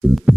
Κυρίες και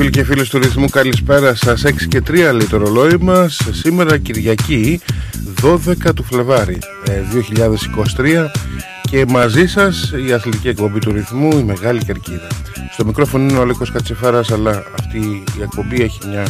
φίλοι και φίλοι του ρυθμού καλησπέρα σας. 6 και 3 λέει το ρολόι μας. Σήμερα Κυριακή 12 του Φλεβάρι 2023 ε, Και μαζί σας η αθλητική εκπομπή του ρυθμού η Μεγάλη Κερκίδα. Στο μικρόφωνο είναι ο Αλέκος Κατσεφάρας Αλλά αυτή η εκπομπή έχει μια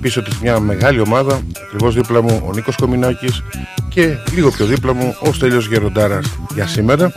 πίσω της μια μεγάλη ομάδα. Ακριβώς δίπλα μου ο Νίκος Κομινάκης Και λίγο πιο δίπλα μου ο Στέλιος Γεροντάρας για σήμερα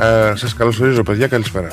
ε, σας καλωσορίζω παιδιά, καλησπέρα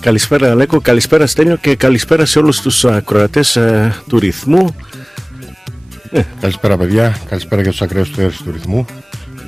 Καλησπέρα Αλέκο, καλησπέρα Στέλιο και καλησπέρα σε όλους τους ακροατές ε, του ρυθμού ε. Καλησπέρα παιδιά, καλησπέρα για τους ακραίους του του ρυθμού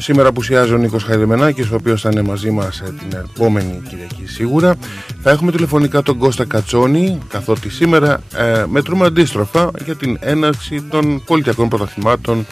Σήμερα απουσιάζει ο Νίκος Χαϊδεμενάκης, ο οποίος θα είναι μαζί μας ε, την επόμενη Κυριακή σίγουρα. Θα έχουμε τηλεφωνικά τον Κώστα Κατσόνη, καθότι σήμερα ε, μετρούμε αντίστροφα για την έναρξη των πολιτιακών πρωταθλημάτων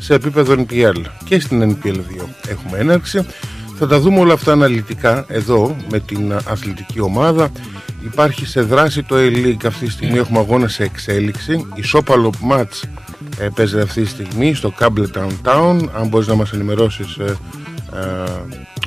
σε επίπεδο NPL. Και στην NPL 2 έχουμε έναρξη. Θα τα δούμε όλα αυτά αναλυτικά εδώ με την αθλητική ομάδα. Υπάρχει σε δράση το A-League αυτή τη στιγμή, έχουμε αγώνα σε εξέλιξη. Η Σόπαλο Match ε, παίζει αυτή τη στιγμή στο Campbelltown Town. Αν μπορείς να μας ενημερώσεις, ε, ε,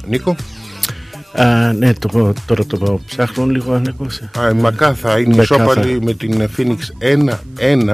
Νίκο. Α, ναι, το, τώρα το ψάχνω λίγο αν Α, η Μακάθα είναι ισόπαλη με την Phoenix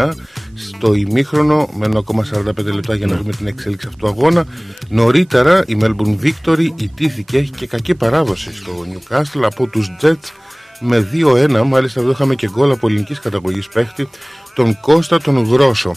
1-1 στο ημίχρονο με 1,45 λεπτά για να ναι. δούμε την εξέλιξη αυτού του αγώνα. Νωρίτερα η Melbourne Victory ιτήθηκε, έχει και κακή παράδοση στο Newcastle από τους Jets με 2-1. Μάλιστα εδώ είχαμε και γκολ από ελληνικής καταγωγής παίχτη τον Κώστα τον Γρόσο.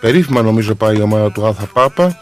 Περίφημα νομίζω πάει η ομάδα του Άθα Πάπα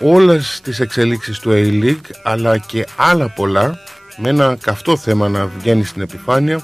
όλες τις εξελίξεις του A-League αλλά και άλλα πολλά με ένα καυτό θέμα να βγαίνει στην επιφάνεια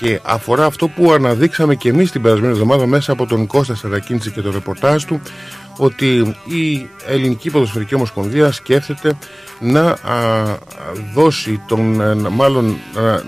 και αφορά αυτό που αναδείξαμε και εμείς την περασμένη εβδομάδα μέσα από τον Κώστα Σαρακίνηση και το ρεπορτάζ του ότι η Ελληνική Ποδοσφαιρική Ομοσπονδία σκέφτεται να δώσει τον, μάλλον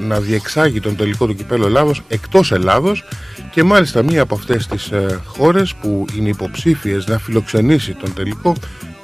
να διεξάγει τον τελικό του κυπέλο Ελλάδος εκτός Ελλάδος και μάλιστα μία από αυτές τις ε, χώρες που είναι υποψήφιες να φιλοξενήσει τον τελικό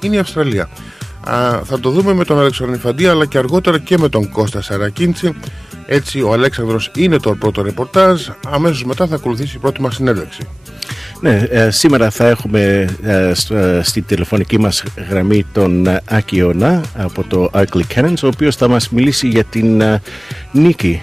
είναι η Αυστραλία. Θα το δούμε με τον Αλεξανδροφαντή αλλά και αργότερα και με τον Κώστα Σαρακίνηση έτσι ο Αλέξανδρος είναι το πρώτο ρεπορτάζ. Αμέσως μετά θα ακολουθήσει η πρώτη μας συνέντευξη ναι, ε, σήμερα θα έχουμε ε, ε, στη τηλεφωνική μας γραμμή τον Άκη Ιωνά από το Arkley Cannons ο οποίος θα μας μιλήσει για την νίκη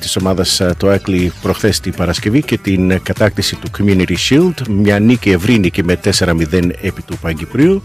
της ομάδας το Arkley προχθές την Παρασκευή και την κατάκτηση του Community Shield. Μια νίκη ευρύ νίκη με 4-0 επί του Παγκυπρίου.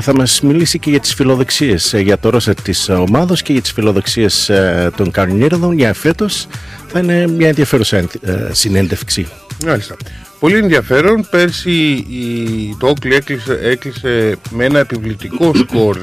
Θα μας μιλήσει και για τις φιλοδοξίες για το ρόσα της ομάδος και για τις φιλοδοξίες των Καρνίρδων για φέτος θα είναι μια ενδιαφέρουσα συνέντευξη. Μάλιστα. Πολύ ενδιαφέρον. Πέρσι η, το Όκλι έκλεισε, έκλεισε με ένα επιβλητικό σκορ,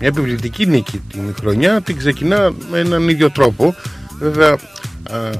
μια επιβλητική νίκη την χρονιά. Την ξεκινά με έναν ίδιο τρόπο. Βέβαια,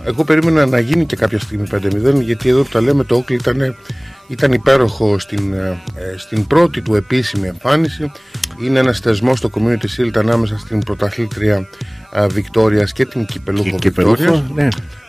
εγώ περίμενα να γίνει και κάποια στιγμή 5-0, γιατί εδώ που τα λέμε το Όκλι ήταν, ήταν υπέροχο στην, ε, στην πρώτη του επίσημη εμφάνιση. Είναι ένας θεσμός στο Community Shield ανάμεσα στην πρωταθλήτρια Βικτόριας και την Κυπελούχο Βικτόριας. Ναι.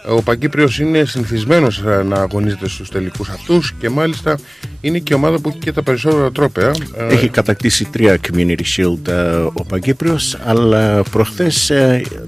Ο Παγκύπριος είναι συνηθισμένος ε, να αγωνίζεται στους τελικούς αυτούς και μάλιστα είναι και η ομάδα που έχει και τα περισσότερα τρόπαια. Ε, έχει κατακτήσει τρία Community Shield ε, ο Παγκύπριος, αλλά προχθές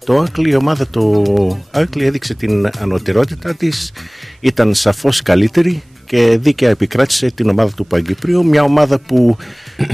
το Άκλι, η ομάδα του Άκλι έδειξε την ανωτερότητά της. Ήταν σαφώς καλύτερη και δίκαια επικράτησε την ομάδα του Παγκύπριου. Μια ομάδα που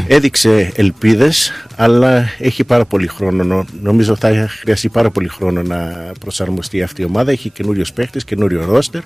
έδειξε ελπίδες αλλά έχει πάρα πολύ χρόνο. Νομίζω θα χρειαστεί πάρα πολύ χρόνο να προσαρμοστεί αυτή η ομάδα. Έχει καινούριο παίχτες, καινούριο ρόστερ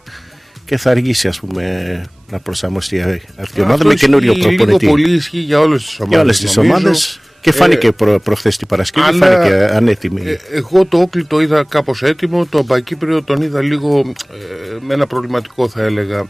και θα αργήσει ας πούμε να προσαρμοστεί αυτή η ομάδα με καινούριο προπονητή. Λίγο πολύ ισχύει για όλες τις ομάδες. Για όλες τις ομάδες. Και φάνηκε ε, προ, προχθές την Παρασκευή, αλλά, φάνηκε ανέτοιμη. Ε, εγώ το Όκλι το είδα κάπως έτοιμο, το Μπακύπριο τον είδα λίγο ε, με ένα προβληματικό θα έλεγα.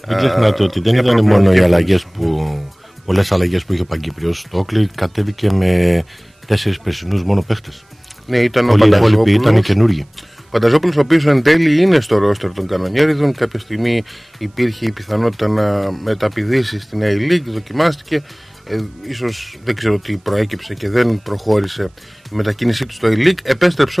Μην ξεχνάτε ότι δεν ήταν μόνο οι αλλαγές που. Πολλές αλλαγές που είχε ο Παγκύπριος. Το Όκλι κατέβηκε με τέσσερις περσινούς μόνο παίχτες. Ναι, ήταν Όλοι ο υπόλοιποι ήταν καινούργοι. Ο Πανταζόπουλος, ο οποίος εν τέλει είναι στο ρόστερ των κανονιέριδων, κάποια στιγμή υπήρχε η πιθανότητα να μεταπηδήσει στην A-League, δοκιμάστηκε. Ε, ίσως δεν ξέρω τι προέκυψε και δεν προχώρησε η μετακίνησή του στο A-League. Επέστρεψε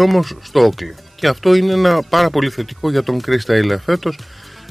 όμως στο Όκλι. Και αυτό είναι ένα πάρα πολύ θετικό για τον Κρίστα Ιλε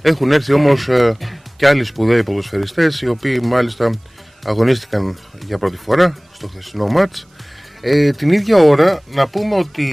έχουν έρθει όμως ε, και άλλοι σπουδαίοι ποδοσφαιριστές οι οποίοι μάλιστα αγωνίστηκαν για πρώτη φορά στο χθεσινό μάτς. Ε, την ίδια ώρα να πούμε ότι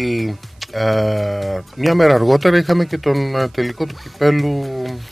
ε, μια μέρα αργότερα είχαμε και τον ε, τελικό του κυπέλου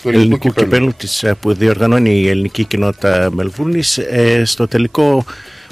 του ελληνικού, κυπέλου, κυπέλου της, που διοργανώνει η ελληνική κοινότητα Μελβούνης στο τελικό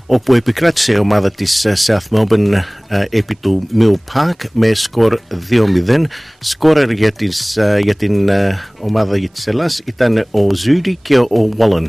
όπου επικράτησε η ομάδα της South Melbourne επί του Mill Park με σκορ 2-0. Σκόρερ για, για την ομάδα της Ελλάς ήταν ο Ζούρι και ο Wallen.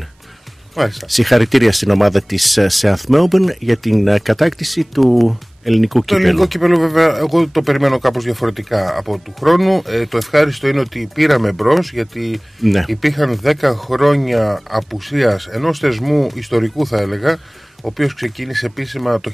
Συγχαρητήρια στην ομάδα της South Melbourne για την κατάκτηση του ελληνικού κύπελου. Το ελληνικό κύπελο βέβαια εγώ το περιμένω κάπως διαφορετικά από του χρόνου. Ε, το ευχάριστο είναι ότι πήραμε μπρος γιατί ναι. υπήρχαν 10 χρόνια απουσίας ενός θεσμού ιστορικού θα έλεγα ο οποίος ξεκίνησε επίσημα το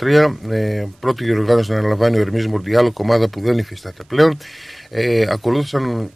1983, ε, πρώτη διοργάνωση να αναλαμβάνει ο Ερμής Μορδιάλο, κομμάδα που δεν υφίσταται πλέον. Ε, ακολούθησαν,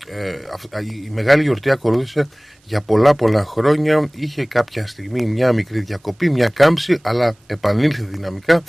ε, η μεγάλη γιορτή ακολούθησε για πολλά πολλά χρόνια, είχε κάποια στιγμή μια μικρή διακοπή, μια κάμψη, αλλά επανήλθε δυναμικά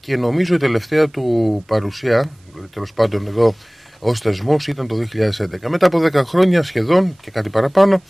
και νομίζω η τελευταία του παρουσία, τέλος πάντων εδώ ως θεσμός ήταν το 2011. Μετά από 10 χρόνια σχεδόν και κάτι παραπάνω,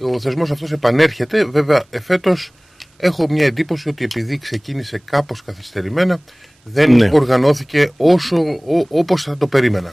ο θεσμός αυτός επανέρχεται, βέβαια εφέτος έχω μια εντύπωση ότι επειδή ξεκίνησε κάπως καθυστερημένα δεν ναι. οργανώθηκε όσο ό, όπως θα το περίμενα.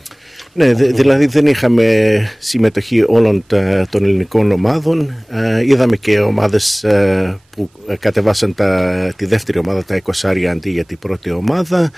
Ναι, δηλαδή δεν είχαμε συμμετοχή όλων των ελληνικών ομάδων. Ε, είδαμε και ομάδες ε, που κατεβάσαν τα, τη δεύτερη ομάδα, τα 20 αντί για την πρώτη ομάδα.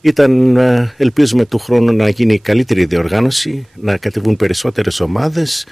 Ήταν, ε, ελπίζουμε του χρόνου να γίνει καλύτερη διοργάνωση, να κατεβούν περισσότερες ομάδες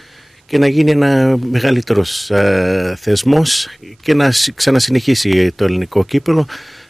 και να γίνει ένα μεγαλύτερος ε, θεσμός και να ξανασυνεχίσει το ελληνικό κύπελο.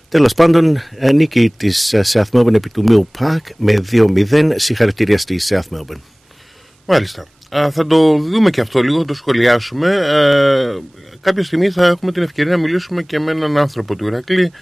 Τέλος πάντων, ε, νίκη της ε, South Melbourne επί του Mill Park με 2-0. Συγχαρητήρια στη South Melbourne. Μάλιστα. Α, θα το δούμε και αυτό λίγο, θα το σχολιάσουμε. Ε, κάποια στιγμή θα έχουμε την ευκαιρία να μιλήσουμε και με έναν άνθρωπο του Ηρακλή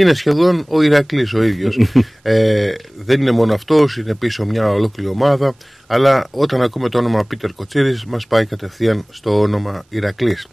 είναι σχεδόν ο Ηρακλής ο ίδιος. ε, δεν είναι μόνο αυτός, είναι πίσω μια ολόκληρη ομάδα, αλλά όταν ακούμε το όνομα Πίτερ Κοτσίρης μας πάει κατευθείαν στο όνομα Ηρακλής.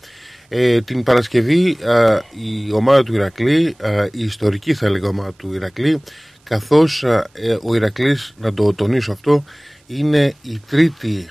Ε, την Παρασκευή η ομάδα του Ηρακλή, η ιστορική θα έλεγα ομάδα του Ηρακλή, καθώς ε, ο Ηρακλής, να το τονίσω αυτό, είναι η τρίτη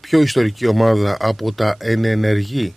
πιο ιστορική ομάδα από τα ενενεργή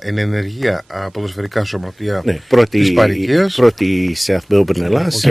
εν ενεργεία ποδοσφαιρικά σωματεία ναι, πρώτη, της Παρικίας. Πρώτη σε Αθμέομπριν Ελλάς,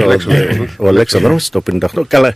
ο, Αλέξανδρος το 58. Καλά,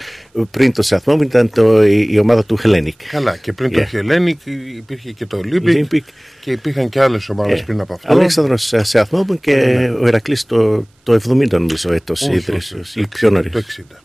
πριν το σε ήταν το, η, ομάδα του Hellenic. Καλά, και πριν yeah. το Hellenic υπήρχε και το Olympic, Olympic. και υπήρχαν και άλλες ομάδες yeah. πριν από αυτό. Αλέξανδρος σε Αθμέομπριν και yeah. Ναι. ο Ηρακλής το, το 70 νομίζω έτος ίδρυσης, ή πιο νωρίς. Το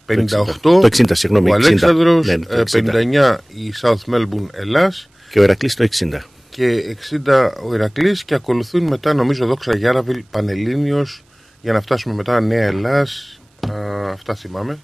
60. 58, το 60, συγγνώμη, ο Αλέξανδρος, ναι, 59 η South Melbourne Ελλάς και ο Ηρακλής το 60 και 60 ο Ηρακλής και ακολουθούν μετά νομίζω Δόξα Γιάραβιλ, Πανελλήνιος για να φτάσουμε μετά Νέα Ελλάς, α, αυτά θυμάμαι.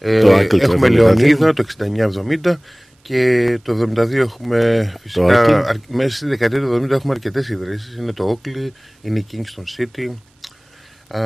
Ε, έχουμε Λεωνίδα το 69-70 και το 72 έχουμε φυσικά, μέσα στη δεκαετία του 70 έχουμε αρκετές ιδρύσεις, είναι το Όκλι, είναι η Kingston City α,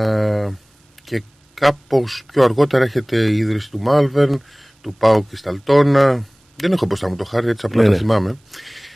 και κάπως πιο αργότερα έχετε η ίδρυση του Μάλβερν, του Πάου και Σταλτόνα, δεν έχω μπροστά μου το χάρτη, έτσι απλά ναι, τα ναι.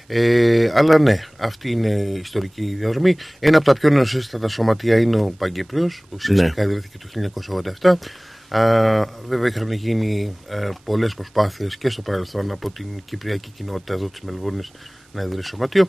Θυμάμαι. Ε, αλλά ναι, αυτή είναι η ιστορική διαδρομή. Ένα από τα πιο νεοσύστατα σωματεία είναι ο Παγκύπριος, ουσιαστικά ναι. ιδρύθηκε το 1987. Α, βέβαια είχαν γίνει ε, πολλές προσπάθειες και στο παρελθόν από την Κυπριακή κοινότητα εδώ της Μελβούρνης να ιδρύσει σωματείο.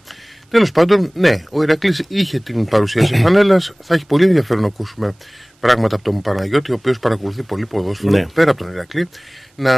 Τέλος πάντων, ναι, ο Ηρακλής είχε την παρουσίαση φανέλας. Θα έχει πολύ ενδιαφέρον να ακούσουμε πράγματα από τον Παναγιώτη, ο οποίος παρακολουθεί πολύ ποδόσφαιρο Ναι. πέρα από τον Ηρακλή. Να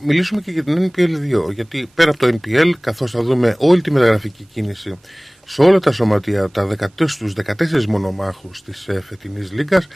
μιλήσουμε και για την NPL 2, γιατί πέρα από το NPL, καθώς θα δούμε όλη τη μεταγραφική κίνηση σε όλα τα σωματεία, τα 14, στους 14 μονομάχους της ε, φετινής λίγκας,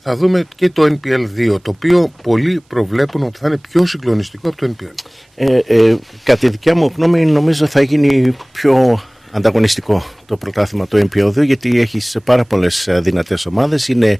θα δούμε και το NPL 2, το οποίο πολλοί προβλέπουν ότι θα είναι πιο συγκλονιστικό από το NPL. Ε, ε, κατά τη δικιά μου γνώμη νομίζω θα γίνει πιο ανταγωνιστικό το πρωτάθλημα του MPO2 γιατί έχεις πάρα πολλές ε, δυνατές ομάδες. Είναι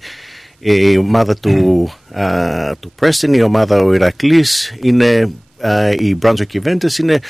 η ομάδα του, α, του Preston, η ομάδα ο Ηρακλής, είναι α, η Brunswick Juventus, είναι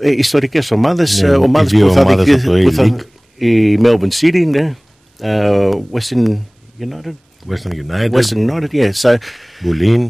ε, ιστορικές ομάδες, Ναι, ε, οι ομάδες δύο που θα, ομάδες διεκδι- από το που θα- A-League. η Melbourne City, ναι, ε, Western United, Western United, Western United, yeah, sa- Bulleen,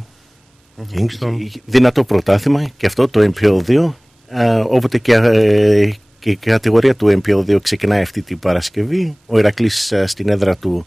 Kingston. δυνατό πρωτάθλημα και αυτό το MPO2 α, όποτε και, ε, και η κατηγορία του MPO2 ξεκινάει αυτή την Παρασκευή ο Ηρακλής α, στην έδρα του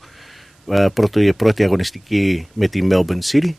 α, πρώτο, η πρώτη αγωνιστική με τη Melbourne City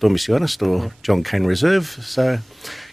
8.30 ώρα στο John Cain Reserve. Σα-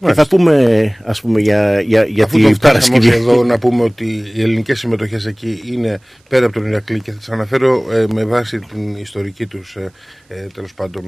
και θα πούμε ας πούμε για, για, για Αφού την το φτάσαμε ως Παρασκευή εδώ να πούμε ότι οι ελληνικές συμμετοχές εκεί είναι πέρα από τον Ηρακλή και θα τις αναφέρω ε, με βάση την ιστορική τους ε, ε, τέλος πάντων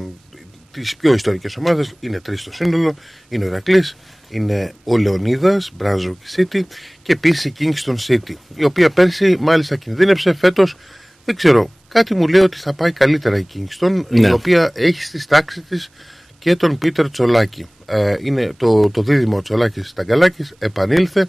τις πιο ιστορικές ομάδες. Είναι τρεις στο σύνολο. Είναι ο Ηρακλής, είναι ο Λεωνίδας, Brunswick City και επίσης η Kingston City η οποία πέρσι μάλιστα κινδύνεψε φέτος δεν ξέρω, κάτι μου λέει ότι θα πάει καλύτερα η Kingston Ναι. η οποία έχει στη στάξη της και τον Πίτερ Τσολάκη. Ε, είναι το, το δίδυμο Τσολάκης Ταγκαλάκης επανήλθε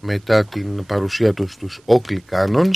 μετά την παρουσία του στους Oakley Cannons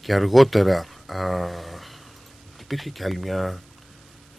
και αργότερα α, υπήρχε και άλλη μια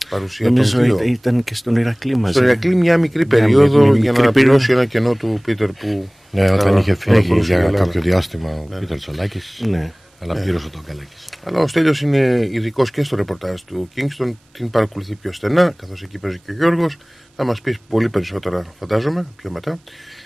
παρουσία νομίζω των δύο. ήταν- ήταν και στον Ηρακλή μαζί Στον Ηρακλή μια μικρή Μια περίοδο μικρή για να περίοδο. πληρώσει ένα κενό του Πίτερ που Ναι, όταν α, είχε φύγει προχωρούσε για η Ελλάδα. κάποιο διάστημα ο Πίτερ Τσολάκης, ναι. αλλά πλήρωσε τον Καλάκης. Αλλά ο Στέλιος είναι ειδικός και στο ρεπορτάζ του Kingston, την παρακολουθεί πιο στενά, καθώς εκεί παίζει και ο Γιώργος. Θα μας πεις πολύ περισσότερα, φαντάζομαι, πιο μετά.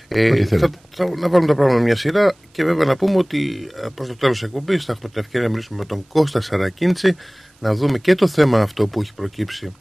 Ε, Ό,τι θα, θέλετε. θα, να βάλουμε τα πράγματα μια σειρά και βέβαια να πούμε ότι ε, προς το τέλος της εκπομπής θα έχουμε την ευκαιρία να μιλήσουμε με τον Κώστα Σαρακίντσι, να δούμε και το θέμα αυτό που έχει προκύψει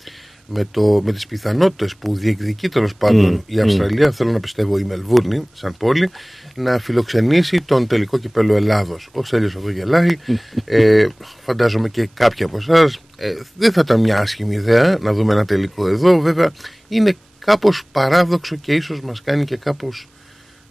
με, το, με τις πιθανότητες που διεκδικεί τέλος πάντων η Αυστραλία, θέλω να πιστεύω η Μελβούρνη, σαν πόλη, να φιλοξενήσει τον τελικό κυπέλο Ελλάδος. Ο Στέλιος εδώ γελάει, ε, φαντάζομαι και κάποιοι από εσάς. Ε, δεν θα ήταν μια άσχημη ιδέα να δούμε ένα τελικό εδώ. Βέβαια είναι κάπως παράδοξο και ίσως μας κάνει και κάπως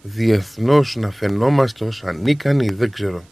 διεθνώς να φαινόμαστε ως ανίκανοι, δεν ξέρω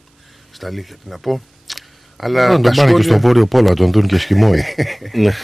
στα αλήθεια τι να πω. Αλλά Να τον τα πάνε και σχόλια- στο Βόρειο Πόλο, να τον δουν και σχημόι. ναι.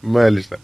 Μάλιστα.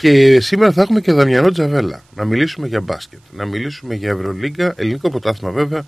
Και σήμερα θα έχουμε και Δαμιανό Τζαβέλα. Να μιλήσουμε για μπάσκετ, να μιλήσουμε για Ευρωλίγκα, ελληνικό πρωτάθλημα βέβαια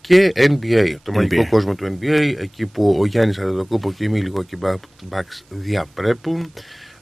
και NBA, το μαγικό κόσμο του NBA, εκεί που ο Γιάννης Αντετοκούπο και οι Milwaukee Bucks διαπρέπουν.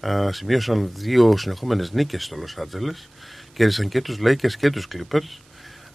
Α, σημείωσαν δύο συνεχόμενες νίκες στο Los Angeles. Κέρδισαν και τους Lakers και τους Clippers.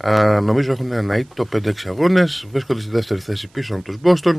Α, νομίζω έχουν ένα αήττητο 5-6 αγώνες. Βρίσκονται στη δεύτερη θέση πίσω από τους Boston.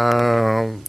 Α,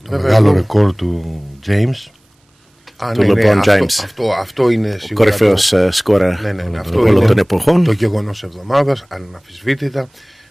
Το βέβαια, μεγάλο εδώ- ρεκόρ του James. Α, του ναι, ναι, LeBron αυτό, James. Αυτό, αυτό είναι ο σίγουρα. κορυφαίος το- ε, σκόρερ Ναι, ναι, ναι, αυτό όλων είναι των εποχών Το γεγονός εβδομάδας, αναμφισβήτητα.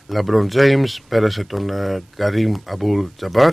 LeBron James πέρασε τον ε, Καρύμ Αμπούλ Τζαμπάρ,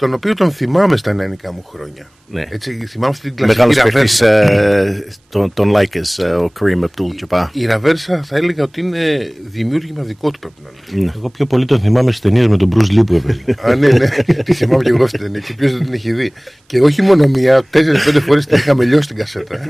τον οποίο τον θυμάμαι στα νεανικά μου χρόνια. Ναι. Έτσι, θυμάμαι αυτή την κλασική Μεγάλος παίκτης ραβέρσα. ε, των, των Lakers, ε, ο Kareem Abdul-Jabbar. Η ραβέρσα θα έλεγα ότι είναι δημιούργημα δικό του πρέπει να είναι. Ναι. Εγώ πιο πολύ τον θυμάμαι στις ταινίες με τον Bruce Lee που έπαιζε. Α, ναι, ναι. τη θυμάμαι και εγώ στην ταινία. Και ποιος δεν την έχει δει. Και όχι μόνο μία, τέσσερι-πέντε φορές την είχαμε λιώσει την κασέτα.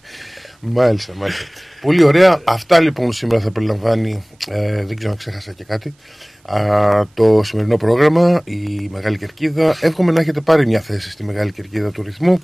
μάλιστα, μάλιστα. Πολύ ωραία. Αυτά λοιπόν σήμερα θα περιλαμβάνει. Ε, δεν ξέρω αν ξέχασα και κάτι. Α, το σημερινό πρόγραμμα, η Μεγάλη Κερκίδα. Εύχομαι να έχετε πάρει μια θέση στη Μεγάλη Κερκίδα του ρυθμού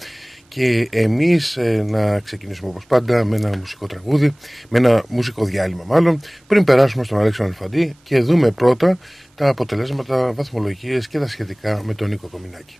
και εμείς ε, να ξεκινήσουμε όπως πάντα με ένα μουσικό τραγούδι, με ένα μουσικό διάλειμμα μάλλον, πριν περάσουμε στον Αλέξανδρο Αλφαντή και δούμε πρώτα τα αποτελέσματα, βαθμολογίες και τα σχετικά με τον Νίκο Κομινάκη.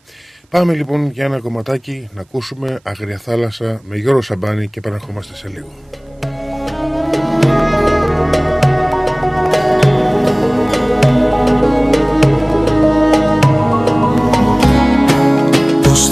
Πάμε λοιπόν για ένα κομματάκι να ακούσουμε Αγρία Θάλασσα με Γιώργο Σαμπάνη και επαναρχόμαστε σε λίγο.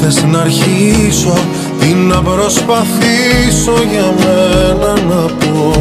Θες να αρχίσω, τι να προσπαθήσω για μένα να πω.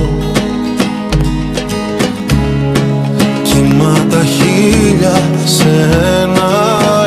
Κύμα τα χίλια σε ένα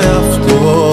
εαυτό.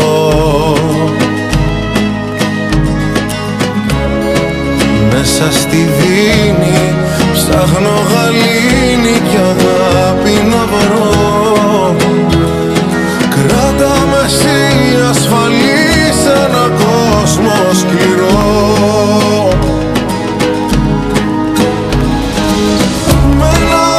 Μέσα στη δίνη Ψάχνω γαλήνη και αγάπη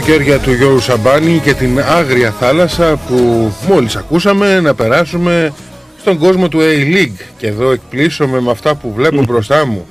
καλοκαίρια του Γιώργου Σαμπάνη και την άγρια θάλασσα που μόλις ακούσαμε να περάσουμε στον κόσμο του A-League και εδώ εκπλήσωμαι με αυτά που βλέπω μπροστά μου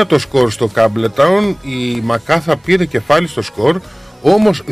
2-1 το σκορ στο Campbelltown η Μακάθα πήρε κεφάλι στο σκορ όμως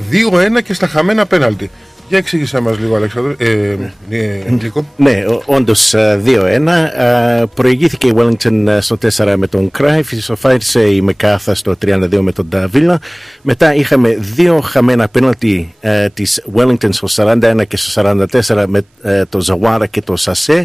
2-1 και στα χαμένα πέναλτι για εξήγησέ μας λίγο Αλέξανδρο ε, ε, Νίκο Ναι, όντως 2-1. ε, Προηγήθηκε η Wellington ε, στο 4 με τον Κράιφ, ισοφάρισε η Μεκάθα στο 32 με τον Νταβίλα. Μετά είχαμε δύο χαμένα πέναλτι ε, της Wellington στο 41 και στο 44 με ε, το Ζαουάρα και το Σασέ.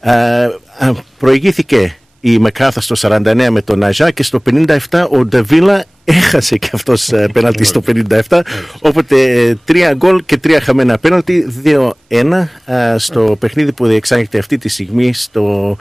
Ε, α, προηγήθηκε η Μεκάθα στο 49 με τον Ναζά και στο 57 ο Νταβίλα έχασε και αυτός ε, πέναλτι στο 57 οπότε ε, τρία γκολ και τρία χαμένα πέναλτι. 2-1 ε, στο παιχνίδι που διεξάγεται αυτή τη στιγμή στο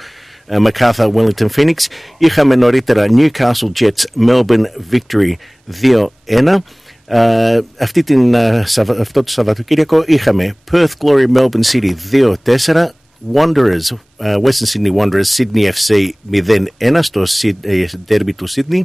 ε, Macarthur Wellington Phoenix. Είχαμε νωρίτερα Newcastle Jets Melbourne Victory 2-1 ε, αυτή την, ε, Σαββα- αυτό το Σαββατοκύριακο είχαμε Perth Glory Melbourne City 2-4 Wanderers, ε, Western Sydney Wanderers, Sydney FC 0-1 στο Syd- ε, derby του Sydney.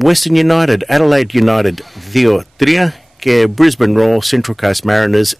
Western United, Adelaide United 2-3 και Brisbane Roar, Central Coast Mariners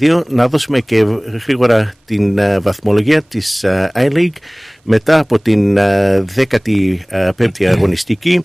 1-2. Να δώσουμε και γρήγορα την ε, βαθμολογία της ε, I-League μετά από την ε, 15η αγωνιστική.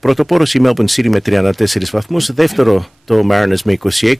Πρωτοπόρο η Melbourne City με 34 βαθμούς, δεύτερο το Mariners με 26,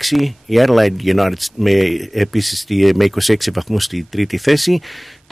η Adelaide United με, επίσης στη- με 26 βαθμούς στη τρίτη θέση,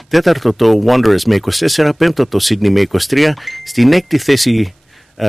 τέταρτο το Wanderers με 24, πέμπτο το Sydney με 23, στην έκτη θέση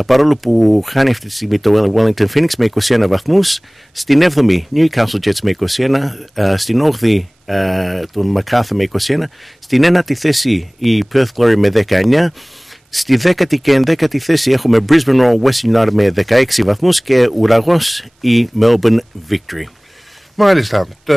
παρόλο που χάνει αυτή τη στιγμή το Wellington Phoenix με 21 βαθμούς στην 7η Newcastle Jets με 21 στην 8η τον MacArthur με 21 στην 1η θέση η Perth Glory με 19 Στη 10η και 11η θέση έχουμε Brisbane Roar West United με 16 βαθμούς και ουραγός η Melbourne Victory. Μάλιστα. Το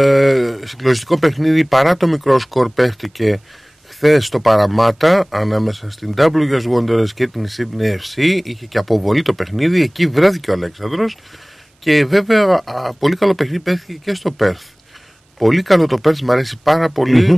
συγκλονιστικό παιχνίδι παρά το μικρό σκορ παίχτηκε χθες στο Παραμάτα ανάμεσα στην WS Wanderers και την Sydney FC. Είχε και αποβολή το παιχνίδι. Εκεί βρέθηκε ο Αλέξανδρος και βέβαια πολύ καλό παιχνίδι παίχτηκε και στο Perth. Πολύ καλό το Perth, μου αρέσει πάρα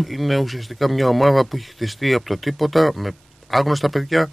Είναι ουσιαστικά μια ομάδα που έχει χτιστεί από το τίποτα με άγνωστα παιδιά.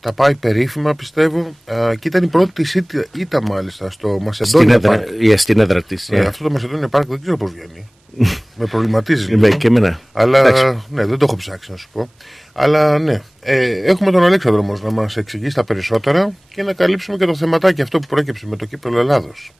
Τα πάει περίφημα πιστεύω. Ε, και ήταν η πρώτη της ήττα μάλιστα στο Μασεντόνια Στην έδρα, στην έδρα της. Ναι, αυτό το Μασεντόνια Πάρκ δεν ξέρω πώς βγαίνει. με προβληματίζεις. Είμαι και εμένα. Αλλά ναι, δεν το έχω ψάξει να σου πω. Αλλά ναι, ε, έχουμε τον Αλέξανδρο όμως να μας εξηγήσει τα περισσότερα και να καλύψουμε και το θεματάκι αυτό που προέκυψε με το κύπελο Ελλάδος.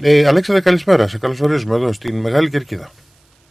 Ε, Αλέξανδρε, καλησπέρα. Σε καλωσορίζουμε εδώ στην Μεγάλη Κερκίδα.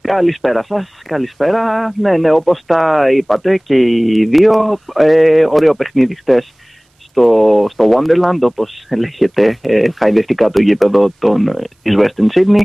Καλησπέρα σας, καλησπέρα. Ναι, ναι, όπως τα είπατε και οι δύο, ε, ωραίο παιχνίδι χτες στο, στο Wonderland, όπως λέγεται ε, χαϊδευτικά το γήπεδο των, ε, της Western Sydney.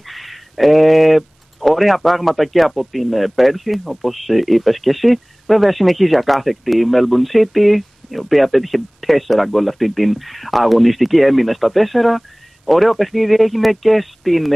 Ε, ωραία πράγματα και από την ε, Πέρθη, όπως είπες και εσύ. Βέβαια συνεχίζει ακάθεκτη η Melbourne City, η οποία πέτυχε τέσσερα γκολ αυτή την αγωνιστική, έμεινε στα τέσσερα. Ωραίο παιχνίδι έγινε και στην,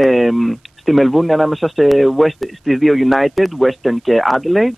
στη Μελβούνη ανάμεσα σε West, στις δύο United, Western και Adelaide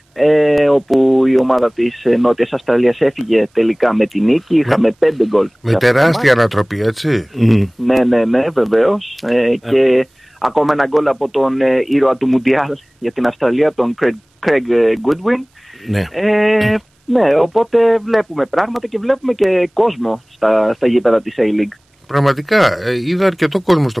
ε, όπου η ομάδα της ε, Νότιας Αυστραλίας έφυγε τελικά με την νίκη, είχαμε πέντε γκολ. Με τεράστια ανατροπή, έτσι. Ναι, ναι, ναι, βεβαίως. Ε, ε, και ακόμα ένα γκολ από τον ε, ήρωα του Μουντιάλ για την Αυστραλία, τον Craig, Craig Goodwin. Ναι. Ε, ναι, οπότε βλέπουμε πράγματα και βλέπουμε και κόσμο στα, στα γήπεδα της A-League. Πραγματικά, ε, είδα αρκετό κόσμο στο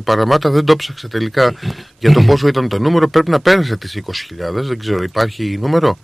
Παραμάτα, δεν το ψάξα τελικά για το πόσο ήταν το νούμερο. Πρέπει να πέρασε τις 20.000, δεν ξέρω, υπάρχει νούμερο;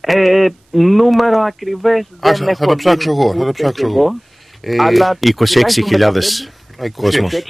Ε, νούμερο ακριβές δεν έχω Θα το ψάξω εγώ, θα το ψάξω εγώ. Ε, 26.000 κόσμος.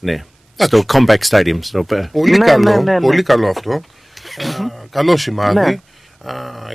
Ναι. Στο Comeback Stadium. Στο... Πολύ, ναι, καλό, ναι, ναι, ναι. πολύ καλό αυτό. καλό σημάδι.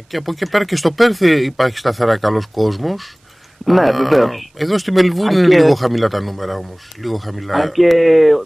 και από εκεί πέρα και στο Πέρθι υπάρχει σταθερά καλός κόσμος. Ναι, βεβαίως. Εδώ στη Μελβούρνη είναι λίγο χαμηλά τα νούμερα όμως. Λίγο χαμηλά. Αν και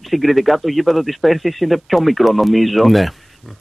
συγκριτικά το γήπεδο της Πέρθης είναι πιο μικρό νομίζω. Ναι.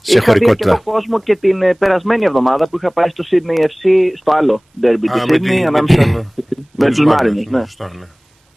Σε είχα δει και τον κόσμο και την ε, περασμένη εβδομάδα που είχα πάει στο Sydney FC στο άλλο derby του Sydney ανάμεσα με, με τους Μάρινου. Ναι. ναι.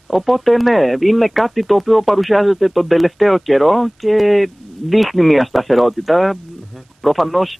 Οπότε ναι, είναι κάτι το οποίο παρουσιάζεται τον τελευταίο καιρό και δείχνει μια σταθερότητα. Mm-hmm. Προφανώς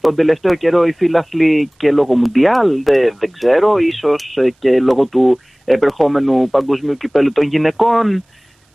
τον τελευταίο καιρό οι φίλαθλοι και λόγω Μουντιάλ, δεν, δεν ξέρω, ίσως ε, και λόγω του επερχόμενου παγκοσμίου κυπέλου των γυναικών,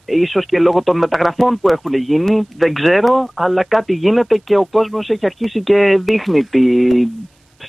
ίσως και λόγω των μεταγραφών που έχουν γίνει, δεν ξέρω, αλλά κάτι γίνεται και ο κόσμος έχει αρχίσει και δείχνει τη,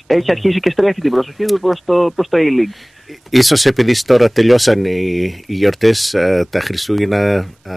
έχει αρχίσει και στρέφει την προσοχή του προς το, προς το E-League. Ίσως επειδή τώρα τελειώσαν οι, οι γιορτές, ε, τα Χριστούγεννα, ε,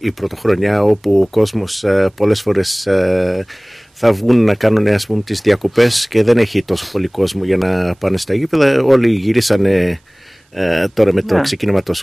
η πρωτοχρονιά όπου ο κόσμος πολλές φορές θα βγουν να κάνουν ας πούμε, τις διακοπές και δεν έχει τόσο πολύ κόσμο για να πάνε στα γήπεδα. Όλοι γυρίσανε ε, τώρα με το ναι. ξεκίνημα το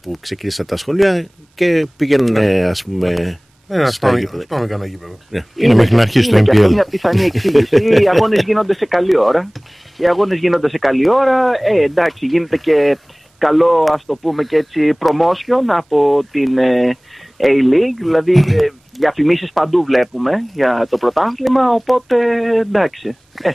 που ξεκίνησαν τα σχολεία και πήγαιναν ναι. ας πούμε ναι, ας πάμε, γήπεδα. πάμε κανένα γήπεδο. Ναι. Είναι, μέχρι να αρχίσει το MPL. Είναι μια πιθανή εξήγηση. Οι αγώνες γίνονται σε καλή ώρα. Οι αγώνες γίνονται σε καλή ώρα. Ε, εντάξει, γίνεται και καλό, ας το πούμε και έτσι, promotion από την ε, A-League. Δηλαδή, ε, διαφημίσεις παντού βλέπουμε για το πρωτάθλημα, οπότε εντάξει. Ε,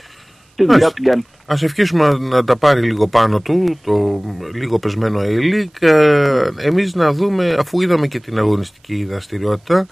τι δουλειά την κάνει. Ας ευχήσουμε να τα πάρει λίγο πάνω του, το λίγο πεσμένο A-League. Ε, εμείς να δούμε, αφού είδαμε και την αγωνιστική δραστηριότητα,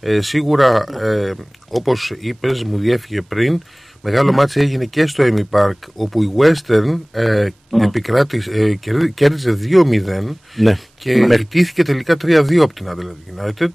ε, σίγουρα ε, όπως είπες, μου διέφυγε πριν, Μεγάλο ναι. έγινε και στο Amy Park όπου η Western ε, ναι. επικράτησε, ε, κέρδισε 2-0 ναι. και ναι. τελικά 3-2 από την Adelaide United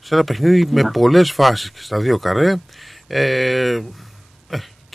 σε ένα παιχνίδι με πολλές φάσεις και στα δύο καρέ.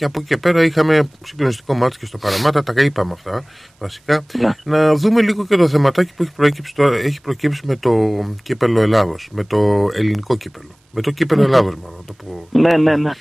Ε, ε, και από εκεί και πέρα είχαμε συγκλονιστικό μάτι και στο Παραμάτα, τα είπαμε αυτά βασικά. Ναι. Να δούμε λίγο και το θεματάκι που έχει προκύψει, τώρα, έχει προκύψει με το κύπελο Ελλάδος, με το ελληνικό κύπελο. Με το κύπελο Ελλάδος, μάλλον. Το που... Ναι, ναι, ναι.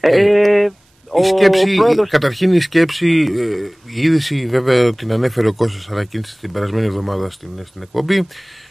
Ε, ε η σκέψη, πρόεδρος... καταρχήν η σκέψη, ε, η είδηση βέβαια την ανέφερε ο Κώστας Αρακίνης την περασμένη εβδομάδα στην, στην εκπομπή.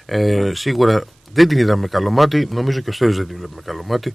Ε, σίγουρα δεν την είδαμε με καλό μάτι. Νομίζω και ο Στέλιος δεν την βλέπει με καλό μάτι.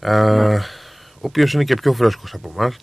Α, ναι. Ο οποίος είναι και πιο φρέσκος από εμάς.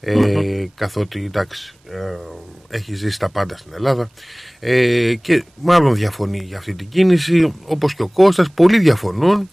ε, καθότι εντάξει ε, έχει ζήσει τα πάντα στην Ελλάδα ε, και μάλλον διαφωνεί για αυτή την κίνηση όπως και ο Κώστας, πολλοί διαφωνούν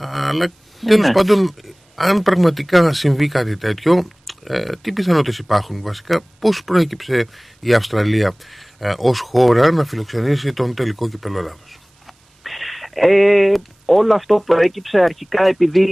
αλλά τέλος Ναι. πάντων αν πραγματικά συμβεί κάτι τέτοιο ε, τι πιθανότητες υπάρχουν βασικά πώς προέκυψε η Αυστραλία ε, ως χώρα να φιλοξενήσει τον τελικό κυπέλο Ελλάδος Ε, όλο αυτό προέκυψε αρχικά επειδή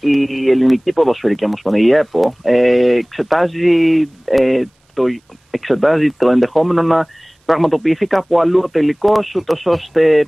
η Ελληνική Ποδοσφαιρική Ομοσπονδία, η ΕΠΟ, ε, εξετάζει, ε, το, εξετάζει το ενδεχόμενο να πραγματοποιηθεί κάπου αλλού ο τελικός, ούτως ώστε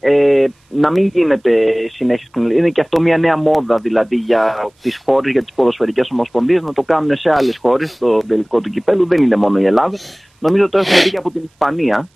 ε, να μην γίνεται συνέχεια στην Ελλάδα. Είναι και αυτό μια νέα μόδα δηλαδή για τις χώρες, για τις ποδοσφαιρικές ομοσπονδίες να το κάνουν σε άλλες χώρες το τελικό του κυπέλου. Δεν είναι μόνο η Ελλάδα. Νομίζω το έχουμε δει και από την Ισπανία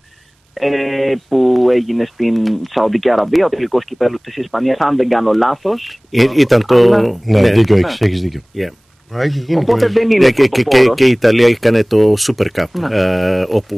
ε, που έγινε στην Σαουδική Αραβία, ο τελικός κυπέλου της Ισπανίας, αν δεν κάνω λάθος. Ή- Ήταν το. Αλλά- Ναι, δίκιο έχεις, έχεις δίκιο. Yeah. Α, έχει γίνει Οπότε το- δεν είναι Ναι, και, και, και, πρωτοπόρος. και η Ιταλία έκανε το Super Cup Ναι. ε, όπου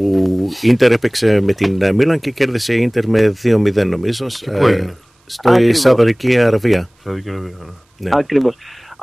η Ίντερ έπαιξε με την ε, Μίλαν και κέρδισε η Ίντερ με 2-0 νομίζω Και πού έγινε; στο Ακριβώς. Σαουδική Αραβία. Σαουδική Αραβία, ναι. Ναι. Ακριβώς.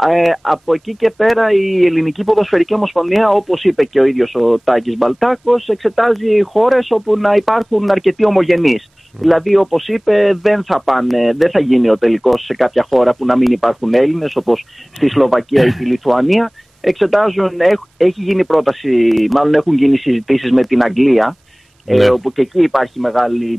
Ε, από εκεί και πέρα η Ελληνική Ποδοσφαιρική Ομοσπονδία, όπως είπε και ο ίδιος ο Τάκης Μπαλτάκος, εξετάζει χώρες όπου να υπάρχουν αρκετοί ομογενείς. Δηλαδή, όπως είπε, δεν θα, πάνε, δεν θα γίνει ο τελικός σε κάποια χώρα που να μην υπάρχουν Έλληνες, όπως στη Σλοβακία ή τη Λιθουανία. Εξετάζουν, έχ- έχει γίνει πρόταση, μάλλον έχουν γίνει συζητήσεις με την Αγγλία, Ναι. ε, όπου και εκεί υπάρχει μεγάλη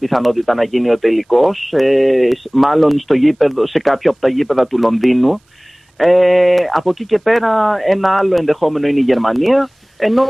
πιθανότητα να γίνει ο τελικός, ε, σ- μάλλον στο γήπεδο, σε κάποιο από τα γήπεδα του Λονδίνου. Ε, από εκεί και πέρα ένα άλλο ενδεχόμενο είναι η Γερμανία, ενώ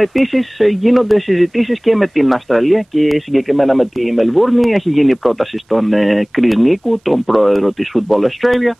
επίσης ε, γίνονται συζητήσεις και με την Αυστραλία και συγκεκριμένα με τη Μελβούρνη. Έχει γίνει πρόταση στον ε, Chris Νίκου, τον πρόεδρο της Football Australia.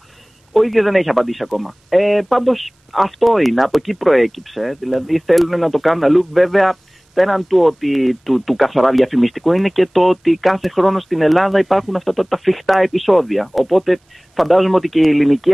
Ο ίδιος δεν έχει απαντήσει ακόμα. Ε, πάντως αυτό είναι, από εκεί προέκυψε. Δηλαδή θέλουν να το κάνουν αλλού. Βέβαια πέραν του, ότι, του, του καθαρά διαφημιστικού είναι και το ότι κάθε χρόνο στην Ελλάδα υπάρχουν αυτά τα, τα φρικτά επεισόδια. Οπότε φαντάζομαι ότι και η ελληνική,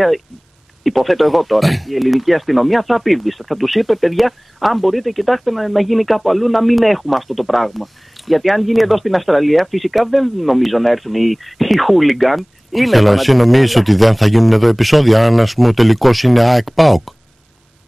υποθέτω εγώ τώρα, η ελληνική αστυνομία θα απίβησε. Θα τους είπε, παιδιά, αν μπορείτε, κοιτάξτε να, να γίνει κάπου αλλού, να μην έχουμε αυτό το πράγμα. Γιατί αν γίνει εδώ στην Αυστραλία, φυσικά δεν νομίζω να έρθουν οι, οι hooligan. Είναι Θέλω, εσύ φανατικοί. νομίζεις ότι δεν θα γίνουν εδώ επεισόδια, αν ας πούμε ο τελικός είναι ΑΕΚ ΠΑΟΚ;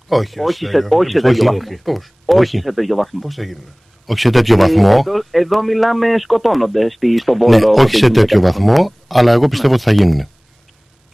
Όχι, Όχι ρε, σε, όχι σε τέτοιο όχι. βαθμό. Πώς, Όχι όχι. σε τέτοιο βαθμό. πώς θα γίνει. Όχι σε τέτοιο Ε, βαθμό. Εδώ, εδώ μιλάμε σκοτώνονται στη, στο Βόλο. Ναι, όταν όχι σε γίνεται τέτοιο κάτι. βαθμό, αλλά εγώ πιστεύω ότι θα γίνουν.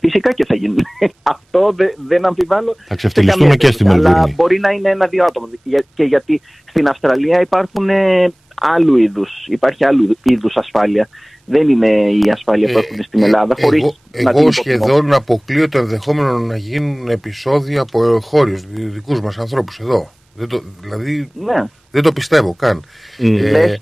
Φυσικά και θα γίνουν. Αυτό δε- δεν αμφιβάλλω. Θα ξεφτυλιστούμε σε καμία και στη περίπτωση. Αλλά Μελβούρνη. μπορεί να είναι ένα-δύο άτομα. Για- Και γιατί στην Αυστραλία υπάρχουν ε, άλλου είδους. Υπάρχει άλλου είδους ασφάλεια. Δεν είναι η ασφάλεια που έχουν στην Ελλάδα. Ε, χωρίς εγώ, να την εγώ υποτιμώ. σχεδόν αποκλείω το ενδεχόμενο να γίνουν επεισόδια από χώριους δικούς μας ανθρώπους εδώ. Δεν το, δηλαδή Ναι. δεν το πιστεύω καν. Ε, Λες,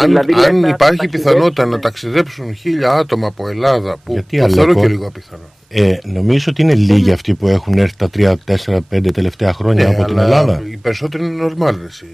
αν δηλαδή λες αν να υπάρχει ταξιδέψουν, πιθανότητα ναι. να ταξιδέψουν χίλια άτομα από Ελλάδα, που Γιατί, το Αλέκο; θεωρώ και λίγο απίθανο. Ε, νομίζω ότι είναι λίγοι αυτοί που έχουν έρθει τα 3, 4, 5 τελευταία χρόνια Ε, από την αλλά Ελλάδα. Οι περισσότεροι είναι normal. Εσύ,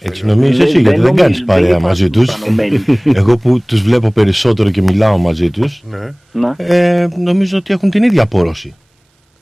Έτσι νομίζεις Ναι, εσύ, γιατί δεν νομίζω, κάνεις παρέα υπάρχουν μαζί τους. οργανωμένοι. Εγώ που τους βλέπω περισσότερο και μιλάω μαζί τους, Ναι. Ναι. ε, νομίζω ότι έχουν την ίδια απόρρωση.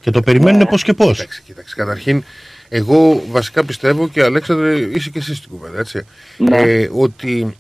Και το Ναι. περιμένουν πώς και πώς. Κοίταξε, κοίταξε. Καταρχήν, εγώ βασικά πιστεύω και Αλέξανδρε, είσαι και εσύ στην κουβέντα, έτσι. Ναι. Ε, ότι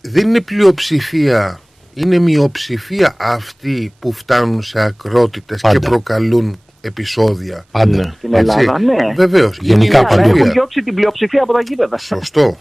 δεν είναι πλειοψηφία, είναι μειοψηφία αυτοί που φτάνουν σε ακρότητες και Πάντα. προκαλούν επεισόδια. Πάντα. Ναι. Στην Ελλάδα, ναι. Βεβαίως. Γενικά Ναι, αλλά παντού. έχουν διώξει την πλειοψηφία από τα γήπεδα. Σωστό.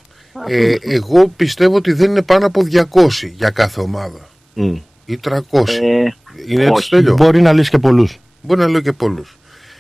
Ε, εγώ πιστεύω ότι δεν είναι πάνω από 200 για κάθε ομάδα. Μμ. Ή 300. Ε, είναι έτσι όχι. τέλειο. Μπορεί να λύσει και πολλούς. Μπορεί να λέω και πολλούς.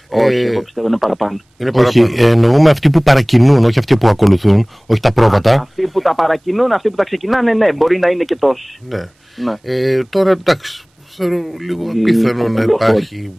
όχι, Ε, εγώ πιστεύω είναι παραπάνω. είναι Όχι, παραπάνω. ε, εννοούμε αυτοί που παρακινούν, όχι αυτοί που ακολουθούν, όχι τα πρόβατα. Αυτοί που τα παρακινούν, αυτοί που τα ξεκινάνε, ναι, μπορεί να είναι και τόσοι. Ναι. Ναι. Ε, τώρα εντάξει, θεωρώ λίγο Μ, απίθανο να λίγο υπάρχει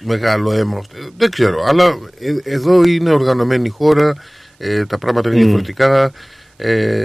μεγάλο αίμα. Ε, Δεν ξέρω, αλλά ε, εδώ είναι οργανωμένη η χώρα, ε, τα πράγματα είναι διαφορετικά, ε,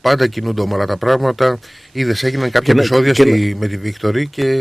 πάντα κινούνται ομαλά τα πράγματα. Είδες, έγιναν κάποια Και να- επεισόδια και στη, με τη Βίκτορη και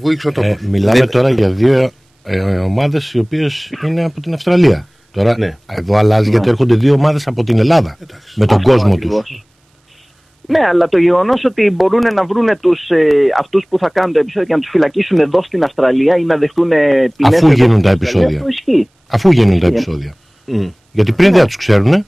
βούηξε ο τόπος. Ε, μιλάμε Δεν- τώρα για δύο ε, ομάδες οι οποίες είναι από την Αυστραλία. Τώρα Ναι. εδώ αλλάζει γιατί έρχονται δύο ομάδες από την Ελλάδα. Με τον Αυτό κόσμο ακριβώς. Τους. Ναι, αλλά το γεγονός ότι μπορούν να βρουν τους, ε, αυτούς που θα κάνουν το επεισόδιο και να τους φυλακίσουν εδώ στην Αυστραλία ή να δεχτούν ε, ποινές Αφού εδώ γίνουν στην τα Αυστραλία, επεισόδια. Αυτό ισχύει. Αφού γίνουν τα Ισχύει. επεισόδια. Μμ. Γιατί πριν δεν τους ξέρουν,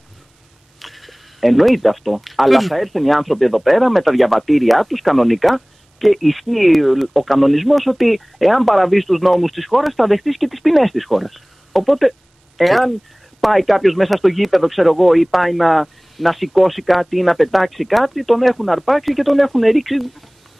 Εννοείται αυτό. Αλλά θα έρθουν οι άνθρωποι εδώ πέρα με τα διαβατήριά τους κανονικά και ισχύει ο κανονισμός ότι εάν παραβείς τους νόμους της χώρας θα δεχτείς και τις ποινές της χώρας. Οπότε εάν πάει κάποιος μέσα στο γήπεδο, ξέρω εγώ, ή πάει να, να σηκώσει κάτι ή να πετάξει κάτι, τον έχουν αρπάξει και τον έχουν ρίξει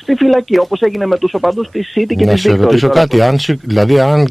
στη φυλακή, όπως έγινε με τους οπαδούς της City και να της σε Victory. ρωτήσω Τώρα, κάτι, αν, συ- δηλαδή αν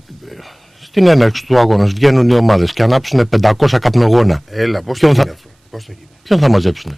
στην έναρξη του αγώνας βγαίνουν οι ομάδες και ανάψουν 500 καπνογόνα, Έλα, πώς θα Ποιον θα- γίνει αυτό. Πώς θα γίνει; ποιον θα μαζέψουν.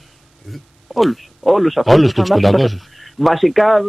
Όλους, όλους αυτούς. Όλους τους και τους ανάψουν. 500. Βασικά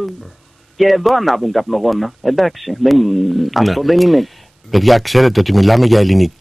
και εδώ ανάβουν καπνογόνα. Εντάξει, δεν, αυτό δεν είναι Παιδιά, ξέρετε ότι μιλάμε για ελληνικές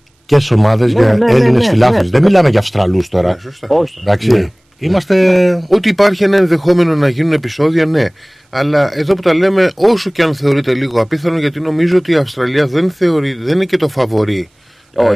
ομάδες, Ναι, για ναι, ναι, Έλληνες ναι, φιλάθλους. ναι. Δεν μιλάμε για Αυστραλούς τώρα. Ναι, σωστά. Όχι. Εντάξει. Ναι. Είμαστε... Ότι υπάρχει ένα ενδεχόμενο να γίνουν επεισόδια, ναι. Αλλά εδώ που τα λέμε, όσο και αν θεωρείται λίγο απίθανο, γιατί νομίζω ότι η Αυστραλία δεν, θεωρεί, δεν είναι και το φαβορή. Όχι.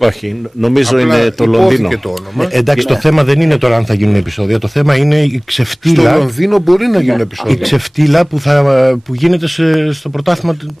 Ε, Όχι, νομίζω απλά είναι το υπόθηκε Λονδίνο. το όνομα. Ε, εντάξει, το θέμα δεν είναι τώρα αν θα γίνουν επεισόδια. Το θέμα είναι η Στο ξεφτύλα, Λονδίνο μπορεί να γίνουν η επεισόδια. ξεφτύλα που, θα, που γίνεται σε- στο πρωτάθλημα. του-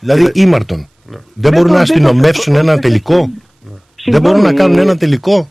Δηλαδή ήμαρτον. Δεν Δεν μπορούν το- να δεν το- αστυνομεύσουν το- ένα το- τελικό. Δεν Συγγνώμη, μπορούν να κάνουν ένα τελικό;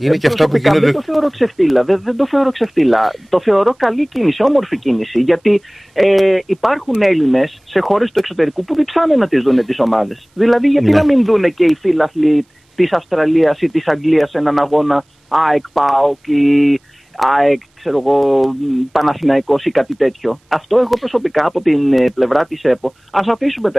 Είναι και Ε, αυτά που προσωπικά γίνονται. Δεν το θεωρώ ξεφτύλα. Δεν, δεν το θεωρώ ξεφτύλα. Το θεωρώ καλή κίνηση, όμορφη κίνηση. Γιατί ε, υπάρχουν Έλληνες σε χώρες του εξωτερικού που διψάνε να τις δουν τις ομάδες. Δηλαδή, γιατί Ναι. να μην δουν και οι φίλαθλοι της Αυστραλίας ή της Αγγλίας έναν αγώνα ΑΕΚ, ΠΑΟΚ ή ΑΕΚ, ξέρω εγώ, μ, Παναθηναϊκός ή κάτι τέτοιο. Αυτό εγώ προσωπικά από την ε, πλευρά της ΕΠΟ, ας αφήσουμε τα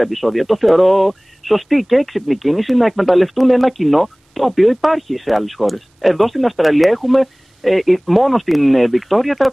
επεισόδια. Το θεωρώ σωστή και έξυπνη κίνηση να εκμεταλλευτούν ένα κοινό το οποίο υπάρχει σε άλλες χώρες. Εδώ στην Αυστραλία έχουμε ε, ε, μόνο στην ε, Βικτόρια 300.000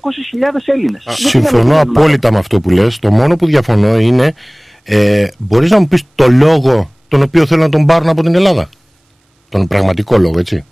Έλληνες. Γιατί να μην Συμφωνώ γίνουν απόλυτα με αυτό που λες. Το μόνο που διαφωνώ είναι ε, μπορείς να μου πεις το λόγο τον οποίο θέλουν να τον πάρουν από την Ελλάδα; Τον πραγματικό λόγο, έτσι.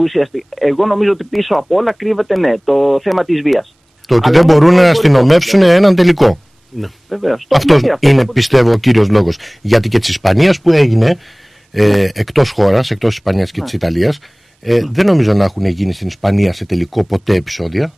Ουσιαστικά, εγώ νομίζω ότι πίσω από όλα κρύβεται ναι, το θέμα της βίας. Το ότι Αλλά δεν όμως μπορούν δεν να μπορεί αστυνομεύσουν έναν τελικό. Ναι. Βεβαίως. Το Αυτός έχουμε δει αυτό είναι από- πιστεύω ο κύριος λόγος. Γιατί και της Ισπανίας που έγινε ε, εκτός χώρας, εκτός της Ισπανίας και της Ιταλίας ε, δεν νομίζω να έχουν γίνει στην Ισπανία σε τελικό ποτέ επεισόδια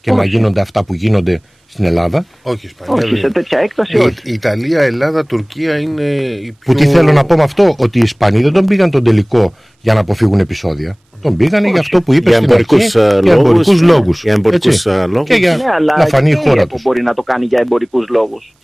και να Όχι. γίνονται αυτά που γίνονται στην Ελλάδα. Όχι, Ισπανία. Όχι, δεν σε είναι. τέτοια έκταση Η, όχι. η Ιταλία, Ελλάδα, Τουρκία είναι η πιο... Που τι θέλω να πω με αυτό, ότι οι Ισπανοί δεν τον πήγαν τον τελικό για να αποφύγουν επεισόδια. Τον πήγανε για αυτό που είπε Για στην εμπορικούς, αρχή, ε, για λόγους, εμπορικούς ναι. λόγους. Για εμπορικούς, έτσι. ε, λόγους. Και για Ναι, αλλά να φανεί η και χώρα ΕΠΟ τους. μπορεί να το κάνει για εμπορικούς λόγους.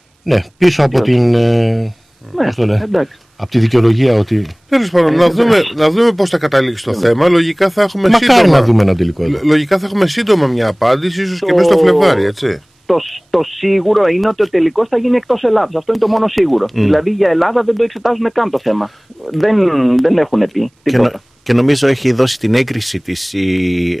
Ναι, πίσω από την... ε, Ναι, πώς το λέει, εντάξει. από τη δικαιολογία ότι... Τέλος πάντων, να δούμε, να δούμε πώς θα καταλήξει το θέμα. Λογικά θα έχουμε Μακάρι σύντομα. να δούμε ένα τελικό εδώ. Λο- Λογικά θα έχουμε σύντομα μια απάντηση, ίσως και Το- μέσα στο Φλεβάρι, έτσι. Το, το σίγουρο είναι ότι ο τελικός θα γίνει εκτός Ελλάδας. Αυτό είναι το μόνο σίγουρο. Δηλαδή για Ελλάδα δεν το εξετάζουν καν το θέμα. Δεν, δεν έχουν πει Και, τίποτα. Νο- και νομίζω έχει δώσει την έγκριση της η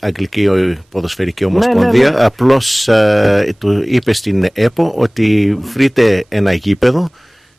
Αγγλική Ποδοσφαιρική Ομοσπονδία. ναι, ναι. Απλώς ε, του είπε στην ΕΠΟ ότι βρείτε ένα γήπεδο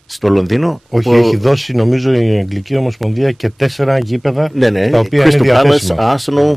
στο Λονδίνο. Όχι, που- έχει δώσει νομίζω η Αγγλική Ομοσπονδία και τέσσερα γήπεδα Ναι, ναι, τα οποία είναι Crystal Palace, διαθέσιμα. Arsenal,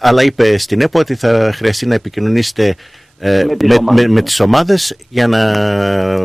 αλλά είπε στην ΕΠΟ ότι θα χρειαστεί να επικοινωνήσετε ε, Με τις με, ομάδες. με, με τις ομάδες για να,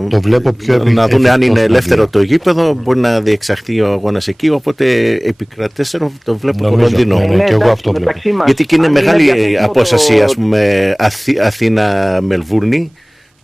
Το βλέπω πιο επι- να δουν αν εφικτό είναι στην ελεύθερο Αγγλία. το γήπεδο, μπορεί να διεξαχθεί ο αγώνας εκεί, οπότε επικρατέστερο το βλέπω το Νομίζω, Λονδίνο. ναι, ναι. και εγώ εντάξει, αυτό βλέπω. μεταξύ μας, Γιατί και είναι αν μεγάλη διαθέσιμο απόσταση, το- ας πούμε, Αθή, Αθήνα-Μελβούρνη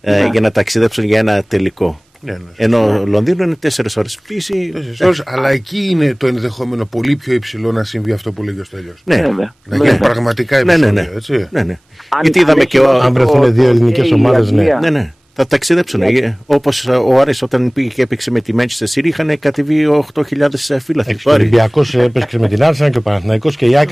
ε, Ναι. για να ταξιδέψουν για ένα τελικό. Ναι, ναι, Ενώ Λονδίνο είναι τέσσερις ώρες πτήση. Τέσσερις ώρες, αλλά εκεί είναι το ενδεχόμενο πολύ πιο υψηλό να συμβεί αυτό που λέγει ο Στέλιος. Ναι, Βέβαια. Να γίνει Βέβαια. πραγματικά ναι, ναι, επεισόδιο, ναι. έτσι. ναι, ναι. Αν- Γιατί αν είδαμε έχει και ο, δώσει αν βρεθούν το- δύο το- ελληνικές και η ομάδες, ναι. Αγγλία. Ναι, ναι. Θα ταξιδέψουν. Για- Όπως ο Άρης όταν πήγε και έπαιξε με τη Manchester City είχαν κατεβεί 8.000 φύλαθλοι. Ο Ολυμπιακός έπαιξε με την Άρσενα και ο Παναθηναϊκός και η ΑΕΚ,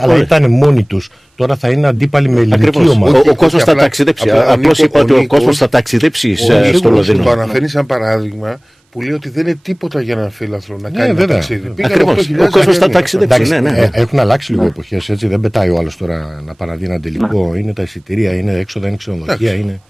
αλλά ήταν μόνοι τους. Τώρα θα είναι αντίπαλοι με ελληνική Ακριβώς. ομάδα. Ο, Όχι, ο κόσμος θα απλά- ταξιδέψει. απλά ο Απλώς Νίκο- είπα ο ότι ο Νίκος- κόσμος θα ταξιδέψει Ο ε, στο Νίκος Λονδίνο. Το αναφέρει σαν παράδειγμα που λέει ότι δεν είναι τίποτα για έναν φίλαθλο να κάνει ένα βέβαια. ταξίδι. Πήγαν Ακριβώς. 8.000 Ο κόσμος θα Αγγλία. ταξιδέψει. Εντάξει, ναι, ναι. ε, έχουν αλλάξει λίγο εποχές έτσι. Δεν πετάει ο άλλος τώρα να παραδεί ένα τελικό. Είναι τα εισιτήρια, είναι έξοδα, είναι ξενοδοχεία. Είναι...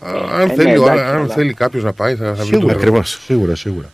Α, Αν Ε, θέλει, ναι, ο- εντάξει, αν αλλά- θέλει κάποιος να πάει, θα, θα βρει τον Σίγουρα, τρόπο. Ακριβώς. Σίγουρα, σίγουρα.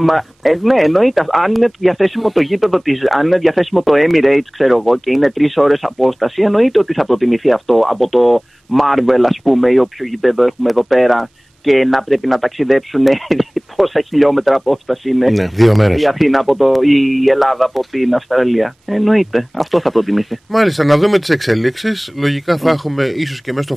Μα, ε, ναι, εννοείται. Αν είναι διαθέσιμο το γήπεδο της, αν είναι διαθέσιμο το Emirates, ξέρω εγώ, και είναι τρεις ώρες απόσταση, εννοείται ότι θα προτιμηθεί αυτό από το Marvel, ας πούμε, ή όποιο γήπεδο έχουμε εδώ πέρα και να πρέπει να ταξιδέψουν πόσα χιλιόμετρα απόσταση είναι Ναι. Δύο μέρες. η Αθήνα από το, ή η Ελλάδα από την Αυστραλία. Εννοείται. Αυτό θα προτιμηθεί. Μάλιστα, να δούμε τις εξελίξεις. Λογικά θα έχουμε ίσως και μέσα στο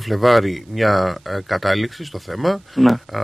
Φλεβάρι μια ε, κατάληξη στο θέμα. Ναι. Α,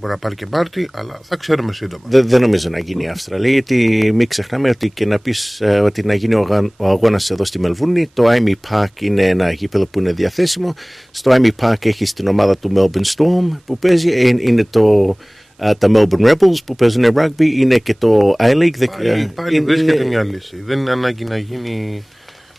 μπορεί να πάρει και πάρτι, αλλά θα ξέρουμε σύντομα. Δεν, δεν νομίζω να γίνει η Αυστραλία, γιατί μην ξεχνάμε ότι και να πεις ότι να γίνει ο, αγα- ο αγώνας εδώ στη Μελβούρνη, το Amy Park είναι ένα γήπεδο που είναι διαθέσιμο. Στο Amy Park έχει την ομάδα του Melbourne Storm που παίζει, Ε, είναι το τα Melbourne Rebels που παίζουν rugby, είναι και το I-League. Πάλι, πάλι βρίσκεται μια λύση. Δεν είναι ανάγκη να γίνει...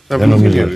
Δεν νομίζω.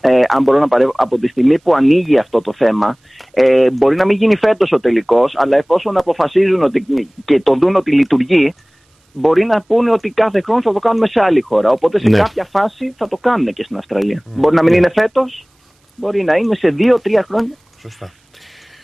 Πάντως, ε, αν μπορώ να παρεύω, από τη στιγμή που ανοίγει αυτό το θέμα, ε, μπορεί να μην γίνει φέτος ο τελικός, αλλά εφόσον αποφασίζουν ότι, και το δουν ότι λειτουργεί, μπορεί να πούνε ότι κάθε χρόνο θα το κάνουμε σε άλλη χώρα. Οπότε σε Ναι. κάποια φάση θα το κάνουν και στην Αυστραλία. Μπορεί να μην είναι φέτος, μπορεί να είναι σε δύο-τρία χρόνια. Σωστά.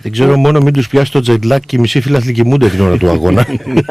Δεν ξέρω μόνο μην τους πιάσει το jet lag και οι μισοί φίλαθλοι κοιμούνται την ώρα του αγώνα.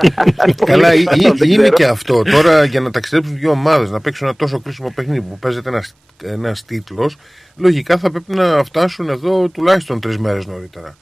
Καλά, ή- ή- Δεν είναι ξέρω. και αυτό. Τώρα για να ταξιδέψουν δύο ομάδες, να παίξουν ένα τόσο κρίσιμο παιχνίδι που παίζεται ένας ένας τίτλος, λογικά θα πρέπει να φτάσουν εδώ τουλάχιστον τρεις μέρες νωρίτερα.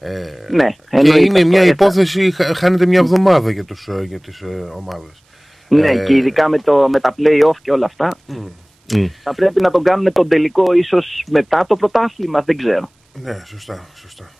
Ε, Ναι, και εννοείται είναι αυτό, μια ε, θα- υπόθεση, χα- χάνεται μια εβδομάδα για, τους, ε, για τις ε, ομάδες. Ναι, Ε, και ειδικά με, το, με τα play-off και όλα αυτά. Μμ. Θα πρέπει να τον κάνουν τον τελικό ίσως μετά το πρωτάθλημα, δεν ξέρω. Ναι, σωστά, σωστά.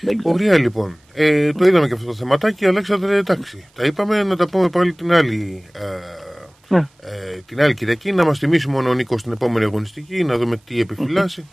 Δεν ξέρω. Ωραία λοιπόν. Ε, το είδαμε και αυτό το θεματάκι, Αλέξανδρε, εντάξει. Τα είπαμε να τα πούμε πάλι την άλλη, ε, Ναι. ε, την άλλη Κυριακή, να μας τιμήσει μόνο ο Νίκος την επόμενη αγωνιστική, να δούμε τι επιφυλάσσει.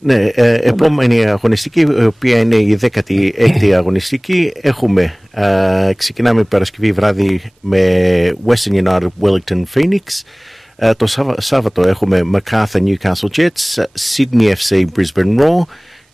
Ναι, ε, επόμενη αγωνιστική, η οποία είναι η 16η αγωνιστική, έχουμε, ε, ξεκινάμε Παρασκευή βράδυ με Western United Wellington Phoenix. Ε, το Σάββα- Σάββατο έχουμε MacArthur Newcastle Jets, Sydney FC Brisbane Raw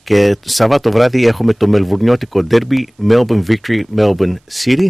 και Σαββάτο βράδυ έχουμε το μελβουρνιώτικο derby Melbourne Victory Melbourne City.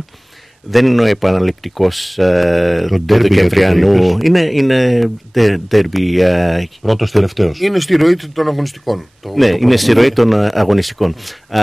Δεν είναι ο επαναληπτικός ε, Το του derby για το Δεκεμβριανού. είπες; Είναι, είναι τε- derby ε, Πρώτος τελευταίος. Είναι στη ροή των αγωνιστικών. Το, ναι, το είναι στη ροή των ε, αγωνιστικών. Α,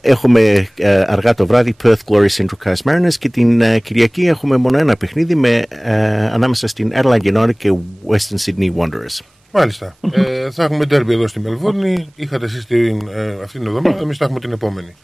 έχουμε ε, αργά το βράδυ Perth Glory Central Coast Mariners και την ε, Κυριακή έχουμε μόνο ένα παιχνίδι με, ε, ανάμεσα στην Adelaide United και Western Sydney Wanderers. Μάλιστα. ε, θα έχουμε ντέρμπι εδώ στη Μελβούρνη. Είχατε εσείς την, ε, αυτή την εβδομάδα, εμείς θα έχουμε την επόμενη.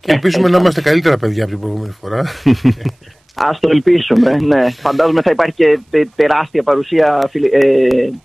Και ελπίζουμε να είμαστε καλύτερα παιδιά από την προηγούμενη φορά. Ας το ελπίσουμε, ναι. Φαντάζομαι θα υπάρχει και τε- τεράστια παρουσία φιλε- ε,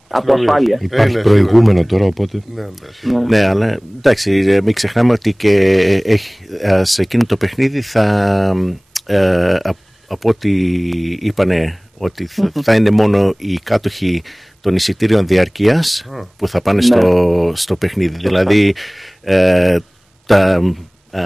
από Βέβαια. ασφάλεια. Υπάρχει ναι, προηγούμενο τώρα, οπότε. ναι, ναι, σίγουρα. Ναι, αλλά εντάξει, ε, μην ξεχνάμε ότι και έχει, ε, σε εκείνο το παιχνίδι θα, ε, απ- από ό,τι είπανε ότι θα, θα είναι μόνο οι κάτοχοι των εισιτήριων διαρκείας που θα πάνε στο, στο παιχνίδι. Δηλαδή ε, τα ε,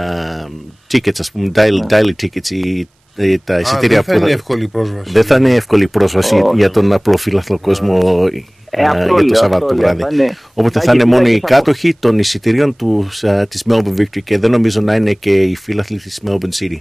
tickets, ας πούμε, daily, daily tickets, οι- οι- τα Α, εισιτήρια δεν θα που είναι εύκολη η πρόσβαση. δεν θα είναι εύκολη πρόσβαση για τον απλό φιλαθλό κόσμο Ε, ε, αυτό για λέω, το Σαββάτο αυτό το λέω. βράδυ. Θα είναι- Οπότε θα θα είναι έχει μόνο οι τουλάχιστον από- κάτοχοι των εισιτηρίων του, α, της Melbourne Victory και δεν νομίζω να είναι και οι φίλαθλοι της Melbourne City.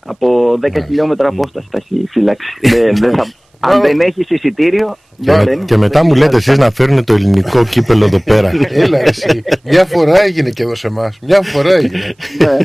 Από 10 χιλιόμετρα απόσταση θα έχει φύλαξη. Δεν- δεν θα- Αν δεν έχεις εισιτήριο, Και, δεν με- μπαίνεις. και μετά μου λέτε εσείς να φέρουν το ελληνικό κύπελο εδώ πέρα. Έλα εσύ. Μια φορά έγινε και εδώ σε εμάς. Μια φορά έγινε.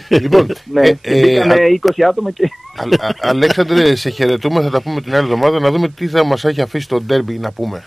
λοιπόν, Ναι, ε, ε, μπήκανε Α- 20 άτομα και. Α- Α- Αλέξανδρε, σε χαιρετούμε. Θα τα πούμε την άλλη εβδομάδα να δούμε τι θα μας έχει αφήσει το ντέρμπι να πούμε.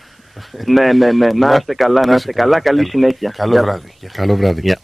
ναι, ναι, ναι. Να είστε καλά, να είστε καλά. Καλή συνέχεια. Καλό Γεια. βράδυ. Καλό βράδυ. Γεια.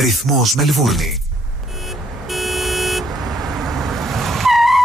Ρυθμός Μελβούρνη.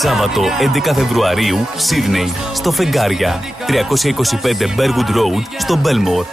Σάββατο 11 Φεβρουαρίου, Σίδνεϊ, στο Φεγγάρια, 325 Bergwood Road, στο Belmore.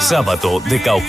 Σάββατο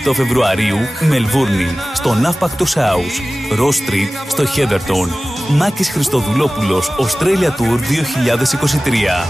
18 Φεβρουαρίου, Μελβούρνη, στο Ναύπακτος House, Ross Street, στο Heatherton. Μάκης Χριστοδουλόπουλος, Australia Tour 2023.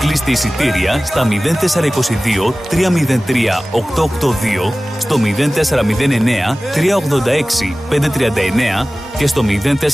Κλείστε εισιτήρια στα 0422 303 882, στο 0409 386 539 και στο 0413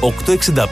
865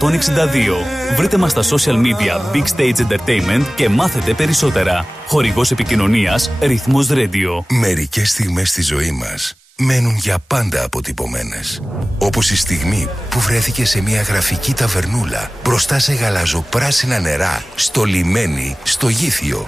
162. Βρείτε μας στα social media Big Stage Entertainment και μάθετε περισσότερα. Χορηγός επικοινωνίας Ρυθμός Radio. Μερικές στιγμές στη ζωή μας μένουν για πάντα αποτυπωμένες. Όπως η στιγμή που βρέθηκε σε μια γραφική ταβερνούλα μπροστά σε γαλαζοπράσινα νερά, στο λιμένι, στο γήθιο.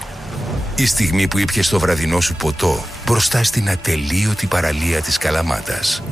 Η στιγμή που ήπιες το βραδινό σου ποτό μπροστά στην ατελείωτη παραλία της Καλαμάτας.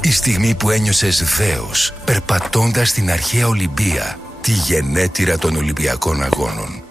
Η στιγμή που ένιωσες δέος περπατώντας στην αρχαία Ολυμπία, τη γενέτειρα των Ολυμπιακών Αγώνων.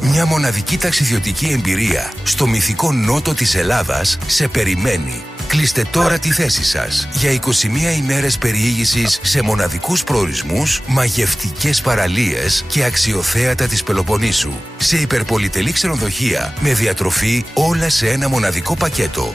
Μια μοναδική ταξιδιωτική εμπειρία στο μυθικό νότο της Ελλάδας σε περιμένει. Κλείστε τώρα τη θέση σας για 21 ημέρες περιήγησης σε μοναδικούς προορισμούς, μαγευτικές παραλίες και αξιοθέατα της Πελοποννήσου. Σε υπερπολιτελή ξενοδοχεία με διατροφή όλα σε ένα μοναδικό πακέτο.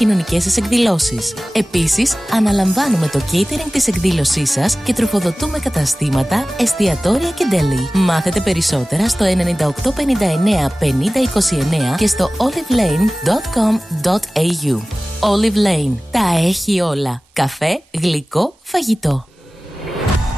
κοινωνικές σας εκδηλώσεις. Επίσης, αναλαμβάνουμε το catering της εκδήλωσής σας και τροφοδοτούμε καταστήματα, εστιατόρια και deli. Μάθετε περισσότερα στο 9859 5029 και στο olivelane.com.au. Olive Lane. Τα έχει όλα. Καφέ, γλυκό, φαγητό.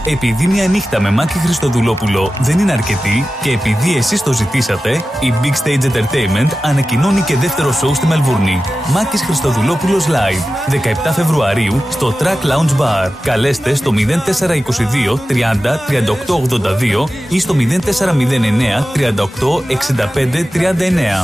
Επειδή μια νύχτα με Μάκη Χριστοδουλόπουλο δεν είναι αρκετή και επειδή εσείς το ζητήσατε, η Big Stage Entertainment ανακοινώνει και δεύτερο σοου στη Μελβούρνη. Μάκης Χριστοδουλόπουλος Live, 17 Φεβρουαρίου στο Track Lounge Bar. Καλέστε στο 0422 30 3882 ή στο 0409 38 65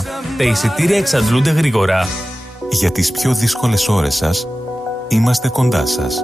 39. Τα εισιτήρια εξαντλούνται γρήγορα. Για τις πιο δύσκολες ώρες σας, είμαστε κοντά σας.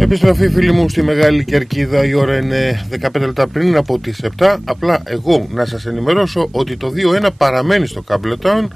Επιστροφή φίλοι μου στη Μεγάλη Κερκίδα. Η ώρα είναι 15 λεπτά πριν από τις 7 Απλά εγώ να σας ενημερώσω ότι το 2-1 παραμένει στο Campbelltown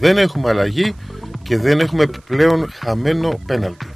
Δεν έχουμε αλλαγή και δεν έχουμε πλέον χαμένο πέναλτι.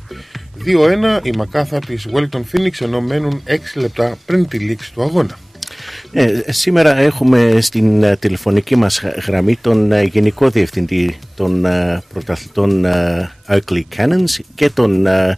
2-1 η μακάθα της Wellington Phoenix ενώ μένουν 6 λεπτά πριν τη λήξη του αγώνα ε, σήμερα έχουμε στην ε, τηλεφωνική μας γραμμή τον ε, Γενικό Διευθυντή των ε, πρωταθλητών ε, Oakley Cannons και των ε,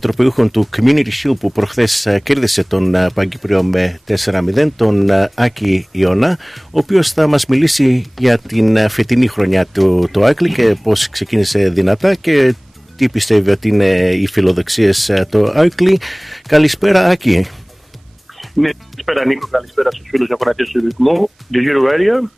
τροπιούχων του Community Shield που προχθές κέρδισε τον Παγκύπριο με 4-0, τον Άκη Ιώνα, ο οποίος θα μας μιλήσει για την φετινή χρονιά του το Oakley και πώς ξεκίνησε δυνατά και τι πιστεύει ότι είναι οι φιλοδοξίες του Oakley. Καλησπέρα Άκη. Ναι, καλησπέρα Νίκο, καλησπέρα στους φίλους ακροατές του ρυθμού, του Euro Radio.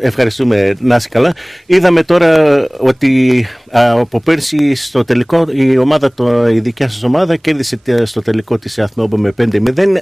Ευχαριστούμε, να είσαι καλά. Είδαμε τώρα ότι από πέρσι στο τελικό η, ομάδα, το, η δικιά σας ομάδα κέρδισε στο τελικό της Αθνόμπο με 5-0.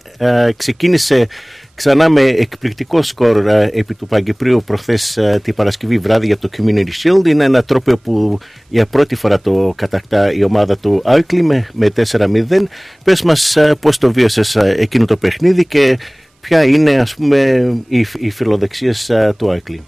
ξεκίνησε ξανά με εκπληκτικό σκορ επί του Παγκυπρίου προχθές την Παρασκευή βράδυ για το Community Shield. Είναι ένα τρόπο που για πρώτη φορά το κατακτά η ομάδα του Άικλι με, με 4-0. Πες μας πώς το βίωσες εκείνο το παιχνίδι και ποια είναι ας πούμε οι, οι φιλοδεξίες του Άικλι.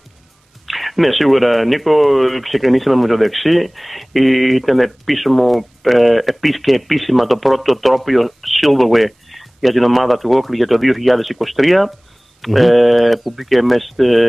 Ναι, σίγουρα Νίκο, ξεκινήσαμε με το δεξί. Ήταν επίσημο, ε, επίσης και επίσημα το πρώτο τρόπιο Silverware για την ομάδα του Όκλι για το 2023. Ε, που μπήκε μέσα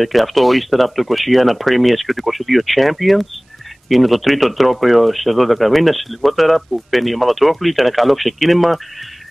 και αυτό ύστερα από το 21 Premiers και το 22 Champions. Είναι το τρίτο τρόπιο σε 12 μήνες λιγότερα που παίρνει η ομάδα του Όκλι. Ήταν καλό ξεκίνημα.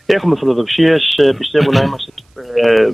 Έχουμε φιλοδοξίες. Πιστεύω να είμαστε ε,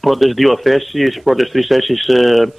πρώτες δύο θέσεις, πρώτες τρεις θέσεις. Ε,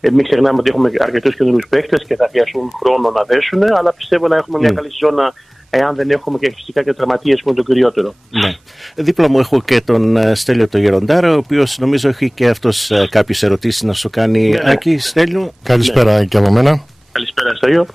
ε, μην ξεχνάμε ότι έχουμε αρκετούς καινούριους παίχτε και θα χρειαστούν χρόνο να δέσουν. Αλλά πιστεύω να έχουμε μια καλή ζώνα εάν δεν έχουμε και φυσικά και τραυματίες που είναι το κυριότερο. Ναι. Δίπλα μου έχω και τον ε, Στέλιο τον Γεροντάρα, ο οποίος νομίζω έχει και αυτός ε, κάποιες ερωτήσεις να σου κάνει. Ναι, Άκη, ναι. Στέλιο. Καλησπέρα ναι. και από μένα. Καλησπέρα, Στέλιο.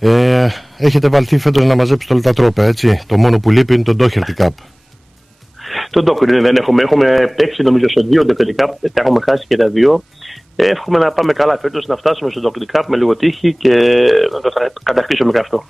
Ε, έχετε βαλθεί φέτος να μαζέψετε όλα τα τρόπα, έτσι. Το μόνο που λείπει είναι το Doherty Cup. Το Doherty δεν έχουμε. Έχουμε παίξει νομίζω σε δύο Doherty Cup, τα έχουμε χάσει και τα δύο. Εύχομαι να πάμε καλά φέτος, να φτάσουμε στο Doherty Cup με λίγο τύχη και να το κατακτήσουμε και αυτό.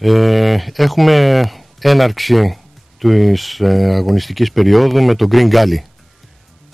Ε, έχουμε έναρξη της ε, αγωνιστικής περίοδου με το Green Gully.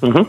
mm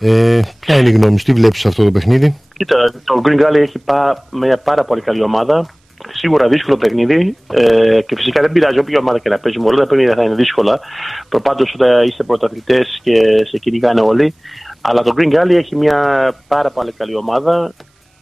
Ε, ποια είναι η γνώμη τι βλέπεις αυτό το παιχνίδι; Κοίτα, το Green Gully έχει πά, μια πάρα πολύ καλή ομάδα. Σίγουρα δύσκολο παιχνίδι ε, και φυσικά δεν πειράζει όποια ομάδα και να παίζουμε. Όλα τα παιχνίδια θα είναι δύσκολα. Προπάντως όταν είστε πρωταθλητές και σε κυνηγάνε όλοι. Αλλά το Green Gully έχει μια πάρα πολύ καλή ομάδα.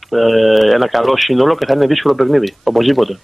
Ε, ένα καλό σύνολο και θα είναι δύσκολο παιχνίδι. Οπωσδήποτε.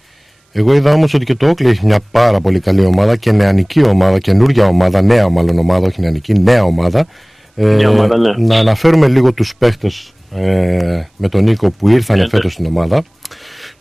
Εγώ είδα όμως ότι και το Όκλι έχει μια πάρα πολύ καλή ομάδα και νεανική ομάδα, καινούργια ομάδα, νέα μάλλον ομάδα, όχι νεανική, νέα ομάδα. Ε, νέα ομάδα ναι. Να αναφέρουμε λίγο τους παίχτες ε, με τον Νίκο που ήρθαν ναι, φέτος στην ομάδα.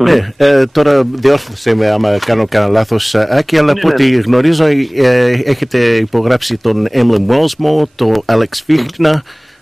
Ναι, ε, τώρα διόρθωσε με άμα κάνω κανένα λάθος, Άκη, αλλά από ό,τι γνωρίζω ε, έχετε υπογράψει τον Emlyn Wellsmo, τον Alex Fichtner,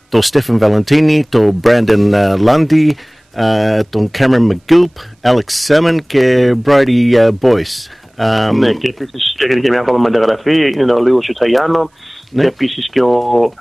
τον Stephen Valentini, τον Brandon Lundy, uh, τον Cameron McGoop, Alex Semen και Brady uh, Boyce. Um, ναι, και επίσης έγινε και μια ακόμα μεταγραφή, είναι ο Λίγο Ιταλιάνο ναι. και επίσης και ο.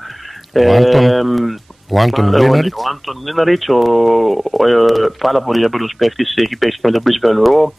Ο Άντων Λίναριτ. Ο Άντων Λίναριτ, ο, πάρα πολύ εμπειρός παίχτης, έχει παίξει με τον Brisbane Raw,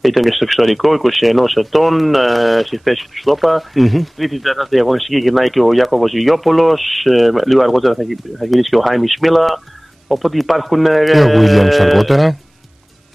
ήταν και στο εξωτερικό, 21 ετών, στη θέση του Στόπα. Mm-hmm. Τρίτη τέταρτη αγωνιστική γυρνάει και ο Ιάκωβος Υγιόπολος, λίγο αργότερα θα, θα γυρίσει και ο Χάιμις Σμίλα. Οπότε υπάρχουν. Ε, και ο Williams αργότερα.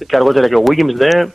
Και αργότερα και ο Williams, ναι.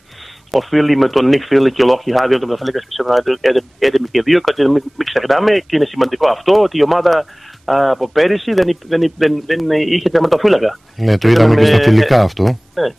Ο Φίλι με τον Νίκ Φίλι και ο Λόχι Χάδιο, τον Πεθαλίκα πιστεύω να είναι έτοιμοι και δύο. Και μην, μην ξεχνάμε, και είναι σημαντικό αυτό, ότι η ομάδα από πέρυσι δεν, δεν, δεν, δεν είχε τερματοφύλακα. Ναι, το είδαμε και στα φιλικά αυτό. Ναι,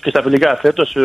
και στα φιλικά φέτος,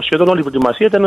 σχεδόν όλη η προετοιμασία ήταν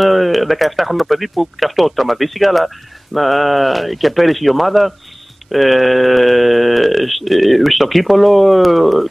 17χρονο ε, παιδί που και αυτό τραυματίστηκε, αλλά και πέρυσι η ομάδα ε, στο κύπολο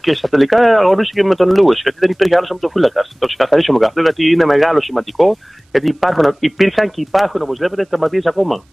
και στα τελικά αγωνίστηκε με τον Λούε. Γιατί δεν υπήρχε άλλος φύλακα. Το ξεκαθαρίσουμε αυτό, γιατί είναι μεγάλο σημαντικό. Γιατί υπάρχουν, υπήρχαν και υπάρχουν, όπως βλέπετε, τραυματίες ακόμα.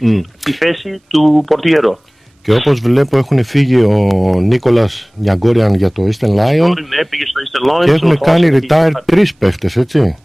Mm. Στη θέση του Πορτιέρο. Και όπως βλέπω, έχουν φύγει ο Νίκολας Νιαγκόριαν για το Eastern Lion. Ναι, πήγε στο Eastern Lion. Και έχουν κάνει retire τρεις παίχτες, έτσι.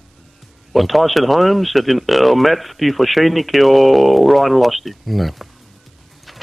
Ο Τάσεν Χόλμ, ο Μέτ, τη Φωσέινη και ο Ρόαν Λόστι. Ναι.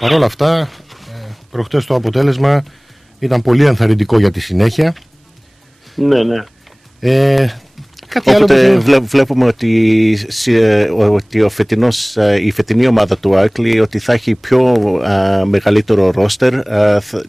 Παρ' όλα αυτά, ε, προχτές το αποτέλεσμα ήταν πολύ ενθαρρυντικό για τη συνέχεια. Ναι, ναι. Ε, Κάτι Οπότε άλλο βλέπουμε ότι, ότι ο φετινός, ε, η φετινή ομάδα του Άκλη ότι θα έχει πιο α, μεγαλύτερο ρόστερ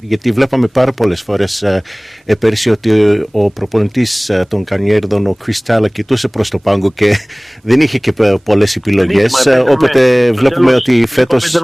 γιατί βλέπαμε πάρα πολλές φορές α, ε, πέρσι ότι ο προπονητής των Κανιέρδων ο Κρυστάλλα κοιτούσε προς το πάγκο και δεν είχε και πολλές επιλογές οπότε βλέπουμε ότι φέτος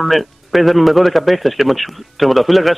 παίζαμε με 12 παίχτες και με του τερματοφύλακε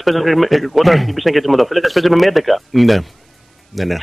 όταν χτυπήσαν και τους τερματοφύλακε παίζαμε με 11. Ναι, ναι, ναι.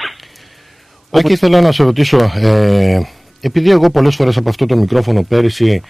Άκη, ήθελα να σε ρωτήσω, ε, επειδή εγώ πολλές φορές από αυτό το μικρόφωνο πέρυσι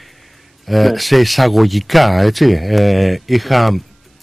ε, ναι. σε εισαγωγικά, έτσι, ε, είχα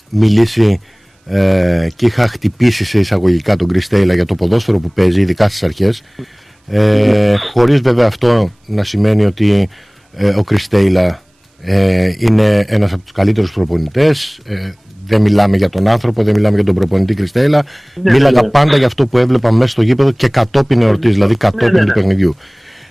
μιλήσει ε, και είχα χτυπήσει σε εισαγωγικά τον Κριστέιλα για το ποδόσφαιρο που παίζει, ειδικά στις αρχές, ε, χωρίς βέβαια αυτό να σημαίνει ότι ε, ο Κριστέιλα Ε, είναι ένας από τους καλύτερους προπονητές. Ε, δεν μιλάμε για τον άνθρωπο, δεν μιλάμε για τον προπονητή Κριστέλα. Ναι, Μίλαγα ναι. πάντα για αυτό που έβλεπα μέσα στο γήπεδο και κατόπιν εορτής, δηλαδή κατόπιν ναι, ναι. του παιχνιδιού.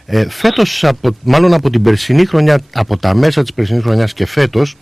Ε, φέτος, από, μάλλον από την περσινή χρονιά, από τα μέσα της περσινής χρονιάς και φέτος,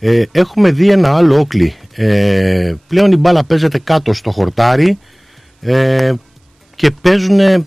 ε, έχουμε δει ένα άλλο όκλι. Ε, πλέον η μπάλα παίζεται κάτω στο χορτάρι ε, και παίζουν ε,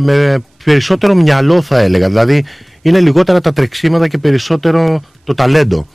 με περισσότερο μυαλό θα έλεγα. Δηλαδή είναι λιγότερα τα τρεξίματα και περισσότερο το ταλέντο.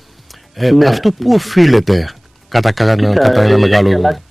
Ε, Ναι. Αυτό που οφείλεται κατά, κατά, Κοίτα, κατά ε, ένα έχει μεγάλο... αλλάξει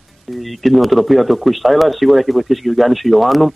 και την οτροπία του Chris Tyler. Σίγουρα έχει βοηθήσει και ο Γιάννης Ιωάννου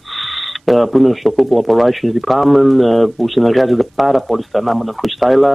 ε, που είναι στο Football Operations Department ε, που συνεργάζεται πάρα πολύ στενά με τον Chris Tyler.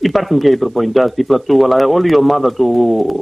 Υπάρχουν και οι προπονητές δίπλα του, αλλά όλη η ομάδα του,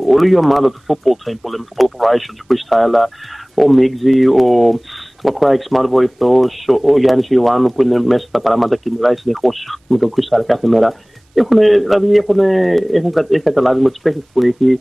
όλη η ομάδα του football team που λέμε Football Operations, ο Chris Tyler, ο Μίγκζι, ο, ο Craig Smart βοηθός, ο, ο Γιάννης Ιωάννου που είναι μέσα στα πράγματα και μιλάει συνεχώς με τον Chris Tyler κάθε μέρα. Έχουν, δηλαδή έχουν, έχουν, κα- έχει καταλάβει με τις παίχτες που έχει ε,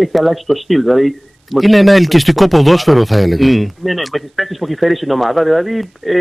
έχει αλλάξει το στυλ. Δηλαδή, με Είναι τις- ένα ελκυστικό ποδόσφαιρο θα έλεγα. ναι, ναι, με τις παίχτε που έχει φέρει στην ομάδα, δηλαδή ε,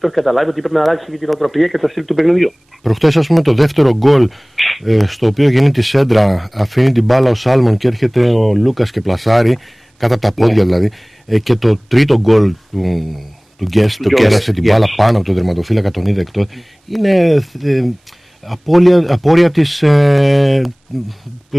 το έχει καταλάβει ότι πρέπει να αλλάξει και την οτροπία και το στυλ του παιχνιδιού. Προχτές ας πούμε το δεύτερο γκολ ε, στο οποίο γίνει τη σέντρα αφήνει την μπάλα ο Σάλμον και έρχεται ο Λούκας και πλασάρει κάτω από τα πόδια δηλαδή ε, και το τρίτο γκολ του, του Γκέστ το Γκέστ, κέρασε την yes. μπάλα πάνω από τον τερματοφύλακα τον είδε εκτός είναι ε, απώλεια, απόρρια της, ε,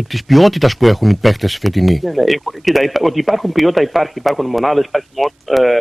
της ποιότητας που έχουν οι παίχτες φετινοί Ναι, ναι, ε, κοίτα, υπά- ότι υπάρχουν ποιότητα υπάρχει, υπάρχουν μονάδες, υπάρχει μο- ε,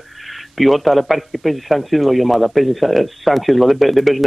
ποιότητα, αλλά υπάρχει και παίζει σαν σύνολο η ομάδα. Παίζει σαν, σαν σύνολο, δεν, παί- δεν παίζουν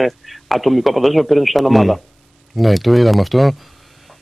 ατομικό ποδόσφαιρο, παίζουν σαν ομάδα. ναι το είδαμε αυτό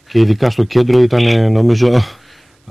και ειδικά στο κέντρο ήταν ε, νομίζω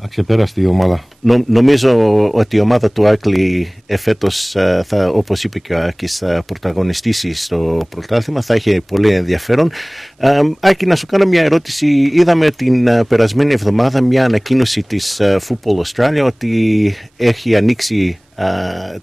αξεπέραστη η ομάδα. Νο- νομίζω ότι η ομάδα του Άκλη εφέτος ε, θα, όπως είπε και ο Άκης θα πρωταγωνιστήσει στο πρωτάθλημα. Θα έχει πολύ ενδιαφέρον. Ε, Άκη να σου κάνω μια ερώτηση. Είδαμε την ε, περασμένη εβδομάδα μια ανακοίνωση της ε, Football Australia ότι έχει ανοίξει ε,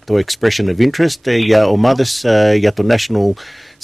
το Expression of Interest ε, για ομάδες ε, για το National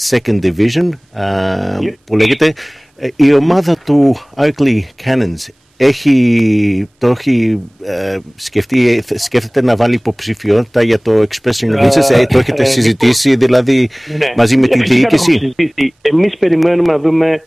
Second Division. Ε, που λέγεται Ε, η ομάδα του Oakley Cannons έχει, το έχει ε, σκεφτεί, ε, σκέφτεται να βάλει υποψηφιότητα για το Expression of Interest, ε, το έχετε ε, συζητήσει δηλαδή Ναι. μαζί με Ε, τη φυσικά το έχουμε διοίκηση; συζητήσει. Εμείς περιμένουμε να δούμε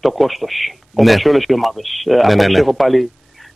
το κόστος, όπως Ναι. σε όλες οι ομάδες. Ε, Ναι, απόψε ναι, ναι. έχω πάλι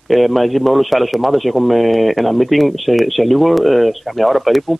ε, μαζί με όλες τις άλλες ομάδες, έχουμε ένα meeting σε, σε λίγο, ε, σε καμιά ώρα περίπου.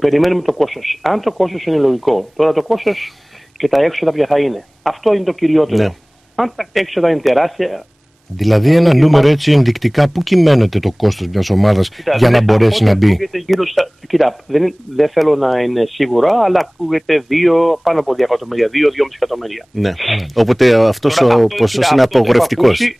Περιμένουμε το κόστος. Αν το κόστος είναι λογικό, τώρα το κόστος και τα έξοδα ποια θα είναι. Αυτό είναι το κυριότερο. Ναι. Αν τα έξοδα είναι τεράστια, Δηλαδή ένα νούμερο έτσι ενδεικτικά που κυμαίνεται το κόστος μιας ομάδας Κοίτα, για να δεν- μπορέσει από να ό,τι μπει; ακούγεται Γύρω στα, κοίτα, δεν, δεν θέλω να είναι σίγουρα, αλλά ακούγεται δύο, πάνω από 2 εκατομμύρια, 2-2,5 εκατομμύρια. Ναι. Οπότε αυτός Τώρα, ο αυτό- ποσός κοίτα, είναι αυτό έχω απογορευτικός. ακούσει,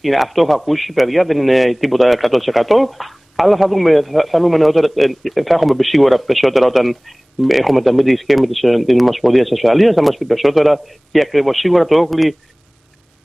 Είναι, αυτό έχω ακούσει, παιδιά, δεν είναι τίποτα 100%. Αλλά θα δούμε, θα, θα, δούμε νεότερα, ε, θα έχουμε πει σίγουρα περισσότερα όταν έχουμε τα meetings και με τις, ε, την Ομοσπονδία της Ασφαλείας, θα μας πει περισσότερα και ακριβώς σίγουρα το Όκλι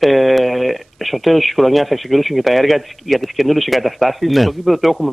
ε, στο τέλος της χρονιάς θα ξεκινήσουν και τα έργα της, για τις καινούριες εγκαταστάσεις. Ναι. Το γήπεδο το έχουμε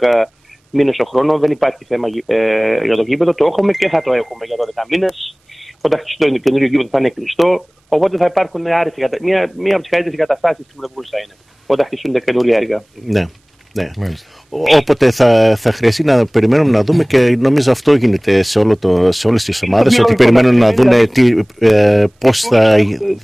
12 μήνες το χρόνο, δεν υπάρχει θέμα ε, για το γήπεδο, το έχουμε και θα το έχουμε για 12 μήνες. Όταν χτιστώ το καινούριο γήπεδο θα είναι κλειστό, οπότε θα υπάρχουν άρεστοι κατα... μία, μία από τις καλύτερες εγκαταστάσεις στην Ευρωπαϊκή θα είναι, όταν χτιστούν τα καινούργια έργα. Ναι. Ναι. Ο- Όποτε θα, θα χρειαστεί να περιμένουμε να δούμε και νομίζω αυτό γίνεται σε, όλο το, σε όλες τις ομάδες ότι βιολογικό, περιμένουν να δηλαδή. δουν τι, ε, πώς θα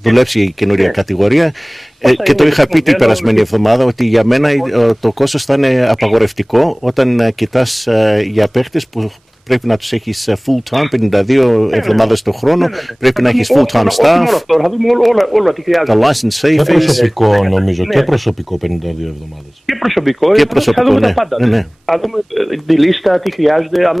δουλέψει η καινούρια κατηγορία ε, και το είχα πει την περασμένη εβδομάδα ότι για μένα ε, το κόστος θα είναι απαγορευτικό όταν ε, κοιτάς ε, για παίχτες που πρέπει να τους έχεις ε, full time 52 εβδομάδες το χρόνο πρέπει να έχεις full time Όχι μόνο staff αυτό, θα δούμε όλα, όλα, όλα τι χρειάζεται. τα license Και safe προσωπικό νομίζω ναι. και προσωπικό 52 εβδομάδες. Και προσωπικό, Και ε, προσωπικό, θα δούμε ναι. τα πάντα. Ναι, ναι. Θα δούμε ε, τη λίστα, τι χρειάζεται. I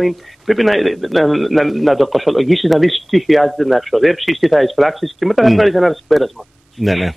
mean, πρέπει να, να, να, να το κοστολογήσεις, να δεις τι χρειάζεται να εξοδέψεις, τι θα εισπράξεις και μετά θα Μμ. πάρεις ένα συμπέρασμα. ναι ναι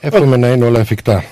Εύχομαι να είναι όλα εφικτά.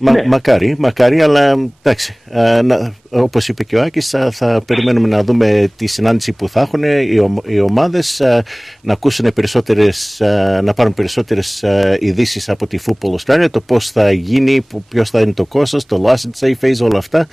Μα, Ναι. Μακάρι, μακάρι, αλλά εντάξει, α, να, όπως είπε και ο Άκης, θα, θα περιμένουμε να δούμε τη συνάντηση που θα έχουν οι, ομ- οι ομάδες, α, να ακούσουν περισσότερες, α, να πάρουν περισσότερες α, ειδήσεις από τη Football Australia, το πώς θα γίνει, που- ποιος θα είναι το κόστος, το license safe phase, όλα αυτά. α,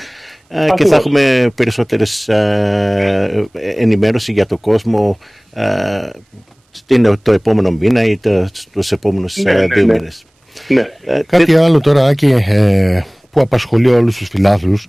και θα Ακριβώς. έχουμε περισσότερες α, ενημέρωση για το κόσμο α, στην- το επόμενο μήνα ή το, τους επόμενους Ναι, α, ναι, δύο ναι. μήνες. Ναι. Ε, Κάτι άλλο τώρα, Άκη, ε, που απασχολεί όλους τους φιλάθλους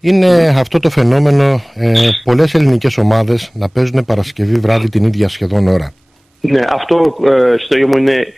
είναι αυτό το φαινόμενο ε, πολλές ελληνικές ομάδες να παίζουν Παρασκευή βράδυ την ίδια σχεδόν ώρα. Ναι, αυτό ε, στο ίδιο μου είναι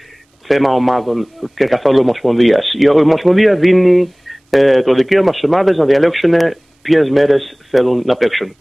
θέμα ομάδων και καθόλου ομοσπονδίας. Η ομοσπονδία δίνει ε, το δικαίωμα στις ομάδες να διαλέξουν ποιες μέρες θέλουν να παίξουν.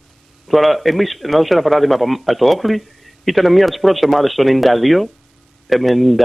Τώρα, εμείς, να δώσω ένα παράδειγμα από ε, το Όκλι, ήταν μια από τις πρώτες ομάδες το 92 με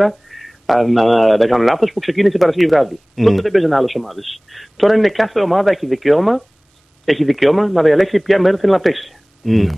94, αν ε, δεν κάνω λάθος, που ξεκίνησε Παρασκευή βράδυ. Mm. Τότε δεν παίζανε άλλες ομάδες. Τώρα είναι κάθε ομάδα έχει δικαίωμα, έχει δικαίωμα να διαλέξει ποια μέρα θέλει να παίξει. Mm.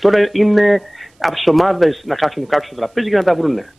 Τώρα είναι από τις ομάδες να κάτσουν κάτω στο τραπέζι για να τα βρούνε.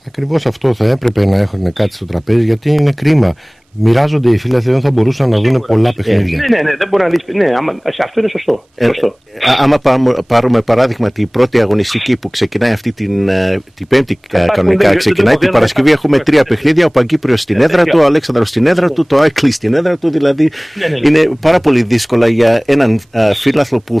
Ακριβώς αυτό θα έπρεπε να έχουν κάτι στο τραπέζι γιατί είναι κρίμα μοιράζονται οι φίλοι δεν θα μπορούσαν να δουν πολλά παιχνίδια. Ναι, ναι, ναι, δεν μπορεί να δεις. Ναι, άμα, αυτό είναι σωστό. Ε, σωστό. Ε, άμα πάρουμε παράδειγμα την πρώτη αγωνιστική που ξεκινάει αυτή την, ε, την Πέμπτη κανονικά, δεν, ξεκινάει δεν, την Παρασκευή. Έχουμε τρία παιχνίδια. Ο Παγκύπριος στην έδρα του, ο Αλέξανδρος στην έδρα του, το Άικλι στην έδρα του. Δηλαδή ναι, ναι, ναι. είναι πάρα πολύ δύσκολα για έναν φίλαθλο που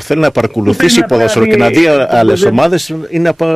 θέλει να παρακολουθήσει ποδόσφαιρο και να δει άλλες ομάδες.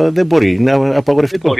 Δεν μπορεί, είναι απαγορευτικό.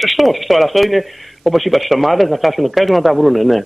Σωστό, σωστό. Αλλά αυτό είναι όπως είπα στις ομάδες να κάτσουν κάτω να τα βρούνε. Ναι.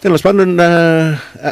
Τέλος πάντων,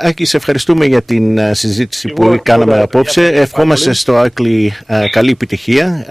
Άκη, σε ευχαριστούμε για την συζήτηση που κάναμε απόψε. Ευχόμαστε στο Άκλι καλή επιτυχία,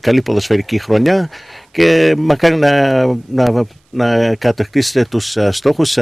καλή ποδοσφαιρική χρονιά και μακάρι να, να, να κατακτήσετε τους στόχους,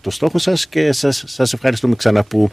το στόχο σας και σας, σας ευχαριστούμε ξανά που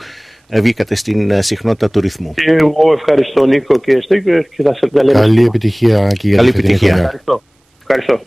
βγήκατε στην συχνότητα του ρυθμού. Εγώ ευχαριστώ Νίκο και Στέκο και θα σε Καλή επιτυχία και για Καλή επιτυχία. Ευχαριστώ. ευχαριστώ.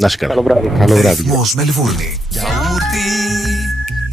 Να σε καλά. Καλό βράδυ. Καλό βράδυ. Ρυθμός Μελβούρνη. Γιαούρτι,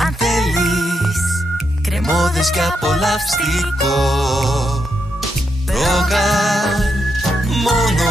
αν θέλεις, κρεμόδες και απολαυστικό. Ρόγαν, μόνο,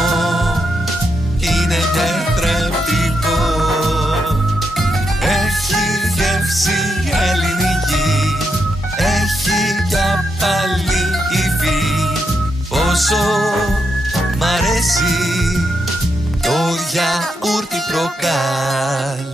το γιαούρτι προκάλ.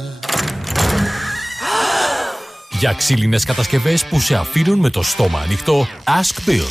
Για ξύλινες κατασκευές που σε αφήνουν με το στόμα ανοιχτό, Ask Bill.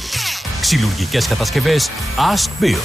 Ξυλουργικές κατασκευές Ask Bill.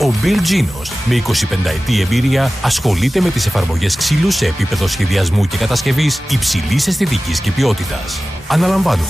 Ο Bill Genos, με 25 ετή εμπειρία, ασχολείται με τις εφαρμογές ξύλου σε επίπεδο σχεδιασμού και κατασκευής υψηλής αισθητικής και ποιότητας. Αναλαμβάνουμε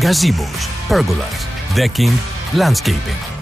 gazebos, pergolas, decking, landscaping,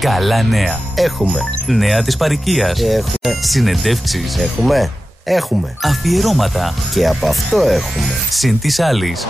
Καλά νέα. Έχουμε. Νέα της παροικίας. Έχουμε. Συνεντεύξεις. Έχουμε. Έχουμε. Αφιερώματα. Και από αυτό έχουμε. Συν της άλλης.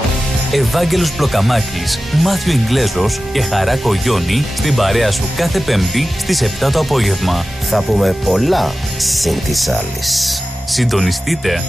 Ευάγγελος Πλοκαμάκης, Μάθιο Ιγκλέζος και Χαρά Κογιόνι στην παρέα σου κάθε Πέμπτη στις 7 το απόγευμα. Θα πούμε πολλά συν της άλλης. Συντονιστείτε.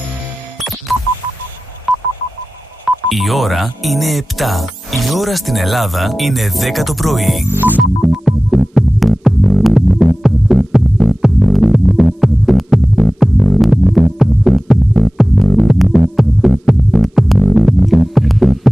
Η ώρα είναι 7. Η ώρα στην Ελλάδα είναι 10 το πρωί.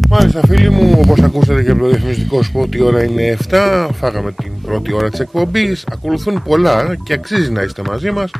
Μάλιστα φίλοι μου, όπως ακούσατε και από το διαφημιστικό σποτ η ώρα είναι 7 Φάγαμε την πρώτη ώρα της εκπομπής. Ακολουθούν πολλά και αξίζει να είστε μαζί μας.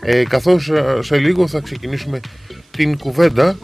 Ε, Καθώς ε, σε λίγο θα ξεκινήσουμε την κουβέντα.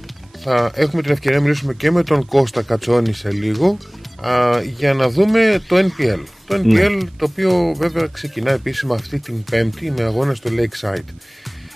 Θα έχουμε την ευκαιρία να μιλήσουμε και με τον Κώστα Κατσόνη σε λίγο α, Για να δούμε το NPL Το NPL ναι. το οποίο βέβαια ξεκινά επίσημα αυτή την πέμπτη με αγώνα στο Lakeside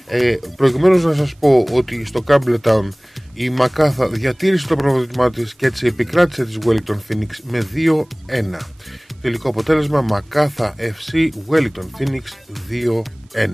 ε, Προηγουμένως να σας πω ότι στο Campbelltown η Μακάθα διατήρησε το προβάδισμά της και έτσι επικράτησε της Wellington Phoenix με 2-1. Τελικό αποτέλεσμα Μακάθα FC Wellington Phoenix 2-1.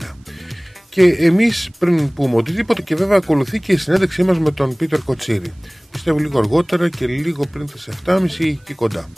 Και εμείς πριν πούμε οτιδήποτε και βέβαια ακολουθεί και η συνέντευξή μας με τον Πίτερ Κοτσίρη. Πιστεύω λίγο αργότερα και λίγο πριν τις 7.30 εκεί κοντά.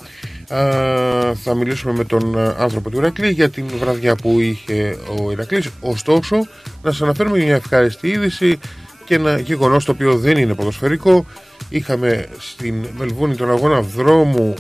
Α, θα μιλήσουμε με τον άνθρωπο του Ηρακλή για την βραδιά που είχε ο Ηρακλής. Ωστόσο, να σας αναφέρουμε μια ευχάριστη είδηση και ένα γεγονός το οποίο δεν είναι ποδοσφαιρικό. Είχαμε στην Μελβούνη τον αγώνα δρόμου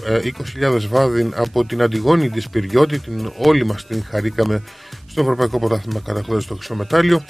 20.000 ε, βάδιν από την Αντιγόνη της Πυριώτη, την όλοι μας την χαρήκαμε στο Ευρωπαϊκό Πρωτάθλημα καταχώρηση στο χρυσό μετάλλιο.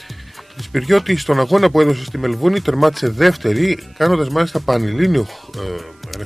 Της Πυριώτη στον αγώνα που έδωσε στη Μελβούνη τερμάτισε δεύτερη, κάνοντας μάλιστα πανελλήνιο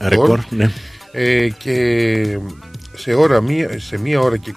ε, ρεκόρ. ναι. ε, και σε, ώρα, μία, σε μία ώρα και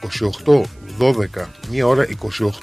28-12 μία ώρα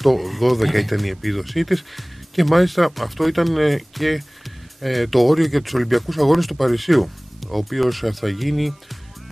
28-12 ήταν η επίδοσή της και μάλιστα αυτό ήταν ε, και ε, το όριο για τους Ολυμπιακούς Αγώνες του Παρισίου ο οποίος ε, θα γίνει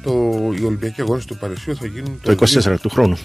το, οι Ολυμπιακοί Αγώνες του Παρισίου θα γίνουν Το 24 του χρόνου. 24,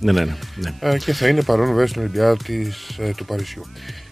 ναι. Ναι, ναι, ναι. ναι. Ε, και θα είναι παρόν βέβαια στην Ολυμπιάδα της, ε, του Παρισιού.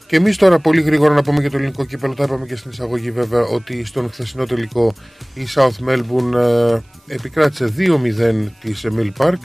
Και εμείς τώρα πολύ γρήγορα να πούμε για το ελληνικό κύπελο. Τα είπαμε και στην εισαγωγή βέβαια ότι στον χθεσινό τελικό η South Melbourne ε, επικράτησε 2-0 της Emil Park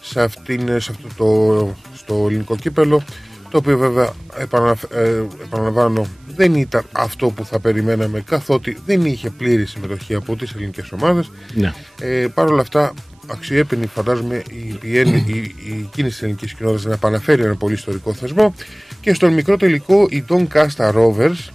σε, αυτήν, σε αυτό το, στο ελληνικό κύπελο. Το οποίο βέβαια επαναλαμβ, ε, επαναλαμβάνω δεν ήταν αυτό που θα περιμέναμε καθότι δεν είχε πλήρη συμμετοχή από τις ελληνικές ομάδες. Ναι. Ε, Παρ' όλα αυτά αξιέπαινη φαντάζομαι η, η, η, η κίνηση της ελληνικής κοινότητας να επαναφέρει ένα πολύ ιστορικό θεσμό και στον μικρό τελικό η Doncaster Rovers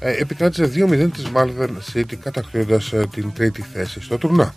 ε, επικράτησε 2-0 της Malvern City κατακτώντας ε, την τρίτη θέση στο τουρνά.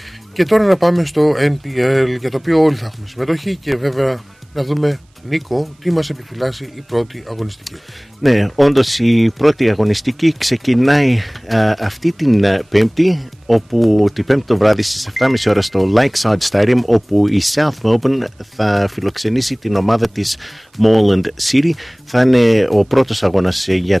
Και τώρα να πάμε στο NPL για το οποίο όλοι θα έχουμε συμμετοχή και βέβαια να δούμε Νίκο τι μας επιφυλάσσει η πρώτη αγωνιστική; Ναι, όντως η πρώτη αγωνιστική ξεκινάει α, αυτή την α, πέμπτη όπου την πέμπτη το βράδυ στις 7.30 ώρα στο Lakeside Stadium όπου η South Melbourne θα φιλοξενήσει την ομάδα της Moreland City θα είναι ο πρώτος αγώνας ε, για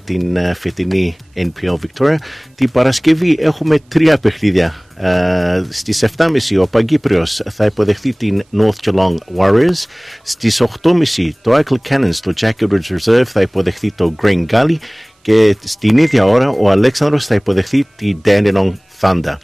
την α, φετινή NPL Victoria την Παρασκευή έχουμε τρία παιχνίδια Uh, στις 7.30 ο Παγκύπριος θα υποδεχθεί την North Geelong Warriors στις 8.30 το Eichel Cannons το Jack Edwards Reserve θα υποδεχθεί το Green Gully και στην ίδια ώρα ο Αλέξανδρος θα υποδεχθεί την Dandenong Thunder.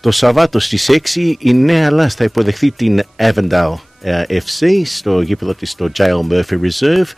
Το Σαββάτο στις 6 η Νέα Λάς θα υποδεχθεί την Avondale. uh, FC στο γήπεδο της στο Jail Murphy Reserve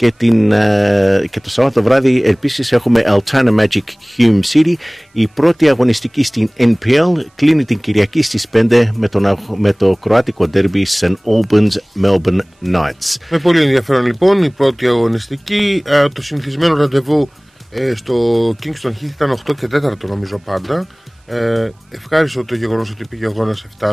και, την, uh, και το Σαββάτο βράδυ επίσης έχουμε Altana Magic Hume City. Η πρώτη αγωνιστική στην NPL κλείνει την Κυριακή στις 5 με, τον, με το κροάτικο derby St. Albans Melbourne Knights. Με πολύ ενδιαφέρον λοιπόν η πρώτη αγωνιστική. Α, το συνηθισμένο ραντεβού ε, στο Kingston Heath ήταν 8 και 4 νομίζω πάντα ε, ευχάριστο το γεγονός ότι πήγε ο αγώνα 7,5.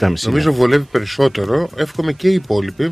7,5 Νομίζω ναι. βολεύει περισσότερο. Εύχομαι και οι υπόλοιποι.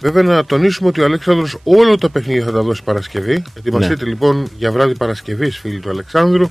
Βέβαια, να τονίσουμε ότι ο Αλέξανδρος όλο τα παιχνίδια θα τα δώσει Παρασκευή. Ετοιμαστείτε Ναι. λοιπόν για βράδυ Παρασκευής, φίλοι του Αλεξάνδρου.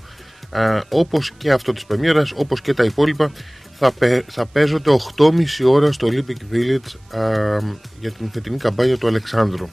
Όπως και αυτό της Πρεμιέρας, όπως και τα υπόλοιπα, θα, πε- θα παίζονται 8.30 ώρα στο Olympic Village α, για την φετινή καμπάνια του Αλεξάνδρου.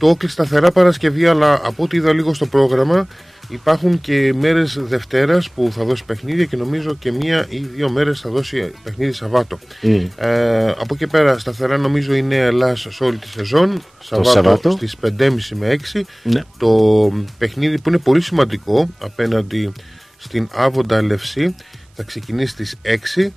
Το όκλει σταθερά Παρασκευή, αλλά από ό,τι είδα λίγο στο πρόγραμμα, υπάρχουν και μέρες Δευτέρας που θα δώσει παιχνίδια και νομίζω και μία ή δύο μέρες θα δώσει παιχνίδι Σαββάτο. Μμ. Ε, από εκεί πέρα σταθερά νομίζω η Νέα Ελλάδα σε όλη τη σεζόν. Σαββάτο, Σαββάτο. στις 5.30 με 6. Ναι. Το παιχνίδι που είναι πολύ σημαντικό απέναντι στην Άβοντα LFC θα ξεκινήσει στις 6 α,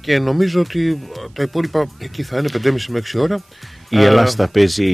και νομίζω ότι τα υπόλοιπα εκεί θα είναι 5.30 με 6 ώρα. η Α, Ελλάδα θα παίζει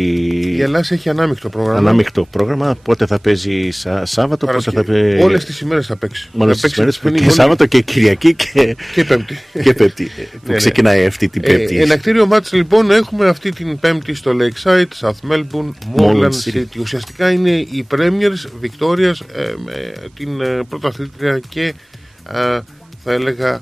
η Ελλάδα έχει ανάμεικτο πρόγραμμα. ανάμεικτο πρόγραμμα πότε θα παίζει σα, Σάββατο πότε θα Παρασκευή. παίζει Όλες τις ημέρες θα παίξει. Όλες Θα τις παίξει μέρες, την και ημέρα. Σάββατο και Κυριακή και, Και Πέμπτη. και Πέμπτη ε, που Ναι, ναι. ξεκινάει αυτή την Πέμπτη Ε, ενακτήριο μάτς λοιπόν έχουμε αυτή την Πέμπτη στο Lakeside, South Melbourne, Moreland City. City. Ουσιαστικά είναι οι Premiers Βικτόριας ε, με την ε, πρωταθλήτρια και α, θα έλεγα α,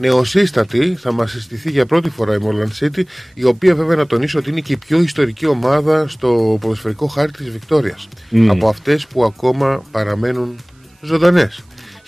νεοσύστατη θα μας συστηθεί για πρώτη φορά η Moreland City η οποία βέβαια να τονίσω ότι είναι και η πιο ιστορική ομάδα στο ποδοσφαιρικό χάρτη της Βικτόριας. Μμ. από αυτές που ακόμα παραμένουν ζωντανές.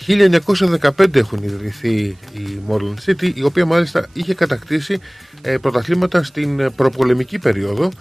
1915 έχουν ιδρυθεί η Moreland City η οποία μάλιστα είχε κατακτήσει ε, πρωταθλήματα στην ε, προπολεμική περίοδο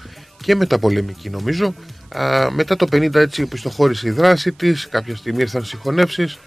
και μεταπολεμική νομίζω. Α, μετά το 50 έτσι οπισθοχώρησε η δράση της κάποια στιγμή ήρθαν συγχωνεύσεις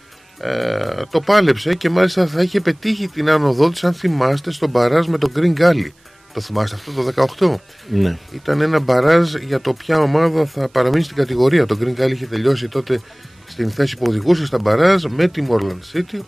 ε, το πάλεψε και μάλιστα θα είχε πετύχει την άνοδό της αν θυμάστε στον μπαράζ με τον Green Gully το θυμάστε αυτό το 18 ναι. ήταν ένα μπαράζ για το ποια ομάδα θα παραμείνει στην κατηγορία. Το Green Gully είχε τελειώσει τότε στην θέση που οδηγούσε στα μπαράζ με τη Moreland City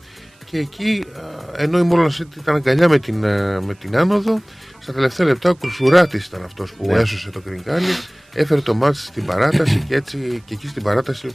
και εκεί α, ενώ η Moreland City ήταν αγκαλιά με την, α, με την άνοδο στα τελευταία λεπτά ο Κρουσουράτης ήταν αυτός που Ναι. έσωσε το Green Gully έφερε το μάτς στην παράταση και έτσι και εκεί στην παράταση α,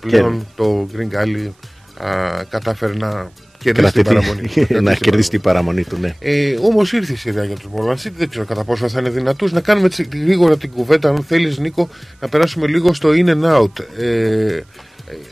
πλέον το Green Gully α, κατάφερε να κερδίσει την Κρατηθεί- παραμονή. Να να κρατήσει την κερδίσει την παραμονή του ναι. ε, Όμως ήρθε η σειρά για τους Moreland City. Δεν ξέρω κατά πόσο θα είναι δυνατούς. Να κάνουμε τσι- γρήγορα την κουβέντα, αν θέλεις, Νίκο, να περάσουμε λίγο στο in and out. Ε, ε,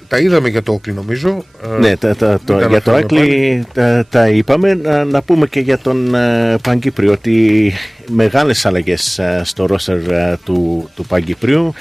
τα είδαμε για το Όκλι, νομίζω. Ε, Ναι, τα, τα, μην το, τα για το αναφέρουμε πάλι. Άκλι τα, τα είπαμε. Να, να πούμε και για τον uh, Παγκύπριο ότι μεγάλες αλλαγές ε, στο ρόστερ ε, του, του Παγκυπρίου.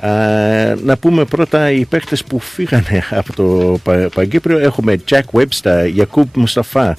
Ε, να πούμε πρώτα οι παίκτες που φύγανε από το Πα- Παγκύπριο. Έχουμε Jack Webster, Yakub Mustafa,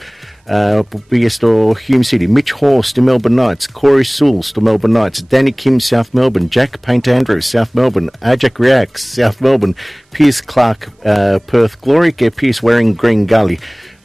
ε, που πήγε στο Hume City. Mitch Hall στο Melbourne Knights. Corey Sewell στο Melbourne Knights. Danny Kim South Melbourne. Jack Paint Andrews South Melbourne. Ajak Reacts South Melbourne. Pierce Clark ε, Perth Glory και Pierce Waring Green Gully.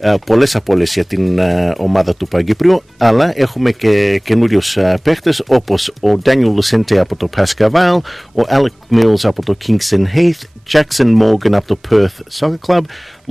Ε, πολλές απόλες για την ε, ομάδα του Παγκύπριου αλλά έχουμε και καινούριους ε, παίχτες όπως ο Daniel Lucente από το Pascaval ο Alec Mills από το Kingston Heath Jackson Morgan από το Perth Soccer Club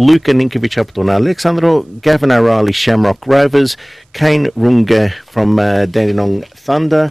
Luka Ninkovic από τον Αλέξανδρο Gavin O'Reilly Shamrock Rovers Kane Runge from uh, Dandenong Thunder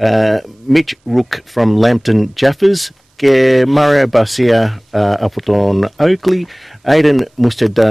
uh, Mitch Rook from Lambton Jaffers και Mario Barcia uh, από τον Oakley Aiden Mustard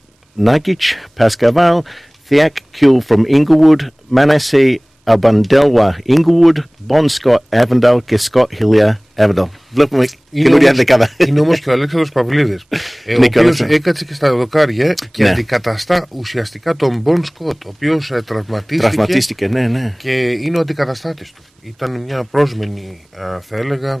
Nagic, Pascaval, Thiak Kuhl from Inglewood, Manasseh Abandelwa Inglewood, Bon Scott Avondale και Scott Hillier Avondale. Βλέπουμε καινούργια δεκάδα. Είναι όμως και ο Αλέξανδρος Παυλίδης, ε, ο Ναι, και ο οποίος Αλέξανδρος. έκατσε και στα δοκάρια και Ναι. αντικαταστά ουσιαστικά τον Μπον Σκοτ, ο οποίος τραυματίστηκε, Τραυματίστηκε, ναι, ναι. και είναι ο αντικαταστάτης του. Ήταν μια πρόσμενη, α, θα έλεγα,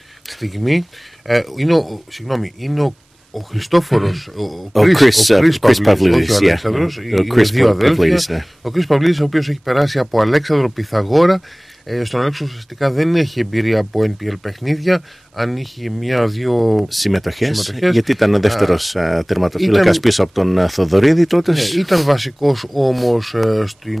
στιγμή. Ε, είναι ο, συγγνώμη, είναι ο, ο Χριστόφορος, ο, Ο Chris, Chris, ο uh, Chris Chris Παυλίδης, Pavlidis, όχι ο yeah. Αλέξανδρος, Ο είναι Chris δύο αδέλφια. Pavlidis, ναι. Ο Chris Παυλίδης, ο οποίος έχει περάσει από Αλέξανδρο Πυθαγόρα, ε, στον Αλέξανδρο ουσιαστικά δεν έχει εμπειρία από NPL παιχνίδια, αν είχε μία-δύο Συμμετοχές, γιατί ήταν ο δεύτερος α, τερματοφύλακας ήταν- πίσω από τον α, Θοδωρίδη τότες. ναι, ήταν βασικός όμως ε, στην,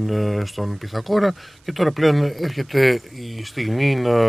ε, στον Πυθακόρα και τώρα πλέον έρχεται η στιγμή να,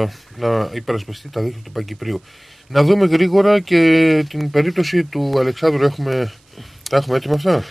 να υπερασπιστεί τα δίχτυα του Παγκυπρίου. Να δούμε γρήγορα και την περίπτωση του Αλεξάνδρου. Έχουμε, τα έχουμε έτοιμα αυτά;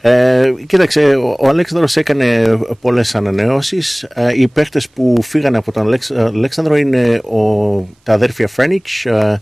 Ε, κοίταξε, ο, ο Αλέξανδρος έκανε πολλές ανανεώσεις. Ε, οι παίχτες που φύγανε από τον Αλέξ- Αλέξανδρο είναι ο, τα αδέρφια Φρένιτς, ε,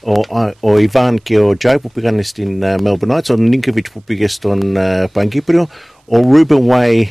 ο, α, ο Ιβάν και ο Τζάι που πήγαν στην ε, Melbourne Knights, ο Νίνκεβιτς που πήγε στον ε, Παγκύπριο, ο Ρούμπεν Βάι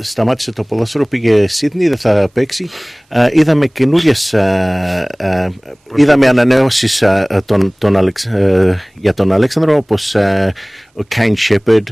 σταμάτησε το ποδόσφαιρο, πήγε Σίδνη, δεν θα παίξει. Ε, είδαμε καινούριες, ε, ε, είδαμε ανανεώσεις ε, ε, τον, τον Αλεξ, ε, για τον Αλέξανδρο, όπως ε, ο Kane Shepard,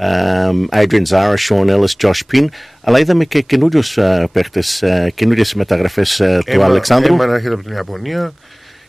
um, Adrian Zara, Sean Ellis, Josh Pin, αλλά είδαμε και καινούριους uh, παίχτε, uh, καινούριες μεταγραφές uh, του Έμα- Αλεξάνδρου. Έμα να έρχεται από την Ιαπωνία.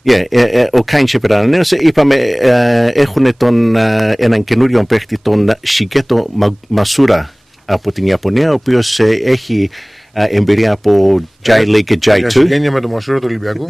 Yeah, ε, ε, ο Κάιν Shepard ανανέωσε. Είπαμε, ε, έχουν τον, ε, έναν καινούριο παίχτη, τον Shigeto Μα- Μασούρα από την Ιαπωνία, ο οποίος έχει ε, εμπειρία από Jai League και Jai Για 2. συγγένεια με τον Μασούρα του Ολυμπιακού.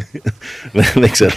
Δεν ξέρω.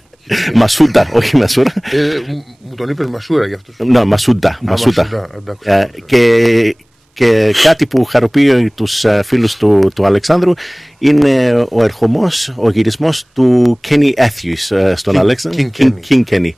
Μασούντα, όχι Μασούρα. ε, μου- μου τον είπες Μασούρα γι' αυτό. Ναι, Μασούντα. Μασούντα. Μασούντα, εντάξει. Ε, και, και κάτι που χαροποιεί τους ε, φίλους του, του Αλεξάνδρου είναι ο ερχομός, ο γυρισμός του Kenny Matthews ε, στον King- Αλέξανδρο. King King Kenny.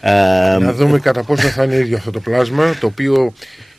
Ε, Να δούμε κατά πόσο θα είναι ίδιο αυτό το πλάσμα, το οποίο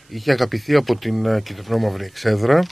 είχε αγαπηθεί από την ε, κυτρινόμαυρη εξέδρα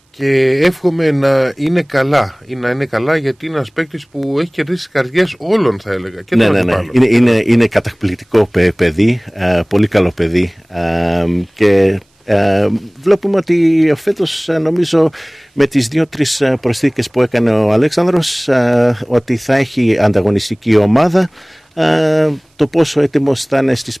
και εύχομαι να είναι καλά. Ή να είναι καλά γιατί είναι ένας παίκτης που έχει κερδίσει τις καρδιές όλων, θα έλεγα. Και ναι, των ναι, ναι. αντιπάλων. Είναι, είναι, είναι καταπληκτικό παι- παιδί, ε, πολύ καλό παιδί ε, και ε, βλέπουμε ότι φέτος ε, νομίζω με τις δύο-τρεις ε, προσθήκες που έκανε ο Αλέξανδρος ε, ότι θα έχει ανταγωνιστική ομάδα. Ε, το πόσο έτοιμος θα είναι στις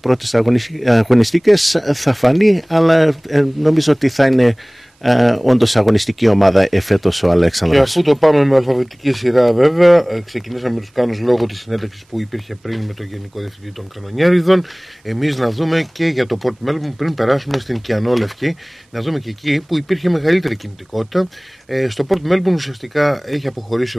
πρώτες αγωνισ- αγωνιστικές ε, θα φανεί αλλά ε, νομίζω ότι θα είναι ε, όντως αγωνιστική ομάδα εφέτος ο Και Αλέξανδρος. αφού το πάμε με αλφαβητική σειρά, βέβαια, ε, ξεκινήσαμε με τους Κάνους λόγω της συνέντευξης που υπήρχε πριν με τον Γενικό Διευθυντή των Κανονιέριδων. Εμείς να δούμε και για το Port Melbourne πριν περάσουμε στην Κιανόλευκη, να δούμε και εκεί που υπήρχε μεγαλύτερη κινητικότητα. Ε, στο Port Melbourne ουσιαστικά έχει αποχωρήσει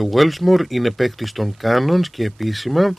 ο Wellsmore, είναι παίκτης των Canons και επισημα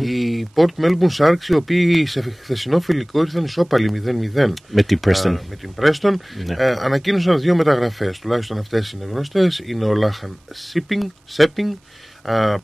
Οι Port Melbourne Sharks, οι οποίοι σε χθεσινό φιλικό ήρθαν ισόπαλοι 0-0 Με την Preston. Α, με την Preston. Ναι. Ε, ανακοίνωσαν δύο μεταγραφές. Τουλάχιστον αυτές είναι γνωστές. Είναι ο Λάχαν Σίπινγκ, Σέπινγκ,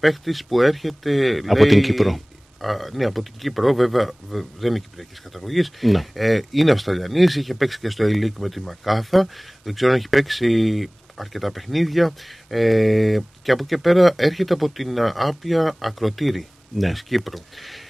παίχτης που έρχεται. Από λέει, την Κύπρο. Α, ναι, από την Κύπρο, βέβαια βε- δεν είναι κυπριακής καταγωγής. Ναι. Ε, είναι Αυστραλιανής, είχε παίξει και στο A-League με τη Μακάθα. Δεν ξέρω αν έχει παίξει αρκετά παιχνίδια. Ε, και από εκεί πέρα έρχεται από την α, Άπια Ακροτήρη Ναι. της Κύπρου.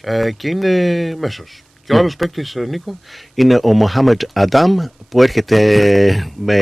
Ε, και είναι μέσος. Και ο Ναι. άλλος παίκτης, Νίκο; είναι ο Μοχάμετ Αντάμ που έρχεται με,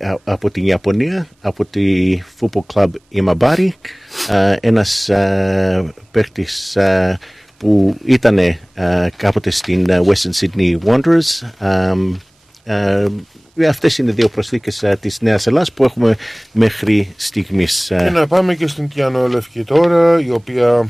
α- από την Ιαπωνία, από τη Football Club Imabari, α, ένας α, παίχτης α, που ήταν α, κάποτε στην α, Western Sydney Wanderers. Α, α, αυτές είναι δύο προσθήκες α, της Νέας Ελλάδας που έχουμε μέχρι στιγμής. Και να πάμε και στην Κιάνο Λευκή τώρα, η οποία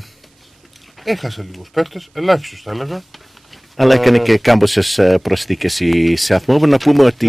έχασε λίγους παίχτες, ελάχιστους θα έλεγα. Αλλά έκανε και κάμποσε προσθήκες η South Melbourne. Να πούμε ότι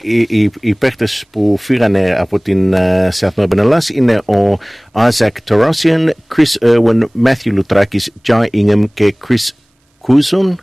οι, οι, οι παίχτε που φύγανε από την ε, South Melbourne Ελλάς είναι ο Isaac Tarosian, Chris Irwin, Matthew Lutrakis, Jai Ingham και Chris Coulson.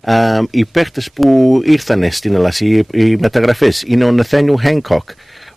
Ε, οι παίχτες που ήρθαν στην Ελλάδα, οι, οι μεταγραφές, είναι ο Nathaniel Hancock,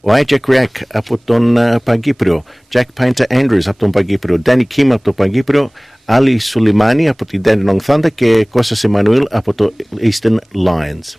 ο Isaac Rack από τον uh, Παγκύπριο, Jack Painter Andrews από τον Παγκύπριο, Danny Kim από τον Παγκύπριο, Άλλη Σουλιμάνη από την Dandenong Thunder και Κώστας Εμμανουήλ από το Eastern Lions.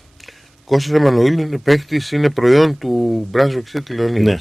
Κώστας Εμμανουήλ είναι παίχτης, είναι προϊόν του Brunswick City Leonidas. Ναι.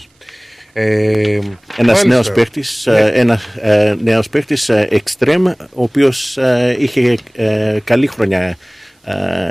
Ε, Ένας μάλιστα. νέος παίχτης, Ναι. ε, ένα, ε, νέος παίχτης ε, extreme, ο οποίος ε, είχε ε, καλή χρονιά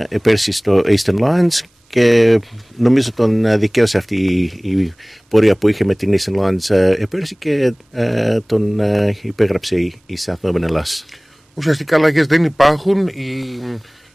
ε, πέρσι στο Eastern Lions και νομίζω τον ε, δικαίωσε αυτή η, η πορεία που είχε με την Eastern Lions ε, πέρσι και ε, τον ε, υπέγραψε η, η South Melbourne Ελλάς. Ουσιαστικά αλλαγές δεν υπάρχουν. Η,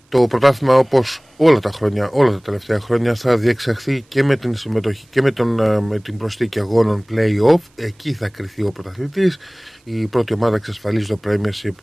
το πρωτάθλημα όπως όλα τα χρόνια, όλα τα τελευταία χρόνια θα διεξαχθεί και με την συμμετοχή και με, τον, ε, με την προσθήκη αγώνων play-off. Εκεί θα κρυθεί ο πρωταθλητής. Η πρώτη ομάδα εξασφαλίζει το Premiership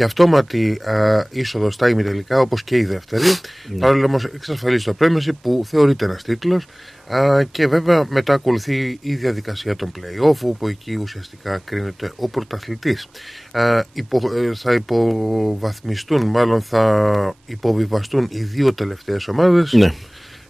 και αυτόματη α, είσοδος στα ημιτελικά όπως και η δεύτερη. Ναι. Παρόλο όμως εξασφαλίζει το Premiership που θεωρείται ένας τίτλος α, και βέβαια μετά ακολουθεί η διαδικασία των play-off όπου εκεί ουσιαστικά κρίνεται ο πρωταθλητής. Α, υπο, ε, θα υποβαθμιστούν, μάλλον θα υποβιβαστούν οι δύο τελευταίες ομάδες Ναι.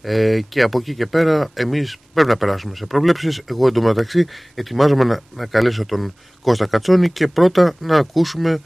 ε, και από εκεί και πέρα εμείς πρέπει να περάσουμε σε προβλέψεις. Εγώ εντωμεταξύ ετοιμάζομαι να, να καλέσω τον Κώστα Κατσόνη και πρώτα να ακούσουμε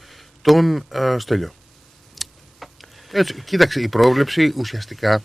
τον α, Στέλιο. Έτσι, κοίταξε, η πρόβλεψη ουσιαστικά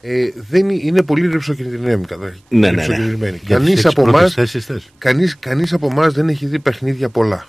ε, δεν είναι, είναι πολύ ρεψοκινδυνευμένη καταρχήν. Ναι, ναι, ναι. Ρεψοκινδυνευμένη. Για τις Κανείς έξι από πρώτες εμάς θέσεις θες. κανείς, κανείς από εμάς δεν έχει δει παιχνίδια πολλά.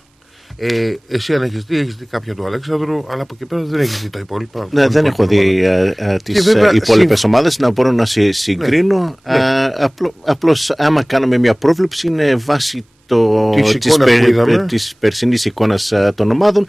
Ε, εσύ αν έχεις δει, έχεις δει κάποια του Αλέξανδρου, αλλά από εκεί πέρα δεν έχεις δει τα υπόλοιπα. Ναι, των δεν έχω υπόλοιπων δει ομάδων. ε, ε, Και τις βέβαια, ε, υπόλοιπες συμ- ομάδες να μπορώ να συ- συγκρίνω. Ναι. Ε, απλό- απλώς άμα κάνουμε μια πρόβλεψη είναι βάση το, Της της, εικόνας που είδαμε. ε, της περσινής εικόνας ε, των ομάδων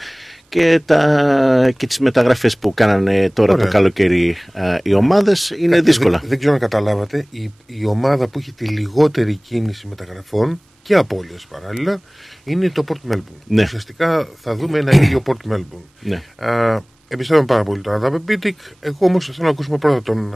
και, τα, και τις μεταγραφές που κάνανε τώρα Ωραία. το καλοκαίρι ε, οι ομάδες είναι Κα- δύσκολα. Δεν, δεν ξέρω αν καταλάβατε, η, η ομάδα που έχει τη λιγότερη κίνηση μεταγραφών και απώλειες παράλληλα είναι το Port Melbourne. Ναι. Ουσιαστικά θα δούμε ένα ίδιο Port Melbourne. Ναι. Α, εμπιστεύομαι πάρα πολύ τον Αδάμ Πίτικ. Εγώ όμως θέλω να ακούσουμε πρώτα τον,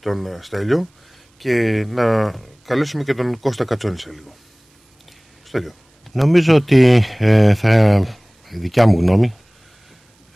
τον ε, Στέλιο και να καλέσουμε και τον Κώστα Κατσόνη σε λίγο. Στέλιο. Νομίζω ότι ε, θα, η δικιά μου γνώμη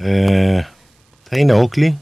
ε, θα είναι Oakley,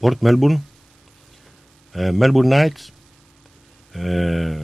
Port Melbourne, ε, Melbourne Knights, ε,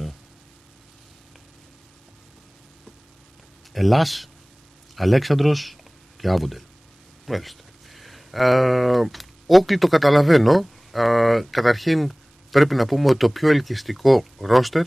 Ελλάς, Αλέξανδρος και Άβοντελ. Μάλιστα. Α, Όκλι το καταλαβαίνω. Α, καταρχήν πρέπει να πούμε ότι το πιο ελκυστικό ρόστερ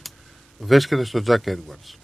βρίσκεται στο Jack Edwards.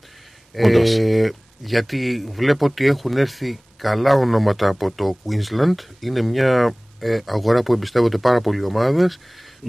Όντως. Ε, γιατί βλέπω ότι έχουν έρθει καλά ονόματα από το Queensland. Είναι μια ε, αγορά που εμπιστεύονται πάρα πολλοί ομάδες.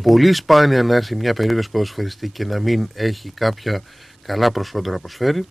Πολύ σπάνια να έρθει μια περίοδος ποδοσφαιριστή και να μην έχει κάποια καλά προσόντα να προσφέρει.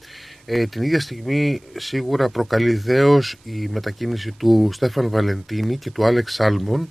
Ε, την ίδια στιγμή σίγουρα προκαλεί δέος η μετακίνηση του Στέφαν Βαλεντίνη και του Άλεξ Σάλμον.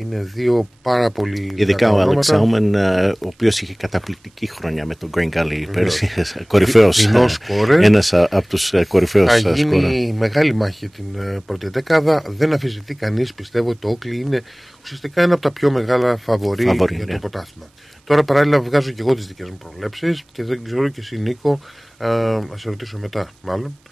Είναι δύο πάρα πολύ Ειδικά δυνατά ο Άλεξ ονόματα. Σάουμεν, ε, ο οποίος είχε καταπληκτική χρονιά με τον Green Gully Βεβαίως. πέρσι, κορυφαίος, Φθηνός σκόρερ. ένας ε, από τους ε, κορυφαίους Θα ε, σκόρερ. γίνει μεγάλη μάχη την ε, πρώτη δεκάδα. Δεν αφισβητεί κανείς. Πιστεύω ότι το Όκλι είναι ουσιαστικά ένα από τα πιο μεγάλα φαβορή, Φαβορί, για το ναι. πρωτάθλημα. Τώρα παράλληλα βγάζω και εγώ τις δικές μου προβλέψεις και δεν ξέρω και εσύ Νίκο. Α, να σε ρωτήσω μετά, μάλλον.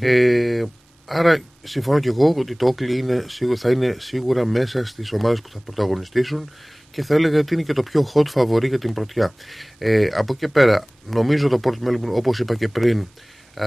Ε, άρα συμφωνώ και εγώ ότι το Όκλι είναι, σίγου- θα είναι σίγουρα μέσα στις ομάδες που θα πρωταγωνιστήσουν και θα έλεγα ότι είναι και το πιο hot φαβορή για την πρωτιά. Ε, από εκεί και πέρα, νομίζω το Port Melbourne, όπως είπα και πριν, α,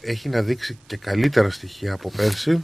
έχει να δείξει και καλύτερα στοιχεία από πέρσι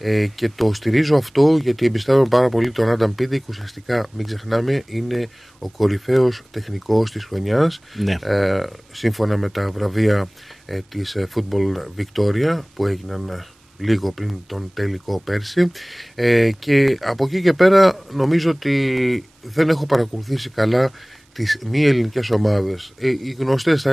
ε, και το στηρίζω αυτό γιατί εμπιστεύομαι πάρα πολύ τον Άνταμ Πίδικ ουσιαστικά μην ξεχνάμε είναι ο κορυφαίος τεχνικός της χρονιάς Ναι. ε, σύμφωνα με τα βραβεία ε, της ε, Football Victoria που έγιναν ε, λίγο πριν τον τελικό πέρσι. Ε, και από εκεί και πέρα νομίζω ότι δεν έχω παρακολουθήσει καλά τις μη ελληνικές ομάδες. Ε, οι γνωστές θα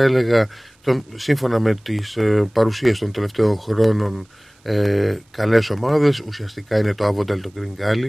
έλεγα τον, σύμφωνα με τις ε, παρουσίες των τελευταίων χρόνων ε, καλές ομάδες ουσιαστικά είναι το Avondale, το Green Gully.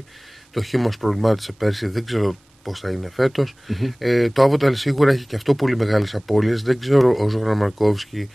Το Χίμος προβλημάτισε πέρσι δεν ξέρω πώς θα είναι φέτος. Ε, το Avondale σίγουρα έχει και αυτό πολύ μεγάλες απώλειες. Δεν ξέρω ο Ζόγρα Μαρκόβσκι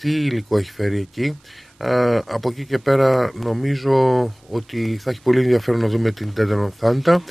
τι υλικό έχει φέρει εκεί Α, από εκεί και πέρα νομίζω ότι θα έχει πολύ ενδιαφέρον να δούμε την Τέντερον Θάντα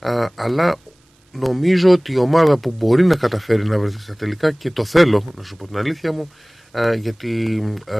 α, αλλά νομίζω ότι η ομάδα που μπορεί να καταφέρει να βρεθεί στα τελικά και το θέλω να σου πω την αλήθεια μου α, γιατί α,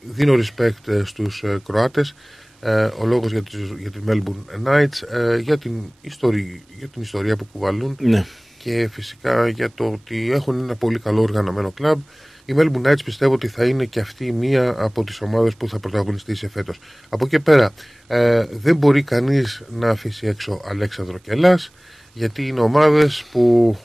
δίνω respect ε, στους ε, Κροάτες ε, ο λόγος για, τις, για τη Melbourne Knights ε, για, την ιστορία, για την ιστορία που κουβαλούν Ναι. και φυσικά για το ότι έχουν ένα πολύ καλό οργανωμένο κλαμπ. Η Melbourne Knights πιστεύω ότι θα είναι και αυτή μία από τις ομάδες που θα πρωταγωνιστήσει φέτος. Από εκεί και πέρα ε, δεν μπορεί κανείς να αφήσει έξω Αλέξανδρο και Ελλάς γιατί είναι ομάδες που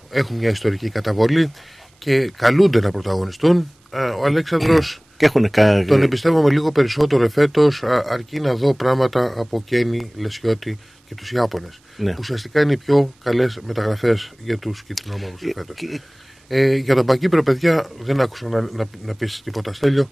έχουν μια ιστορική καταβολή και καλούνται να πρωταγωνιστούν. Ε, ο Αλέξανδρος Και έχουν κα... τον εμπιστεύομαι λίγο περισσότερο εφέτος α, αρκεί να δω πράγματα από Κένι, Λεσιώτη και τους Ιάπωνες Ναι. που ουσιαστικά είναι οι πιο καλές μεταγραφές για τους κυτρινόμαυρους εφέτος. Ε, για τον Παγκύπριο, παιδιά, δεν άκουσα να, να, να πεις τίποτα στέλιο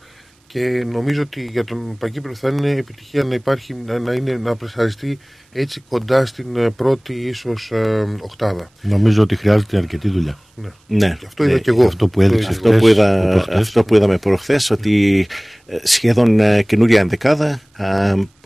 και νομίζω ότι για τον Παγκύπριο θα είναι επιτυχία να υπάρχει, να, να, είναι, να πρεσαριστεί έτσι κοντά στην ε, πρώτη ίσως ε, οκτάδα. Νομίζω ότι χρειάζεται αρκετή δουλειά. Ναι. Ναι. Και αυτό είδα και εγώ. Αυτό που έδειξες Αυτό χθες, που, είδα, προχθές. αυτό που είδαμε προχθές ότι ε, σχεδόν ε, καινούρια ενδεκάδα α,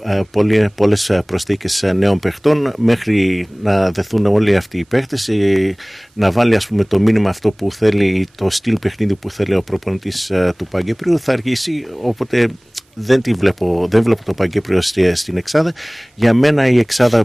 α, πολλοί- πολλές ε, προσθήκες ε, νέων παιχτών μέχρι να δεθούν όλοι αυτοί οι παίχτες ε, να βάλει ας πούμε το μήνυμα αυτό που θέλει το στυλ παιχνίδι που θέλει ο προπονητής ε, του Παγκύπριου θα αργήσει οπότε δεν, τη βλέπω, δεν βλέπω το Παγκύπριο στη- στην Εξάδα για μένα η Εξάδα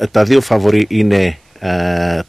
ε, τα δύο φαβορή είναι ε,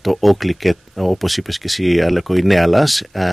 το Όκλι και όπως είπες και εσύ Αλέκο η Νέα Λας ε,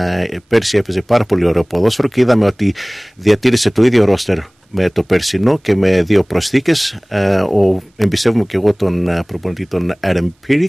πέρσι έπαιζε πάρα πολύ ωραίο ποδόσφαιρο και είδαμε ότι διατήρησε το ίδιο ρόστερ με το περσινό και με δύο προσθήκες ε, ο, εμπιστεύομαι και εγώ τον ε, προπονητή τον Adam Pirik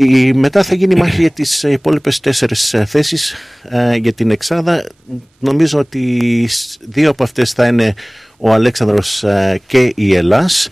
η, μετά θα γίνει μάχη για τις υπόλοιπες τέσσερις ε, θέσεις ε, για την Εξάδα. Νομίζω ότι σ- δύο από αυτές θα είναι ο Αλέξανδρος ε, και η Ελλάς.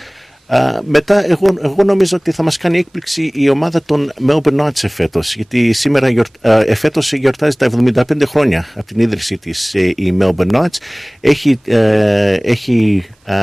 Α, μετά εγώ, εγώ νομίζω ότι θα μας κάνει έκπληξη η ομάδα των Melbourne Knights εφέτος γιατί σήμερα γιορ, α, εφέτος γιορτάζει τα 75 χρόνια από την ίδρυσή της ε, η Melbourne Knights. Έχει, ε, έχει α,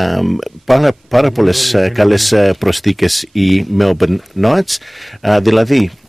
πάρα, πάρα πολλές ε, καλές ε, προσθήκες η Melbourne Knights. Α, δηλαδή ε,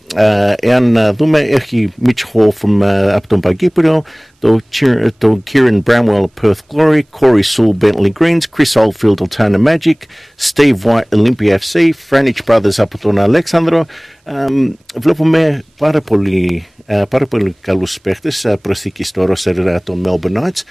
εάν ε, δούμε έχει Mitch Hall from, ε, από τον Παγκύπριο το, Kier- το Kieran Bramwell Perth Glory Corey Sewell Bentley Greens Chris Oldfield Altana Magic Steve White Olympia FC Franich Brothers από τον Αλέξανδρο Εμ, βλέπουμε πάρα πολύ, ε, πάρα πολύ καλούς παίχτες ε, προσθήκη στο roster ε, των Melbourne Knights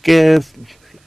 και,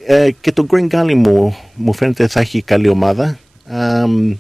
ε, και το Green Gully μου, μου φαίνεται θα έχει καλή ομάδα Εμ,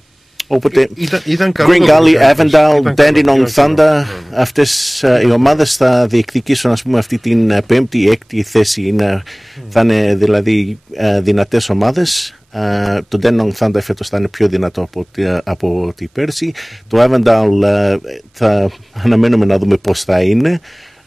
Οπότε Ήταν, ήταν καλό Green το Gully, Green Gully. Avondale, Ήταν καλό, Dandenong ήταν καλό. Thunder αυτές ε, οι ομάδες θα διεκδικήσουν ας πούμε αυτή την ε, πέμπτη, έκτη θέση. Είναι, θα είναι δηλαδή ε, δυνατές ομάδες. Ε, το Dandenong Thunder φέτος θα είναι πιο δυνατό από, ότι- από ότι πέρσι. Το Avondale ε, θα αναμένουμε να δούμε πώς θα είναι.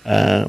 Ε,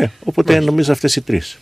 ε, οπότε νομίζω αυτές οι τρεις.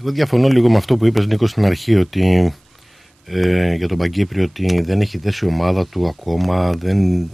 Εγώ διαφωνώ λίγο με αυτό που είπες Νίκος στην αρχή ότι ε, για τον Παγκύπριο ότι δεν έχει δέσει η ομάδα του ακόμα δεν...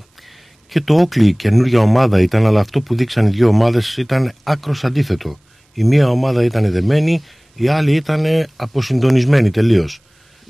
και το Όκλι καινούργια ομάδα ήταν αλλά αυτό που δείξαν οι δύο ομάδες ήταν άκρος αντίθετο η μία ομάδα ήταν δεμένη η άλλη ήταν αποσυντονισμένη τελείως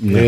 Ναι.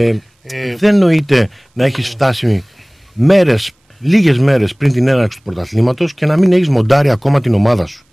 ε, δεν νοείται να έχεις φτάσει μέρες λίγες μέρες πριν την έναρξη του πρωταθλήματος και να μην έχεις μοντάρει ακόμα την ομάδα σου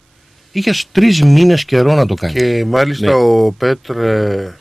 Είχες τρεις μήνες καιρό να το κάνεις Και μάλιστα Ναι. ο Πέτρ ε,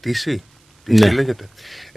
Τίση, Τίση Ναι. λέγεται.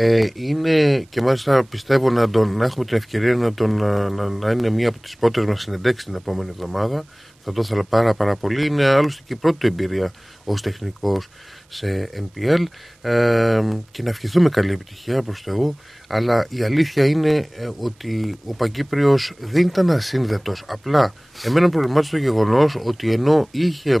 Ε, είναι και μάλιστα πιστεύω να, τον, να έχουμε την ευκαιρία να, τον, να, να, να είναι μία από τις πρώτες μας συνεντέξεις την επόμενη εβδομάδα. Θα το ήθελα πάρα πάρα πολύ. Είναι άλλωστε και η πρώτη του εμπειρία ως τεχνικός σε NPL ε, και να ευχηθούμε καλή επιτυχία προς Θεού αλλά η αλήθεια είναι ε, ότι ο Παγκύπριος δεν ήταν ασύνδετος απλά εμένα προβλημάτισε το γεγονός ότι ενώ είχε α,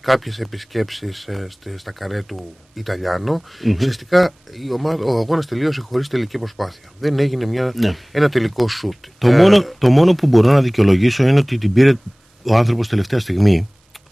κάποιες επισκέψεις ε, στη- στα καρέ του Ιταλιάνο Μμμ. ουσιαστικά η ομάδα, ο αγώνας τελείωσε χωρίς τελική προσπάθεια δεν έγινε μια, Ναι. ένα τελικό σουτ Το, Ε, μόνο, το μόνο που μπορώ να δικαιολογήσω είναι ότι την πήρε ο άνθρωπος τελευταία στιγμή.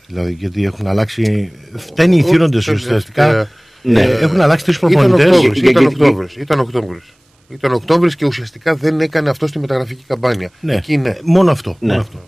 Δηλαδή, γιατί έχουν αλλάξει. Φταίνει οι Ο- θύροντες ε, ουσιαστικά. ε, Ναι, ε, έχουν αλλάξει τρεις Ήταν προπονητές. Οκτώβρης, ήταν Οκτώβρης, ήταν Οκτώβρης. Ήταν Οκτώβρης και ουσιαστικά δεν έκανε αυτό στη μεταγραφική καμπάνια. Ναι, Εκεί ναι. μόνο αυτό. Ναι. Μόνο αυτό.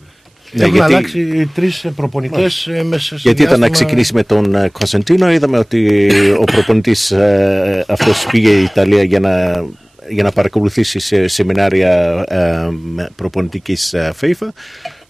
Ναι, έχουν γιατί- αλλάξει τρεις προπονητές μέσα σε Γιατί ήταν να διάστημα- ξεκινήσει με τον ε, Κωνσταντίνο, είδαμε ότι ο προπονητής ε, αυτός πήγε η Ιταλία για να, για να παρακολουθήσει σε σεμινάρια ε, προπονητικής ε, FIFA,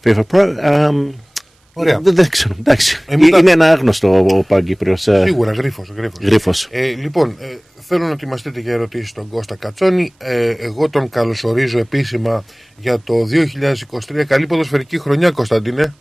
FIFA Pro. Ε, Ωραία. Δεν, δεν ξέρω. Εντάξει. Εμείς τα- Είναι ένα άγνωστο ο Παγκύπριος. ε, Σίγουρα, γρίφος, γρίφος. Γρίφος. Ε, λοιπόν, ε, θέλω να ετοιμαστείτε για ερωτήσεις στον Κώστα Κατσόνη. Ε, εγώ τον καλωσορίζω επίσημα για το 2023. Καλή ποδοσφαιρική χρονιά, Κωνσταντίνε.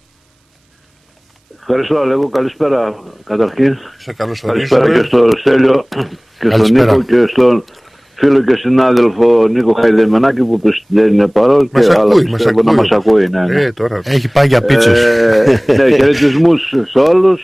Ευχαριστώ, Αλέγο. Καλησπέρα καταρχήν. Σε καλωσορίζω. Καλησπέρα και στον Στέλιο και στον Καλησπέρα. Νίκο και στον φίλο και συνάδελφο Νίκο Χαϊδεμενάκη που δεν είναι παρόν Μας και άλλα ακούει, μας πιστεύω να ακούει. μας ακούει. Ναι, ναι. Ε, τώρα. Έχει πάει για πίτσες. Ε, ναι, χαιρετισμούς σε όλους.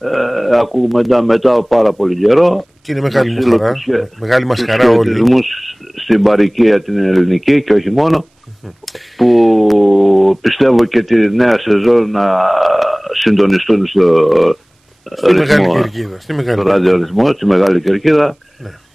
Ε, ακούμε μετά, μετά πάρα πολύ καιρό. Και είναι μεγάλη μου Τους χαρά. χαιρετισμούς- Μεγάλη μας τους χαρά όλοι. χαιρετισμούς στην παροικία την ελληνική και όχι μόνο που πιστεύω και τη νέα σεζόν να συντονιστούν στο Στη Μεγάλη ρυθμό, Κερκίδα. Στη Μεγάλη στο ραδιορυθμό, στη Μεγάλη Κερκίδα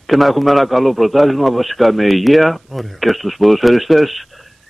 και να έχουμε ένα καλό πρωτάθλημα βασικά με υγεία Ωραία. και στους ποδοσφαιριστές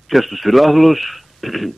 και στους φιλάθλους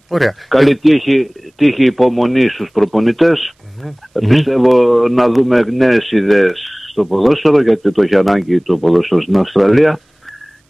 Ωραία. Καλή τύχη, τύχη υπομονή στους προπονητες Πιστεύω να δούμε νέες ιδέες στο ποδόσφαιρο γιατί το έχει ανάγκη το ποδόσφαιρο στην Αυστραλία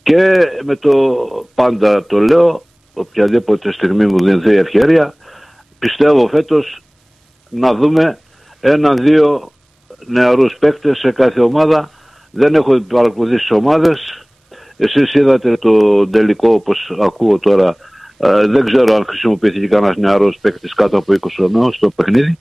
και με το πάντα το λέω οποιαδήποτε στιγμή μου δίνει η ευκαιρία πιστεύω φέτος να δούμε ένα-δύο νεαρούς παίκτες σε κάθε ομάδα δεν έχω παρακολουθήσει τις ομάδες. Εσείς είδατε το τελικό όπως ακούω τώρα ε, δεν ξέρω αν χρησιμοποιήθηκε κανένας νεαρός παίκτης κάτω από 20 χρονών στο παιχνίδι.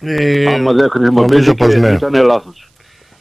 Ε, άμα δεν νομίζω πως χρησιμοποιήθηκε ναι. ήταν λάθος.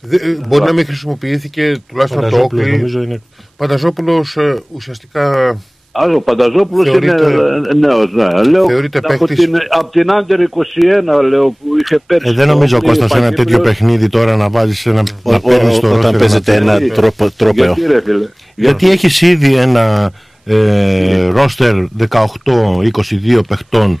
Δε- ε, μπορεί να μην χρησιμοποιήθηκε τουλάχιστον από το Πανταζόπουλος Όκλι. νομίζω είναι- Πανταζόπουλος ε, ουσιαστικά Άλλο ο Πανταζόπουλος Θεωρείται- είναι ε, νέος, ναι. Λέω, Θεωρείται από, παίκτης. την, από την Άντερ 21 λέω που είχε πέρσι. Ε, δεν το νομίζω Όκλι, Κώστας σε ένα Παγκύπριος. τέτοιο παιχνίδι τώρα να βάζεις ένα. Ο- να ο- παίρνεις το όταν ρόστερ παίζεται να- ένα τρόπο- τρόπαιο. Γιατί ρε φίλε. Γιατί έχεις ήδη ένα ε, ρόστερ 18-22 παιχτών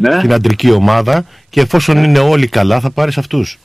Ναι. στην αντρική ομάδα και εφόσον είναι όλοι καλά θα πάρεις αυτούς.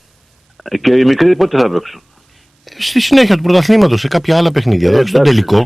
Και οι μικροί πότε θα παίξουν. Στη συνέχεια του πρωταθλήματος σε κάποια άλλα παιχνίδια, Ε, όχι στον εντάξει, τελικό.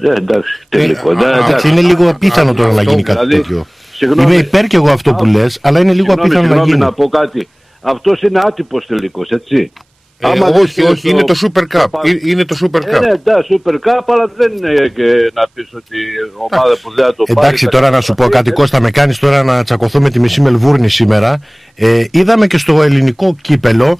Τελικό. Ε, εντάξει, τελικό. Ναι, Εντάξει, εντάξει. είναι λίγο απίθανο τώρα να Αυτό, γίνει κάτι δηλαδή, τέτοιο. συγγνώμη. Είμαι υπέρ και εγώ αυτό που λες, αλλά είναι λίγο Συγγνώμη, απίθανο να συγγνώμη, γίνει. να πω κάτι. Αυτός είναι άτυπος τελικός, έτσι. Ε, Άμα όχι, δεις όχι, είναι το Super Cup. πα- Ε, Είναι το Super Ε, Cup. ναι, εντάξει, Super Cup, αλλά δεν είναι και να πεις ότι η ομάδα που δεν θα το πάρει... Εντάξει θα τώρα να σου πω κάτι Κώστα με κάνεις τώρα να τσακωθώ με τη μισή Μελβούρνη σήμερα ε, είδαμε και στο ελληνικό κύπελο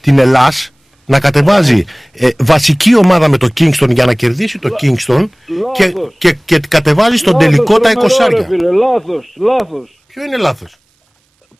την Ελλάς να κατεβάζει ε, βασική ομάδα με το Kingston για να κερδίσει το Kingston και, Λάθος. και, και κατεβάζει στον Λάθος, τελικό τα τρομερό, 20 ρε φίλε, λάθος, λάθος. Ποιο είναι λάθος;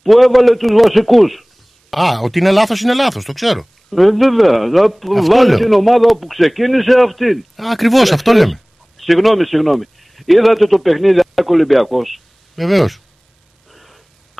Που έβαλε τους βασικούς. Α, ότι είναι λάθος είναι λάθος, το ξέρω Ε, βέβαια, να βάλει λέω. την ομάδα όπου ξεκίνησε αυτήν. Ακριβώς, αυτό λέμε Συγγνώμη, συγγνώμη. Είδατε το παιχνίδι ΑΕΚ Ολυμπιακός; Βεβαίως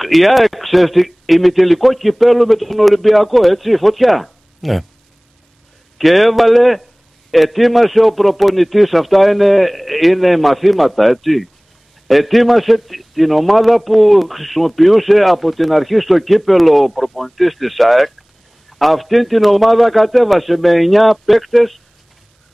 Η ΑΕΚ ξέρετε, ημιτελικό κυπέλο με τον Ολυμπιακό, έτσι, φωτιά. Ναι. Και έβαλε, ετοίμασε ο προπονητής, αυτά είναι, είναι μαθήματα, έτσι. Ετοίμασε τη- την ομάδα που χρησιμοποιούσε από την αρχή στο κύπελο ο προπονητής της ΑΕΚ. Αυτή την ομάδα κατέβασε με 9 παίκτες,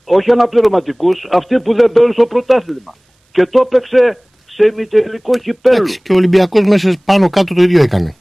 όχι αναπληρωματικούς, αυτοί που δεν μπαίνουν στο πρωτάθλημα. Και το έπαιξε σε ημιτελικό κυπέλο. Εντάξει, και ο Ολυμπιακός μέσα πάνω κάτω το ίδιο έκανε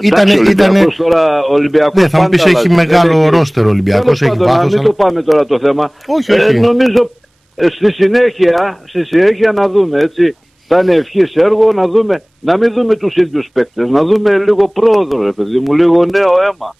Ήτανε, Ήτανε- ήτανε- τώρα Ολυμπιακός Ναι, θα μου πεις πάντα έχει αλλάζει. μεγάλο Δεν έχει- ρόστερ ο Ολυμπιακός, Τέλος έχει πάντων, βάθος, Να μην αλλά- το πάμε τώρα το θέμα. Όχι, όχι. νομίζω ε, στη συνέχεια, στη συνέχεια να δούμε έτσι. Θα είναι ευχής έργο να δούμε, να μην δούμε τους ίδιους παίκτες, να δούμε λίγο πρόοδο ρε παιδί μου, λίγο νέο αίμα.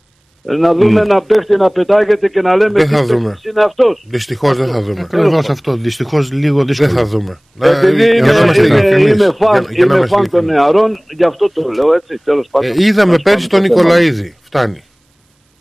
Ε, Να δούμε ένα παίκτη να πετάγεται και να λέμε Δεν θα τι δούμε. παίκτης είναι αυτός. Δυστυχώς δεν θα δούμε. Ακριβώς αυτό, δυστυχώς λίγο Δεν δύσκολο θα δούμε. Να- Επειδή για είμαι, να είμαστε είμαι, ειλικρινείς. είμαι φαν, Για- για να είμαι είμαστε φαν των ειλικρινείς. νεαρών, γι' αυτό το λέω έτσι, τέλος πάντων. Ε, Είδαμε Ας πέρσι τον πάμε στο θέμα. Νικολαίδη. Φτάνει.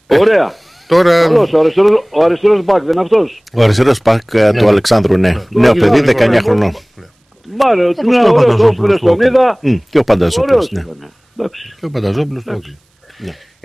Ωραία. Τώρα Καλώς, ο αριστερός, ο αριστερός μπακ δεν είναι αυτός. Ο αριστερός πακ ε, του Αλεξάνδρου, ναι. Νέο Ναι, παιδί, ναι, 19 ναι. χρονών. Μάρε, Όπως ναι, και ο ωραίος Πανταζόπουλος όφιλες το τον έκανε. είδα. Μμ, Και ο Πανταζόπουλος, Ωραίος ναι. ήταν. Εντάξει. Και ο Πανταζόπουλος το έκλεισε.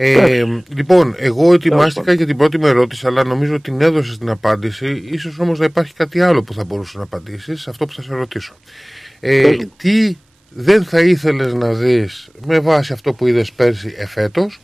Ε, λοιπόν, εγώ ετοιμάστηκα για την πρώτη μου ερώτηση, αλλά νομίζω ότι την έδωσε την απάντηση. Ίσως όμως να υπάρχει κάτι άλλο που θα μπορούσε να απαντήσει σε αυτό που θα σε ρωτήσω. Ε, τι δεν θα ήθελες να δεις με βάση αυτό που είδες πέρσι εφέτος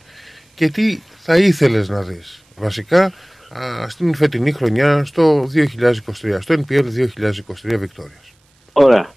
και τι θα ήθελες να δεις βασικά α, στην φετινή χρονιά στο 2023, στο NPL 2023 Βικτόριας. Ωραία.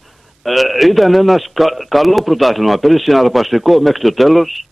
Ε, ήταν ένας κα- καλό πρωτάθλημα, πέρυσι συναρπαστικό μέχρι το τέλος.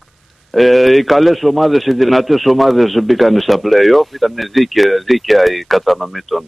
Ε, οι καλές ομάδες, οι δυνατές ομάδες μπήκαν στα play-off. Ήταν δίκαια, δίκαια η κατανομή των,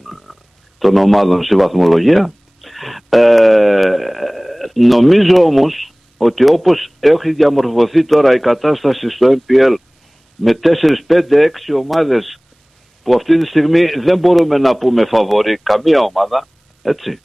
των ομάδων στη βαθμολογία. Ε, νομίζω όμως ότι όπως έχει διαμορφωθεί τώρα η κατάσταση στο MPL με 4, 5, 6 ομάδες που αυτή τη στιγμή δεν μπορούμε να πούμε φαβορή καμία ομάδα, έτσι.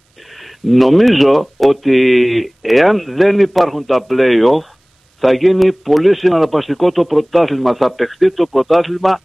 Νομίζω ότι εάν δεν υπάρχουν τα play-off θα γίνει πολύ συναρπαστικό το πρωτάθλημα. Θα παιχτεί το πρωτάθλημα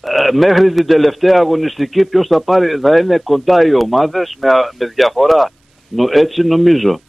ε, μέχρι την τελευταία αγωνιστική ποιος θα πάρει, θα είναι κοντά οι ομάδες με, με διαφορά. Νο- έτσι νομίζω.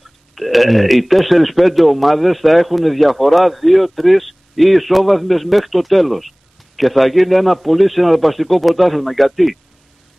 Ε, οι 4-5 ομάδες θα έχουν διαφορά 2-3 ή ισόβαθμες μέχρι το τέλος. Και θα γίνει ένα πολύ συναρπαστικό πρωτάθλημα. Γιατί;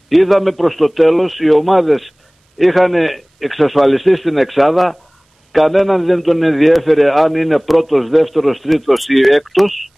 Είδαμε προς το τέλος οι ομάδες είχαν εξασφαλιστεί στην εξάδα κανέναν δεν τον ενδιέφερε αν είναι πρώτος, δεύτερος, τρίτος ή έκτος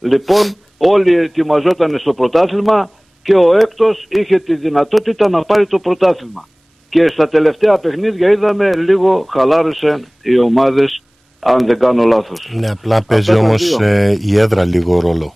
λοιπόν όλοι ετοιμαζόταν στο πρωτάθλημα και ο έκτος είχε τη δυνατότητα να πάρει το πρωτάθλημα και στα τελευταία παιχνίδια είδαμε λίγο χαλάρωσε οι ομάδες αν δεν κάνω λάθος Ναι, απλά παίζει Αυτά τα όμως δύο. η έδρα λίγο ρόλο.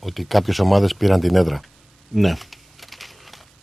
Ότι κάποιες ομάδες πήραν την έδρα. Ναι.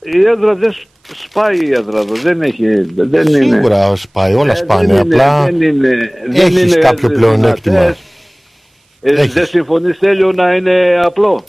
η έδρα δεν σ- σπάει η έδρα εδώ δεν έχει δεν είναι Σίγουρα σπάει, όλα Ε, σπάνε. δεν είναι- απλά δεν είναι, δεν έχεις είναι κάποιο δυνατές. πλεονέκτημα. Ε, Έχεις. δεν συμφωνείς Τέλειο να είναι απλό;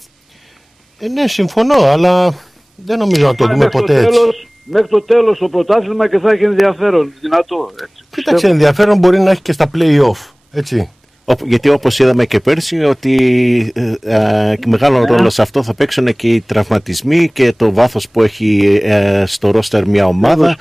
Ε, ναι, συμφωνώ, αλλά δεν νομίζω να το δούμε μέχρι, ποτέ το έτσι. τέλος, μέχρι το τέλος το πρωτάθλημα και θα έχει ενδιαφέρον. Δυνατό. Έτσι. Κοίταξε, ενδιαφέρον μπορεί να έχει και στα play-off. Έτσι. Οπ- Γιατί όπως είδαμε και πέρσι ότι ε, ε, και μεγάλο ρόλο σε αυτό θα παίξουν και οι τραυματισμοί και το βάθος που έχει ε, στο ρόστερ μια ομάδα.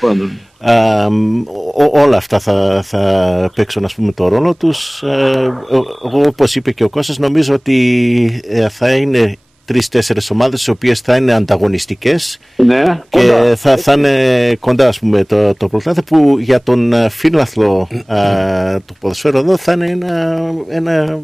Α, μ, ό- όλα αυτά θα, θα παίξουν ας πούμε το ρόλο τους. Ε, ο- ο- όπως είπε και ο Κώστας νομίζω ότι ε, θα είναι τρεις-τέσσερις ομάδες οι οποίες θα είναι ανταγωνιστικές Ναι, και κοντά. θα, θα είναι κοντά ας πούμε το, το πρωτάθλημα που για τον ε, φίλαθλο α, του ποδοσφαίρου εδώ θα είναι ένα, ένα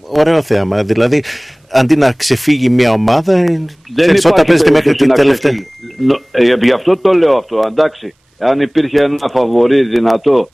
ωραίο θέαμα. Δηλαδή αντί να ξεφύγει μια ομάδα, Δεν ξέρεις, όταν υπάρχει παίζεται μέχρι περίπτωση την να τελευταία. ξεφύγει. Νο- ε, γι' αυτό το λέω αυτό. Εντάξει, αν υπήρχε ένα φαβορή δυνατό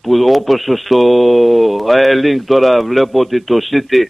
που όπως στο A-Link τώρα βλέπω ότι το City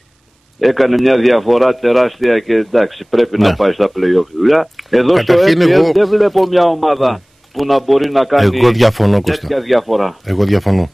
έκανε μια διαφορά τεράστια και εντάξει πρέπει να πάει στα play-off η δουλειά. Εδώ Καταρχήν στο FPL εγώ- δεν βλέπω μια ομάδα που να μπορεί να κάνει Εγώ διαφωνώ, Κώστα. τέτοια διαφορά. Εγώ διαφωνώ.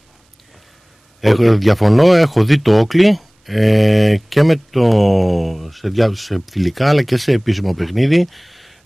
Έχω, διαφωνώ, έχω δει το Όκλι ε, και με το, σε, διά, σε φιλικά αλλά και σε επίσημο παιχνίδι.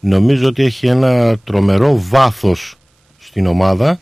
Νομίζω ότι έχει ένα τρομερό βάθος στην ομάδα.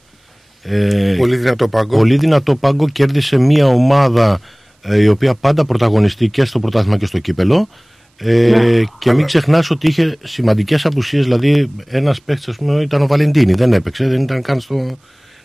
Ε, Πολύ δυνατό πάγκο. Πολύ δυνατό πάγκο. Κέρδισε μια ομάδα ε, η οποία πάντα πρωταγωνιστεί και στο πρωτάθλημα και στο κύπελο. Ε, Ναι. και μην ξεχνάς ότι είχε σημαντικές απουσίες. Δηλαδή, ένας παίχτης ας πούμε, ήταν ο Βαλεντίνη. Δεν έπαιξε, δεν ήταν καν στο.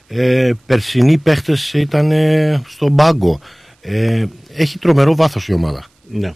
Ε, περσινοί παίχτες ήταν ε, στον πάγκο. Ε, έχει τρομερό βάθος η ομάδα. Ναι.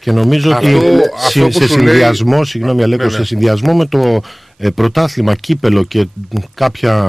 Και νομίζω Αυτό- ότι αυτό συ- που σε σου λέει- συνδυασμό, συγγνώμη Αλέκο, Ναι, ναι. σε συνδυασμό με το ε, πρωτάθλημα, κύπελο και κάποια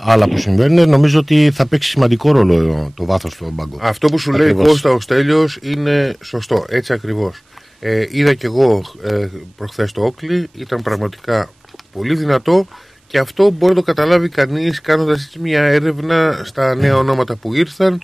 άλλα που συμβαίνουν, νομίζω ότι θα παίξει σημαντικό ρόλο ε, το βάθος του πάγκο. Αυτό που σου λέει Ακριβώς. Κώστας ο Στέλιος είναι σωστό, έτσι ακριβώς. Ε, είδα και εγώ ε, προχθές το Όκλι, ήταν πραγματικά πολύ δυνατό και αυτό μπορεί να το καταλάβει κανείς κάνοντας έτσι μια έρευνα στα νέα ονόματα που ήρθαν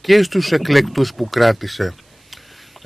και στους εκλεκτούς που κράτησε.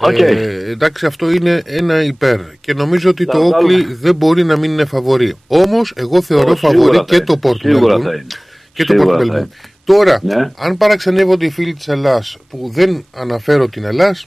Οκ. Ε, εντάξει, αυτό είναι ένα υπέρ. Και νομίζω ότι Θα το βγάλουμε. Oakleigh δεν μπορεί να μην είναι φαβορή. Όμως, εγώ θεωρώ Ω, σίγουρα φαβορή θα και είναι. το Port Σίγουρα Melbourne. θα είναι. Και το Σίγουρα Port θα Melbourne. είναι. Τώρα, Ναι. αν παραξενεύονται οι φίλοι της Ελλάς που δεν αναφέρω την Ελλάς,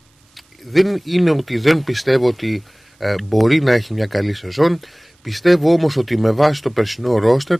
δεν είναι ότι δεν πιστεύω ότι ε, μπορεί να έχει μια καλή σεζόν. Πιστεύω όμως ότι με βάση το περσινό ρόστερ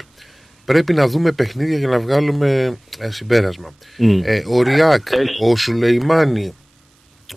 πρέπει να δούμε παιχνίδια για να βγάλουμε ε, συμπέρασμα. Μμ. Ε, ο Ριάκ, ο Σουλεϊμάνι,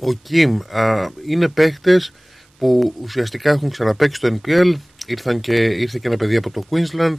ο Κιμ α, είναι παίχτες που ουσιαστικά έχουν ξαναπαίξει στο NPL ήρθαν και, ήρθε και ένα παιδί από το Queensland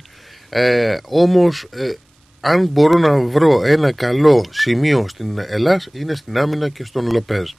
ε, όμως ε, αν μπορώ να βρω ένα καλό σημείο στην Ελλάς είναι στην άμυνα και στον Λοπέζ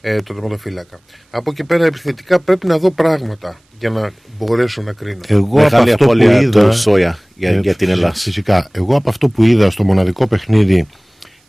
ε, το τερματοφύλακα από εκεί πέρα επιθετικά πρέπει να δω πράγματα για να μπορέσω να κρίνω Εγώ από Μεγάλη αυτό που απώλεια είδα, του Σόια για- ε, για την φυσ- Ελλάς. Φυσικά. Εγώ από αυτό που είδα στο μοναδικό παιχνίδι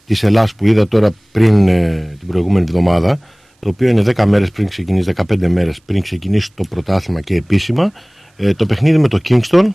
της Ελλάς που είδα τώρα πριν ε, την προηγούμενη εβδομάδα, το οποίο είναι 10 μέρες πριν ξεκινήσει, 15 μέρες πριν ξεκινήσει το πρωτάθλημα και επίσημα, ε, το παιχνίδι με το Kingston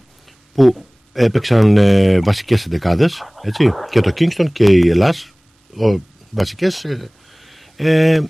που έπαιξαν ε, βασικές εντεκάδες, έτσι, και το Kingston και η Ελλάς, ο, βασικές, ε, ε,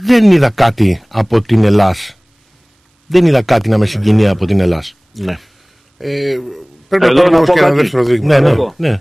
δεν είδα κάτι από την Ελλάς. Δεν είδα κάτι να με συγκινεί από την Ελλάς. Ναι. ε, πρέπει Εδώ να να πάρουμε πω και ένα κάτι. δεύτερο δείγμα Ναι, ναι, Εγώ. ναι.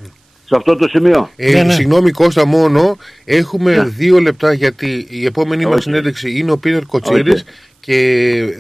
Σε αυτό το σημείο. Ε, Συγγνώμη Κώστα μόνο, έχουμε Ναι. δύο λεπτά γιατί η επόμενη μας Όχι. συνέντευξη είναι ο Πίτερ Κοτσίρης Όχι. και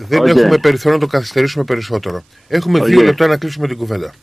δεν Όχι. έχουμε περιθώριο να το καθυστερήσουμε περισσότερο. Έχουμε Όχι. δύο λεπτά να κλείσουμε την κουβέντα.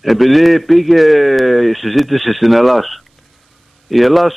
Επειδή πήγε η συζήτηση στην Ελλάς, η Ελλάς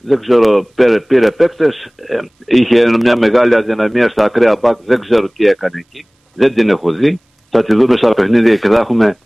δεν ξέρω, πήρε, πήρε παίκτες, ε, είχε μια μεγάλη αδυναμία στα ακραία μπακ, δεν ξέρω τι έκανε εκεί, δεν την έχω δει. Θα τη δούμε στα παιχνίδια και θα, έχουμε,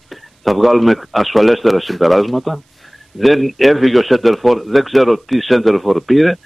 θα βγάλουμε ασφαλέστερα συμπεράσματα. Δεν έφυγε ο Σέντερφορ, δεν ξέρω τι Σέντερφορ πήρε.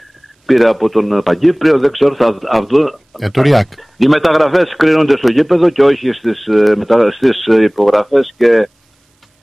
Πήρε από τον Παγκύπριο, δεν ξέρω, θα, αυτό, Ε, το Ριάκ. οι μεταγραφές κρίνονται στο γήπεδο και όχι στις, ε, μετα... στις ε, υπογραφές και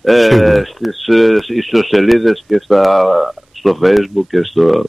ε, Σίγουρα. στις ε, ιστοσελίδες και στα, στο facebook και στο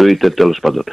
twitter τέλος πάντων.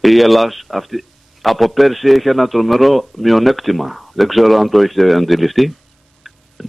Η Ελλάς αυτή, από πέρσι έχει ένα τρομερό μειονέκτημα. Δεν ξέρω αν το έχετε αντιληφθεί.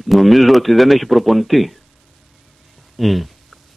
Νομίζω ότι δεν έχει προπονητή. Μμ.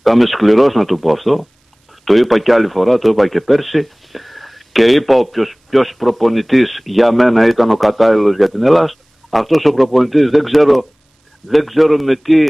Θα είμαι σκληρός να το πω αυτό. Το είπα και άλλη φορά, το είπα και πέρσι. Και είπα ο ποιος, ποιος προπονητής για μένα ήταν ο κατάλληλος για την Ελλάδα. Αυτός ο προπονητής δεν ξέρω, δεν ξέρω με τι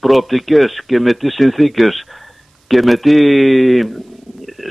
προοπτικές και με τι συνθήκες και με τι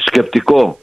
σκεπτικό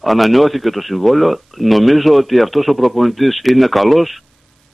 ανανεώθηκε το συμβόλαιο. Νομίζω ότι αυτός ο προπονητής είναι καλός,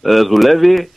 ε, δουλεύει, ε,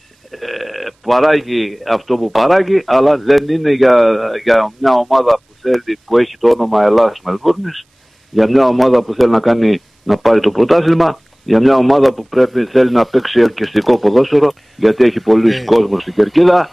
παράγει αυτό που παράγει, αλλά δεν είναι για, για μια ομάδα που θέλει, που έχει το όνομα Ελλάδας Μελβούρνης, για μια ομάδα που θέλει να κάνει να πάρει το πρωτάθλημα, για μια ομάδα που πρέπει, θέλει να παίξει ελκυστικό ποδόσφαιρο, γιατί έχει πολλοί κόσμος στην Κερκίδα.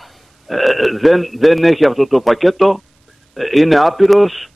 Ε, δεν, δεν έχει αυτό το πακέτο, ε, είναι άπειρος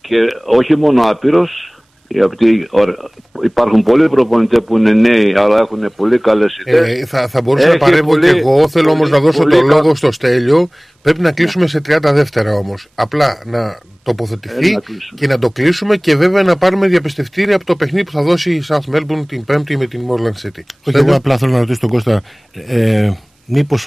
και όχι μόνο άπειρος, γιατί ωραία, υπάρχουν πολλοί προπονητές που είναι νέοι αλλά έχουν πολύ καλές ιδέες. Ε, θα, θα μπορούσα να Έχει παρέμβω πολύ- και εγώ. Θέλω όμως πολύ- να δώσω πολύ το κα- λόγο στο Στέλιο. Πρέπει να κλείσουμε σε 30 δεύτερα όμως. Απλά να τοποθετηθεί Ε, να κλείσουμε. και να το κλείσουμε και βέβαια να πάρουμε διαπιστευτήρια από το παιχνίδι που θα δώσει η South Melbourne την Πέμπτη με την Moreland City. Όχι, Στέλιο. εγώ απλά θέλω να ρωτήσω τον Κώστα, ε, μήπως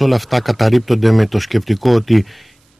όλα αυτά καταρρύπτονται με το σκεπτικό ότι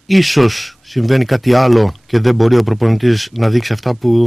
ίσως συμβαίνει κάτι άλλο και δεν μπορεί ο προπονητής να δείξει αυτά που,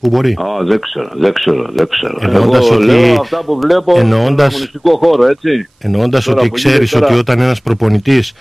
που μπορεί; Α, δεν ξέρω, δεν ξέρω, δεν ξέρω. Εννοώντας Εγώ ότι- λέω αυτά που βλέπω εννοώντας- στον αγωνιστικό χώρο, έτσι. Εννοώντας Τώρα ότι που γίνεται ξέρεις τώρα- ότι όταν ένας προπονητής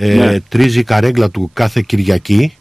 ε, Ναι. τρίζει καρέγκλα του κάθε Κυριακή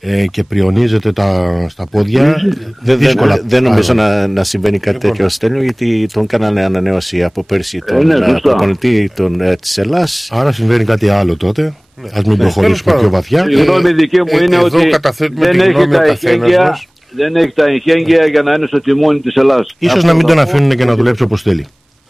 ε, και πριονίζεται τα, στα πόδια, Δεν, δεν, δύσκολα δεν νομίζω πράγματα. να, να συμβαίνει κάτι Λοιπόν. τέτοιο Στέλιο γιατί τον κάνανε ανανέωση από πέρσι τον ναι, ε, σωστά. προπονητή των, ε, της Ελλάς. Άρα συμβαίνει κάτι άλλο τότε. Ας μην Ναι, προχωρήσουμε τέλος πιο πάντων. βαθιά. Η γνώμη δική μου ε, είναι εδώ ότι καταθέτουμε δεν τη έχει, γνώμη τα ο καθένας εχέγγυα, μας. Δεν έχει τα εχέγγυα για να είναι στο τιμόνι της Ελλάδας. Ίσως Αυτό να μην θα τον πω. αφήνουν και να δουλέψει όπως θέλει.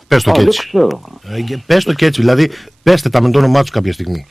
Πες το Α, και δεν έτσι. ξέρω. Ε, και Πες το και έτσι, δηλαδή πέστε τα με το όνομά τους κάποια στιγμή.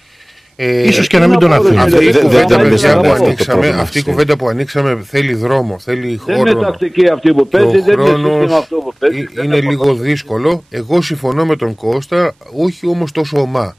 Ε, Ίσως και να μην τι τον να πω, ρε, αφήνουν. Αυτή η Δεν- κουβέντα δεν- παιδιά, δεν- που δεν- ανοίξαμε, πρόβλημα, αυτή η έτσι. κουβέντα που ανοίξαμε θέλει δρόμο, θέλει Δεν χώρο. είναι τακτική αυτή που παίζει, Ο δεν είναι χρόνος σύστημα αυτό που παίζει. ε- δεν είναι είναι λίγο δύσκολο. Εγώ συμφωνώ με τον Κώστα, όχι όμως τόσο ομά.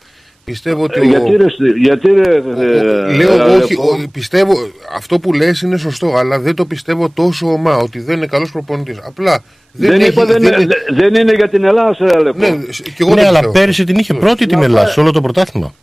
Πιστεύω ότι Ε, ο- Γιατί ρε, γιατί ρε, ο- ε, λέω εγώ ε, όχι, ε, ο- πιστεύω, αυτό που λες είναι σωστό, αλλά δεν το πιστεύω τόσο ομά, ότι δεν είναι καλός προπονητής. Απλά δεν, Δεν έχει, είπα δεν είναι- δεν είναι για την Ελλάδα, σε Αλέκο. Ναι, και εγώ Ναι, το αλλά πιστεύω. πέρυσι την είχε πρώτη την Να Ελλάδα πάει- σε όλο το πρωτάθλημα.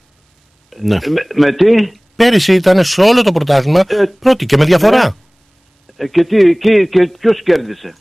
Ναι. Με, με τι, Πέρυσι ήταν σε όλο το πρωτάθλημα Ε, πρώτη και με διαφορά. ε, και, τι, και, και ποιος κέρδισε;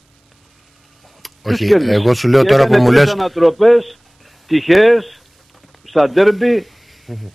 Ποιος Όχι, κέρδισε; εγώ σου λέω Και τώρα έκανε που μου τρεις λες ανατροπές, τυχαίες, στα ντέρμπι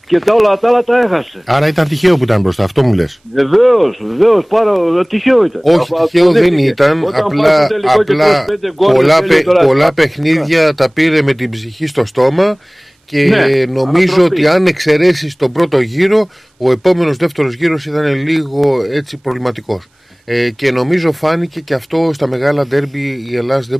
και τα όλα τα άλλα τα έχασε. Άρα ήταν τυχαίο που ήταν μπροστά, αυτό μου λες. Βεβαίως, βεβαίως, πάρα τυχαίο ήταν. Όχι, Αφού τυχαίο δεν αποδέχτηκε. ήταν. Όταν Απλά, πάει στο τελικό και απλά τρως πέντε γκολ, πολλά, δεν λέει παι- τώρα, πολλά «Α, παιχνίδια τα πήρε με την ψυχή στο στόμα και Ναι, νομίζω ανατροπή. ότι αν εξαιρέσεις τον πρώτο γύρο, ο επόμενος δεύτερος γύρος ήταν λίγο έτσι προβληματικός. Ε, και νομίζω φάνηκε και αυτό στα μεγάλα ντέρμπι η Ελλάδα δεν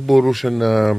μπορούσε να...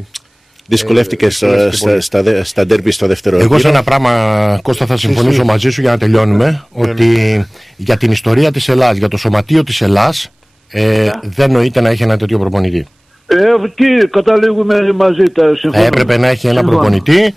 Δυσκολεύτηκες Ε, στα, δυσκολεύτηκε στα, πολύ. στα, δε- στα ντέρμπι στο δεύτερο Εγώ σε γύρο; ένα πράγμα, Κώστα, θα συμφωνήσω εσύ. μαζί σου για να τελειώνουμε, ότι για την ιστορία της Ελλάς, για το σωματείο της Ελλάς, ε, δεν νοείται να έχει ένα τέτοιο προπονητή. Ε, εκεί καταλήγουμε μαζί τα Θα συμφωνούμε. έπρεπε να έχει ένα Συμφωνώ. προπονητή,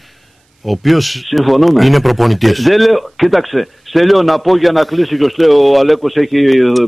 ο οποίος Συμφωνούμε. είναι προπονητής. Δεν λέω, κοίταξε, Στέλιο να πω για να κλείσει και ο, Στέλιο, ο Αλέκος έχει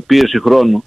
πίεση χρόνου.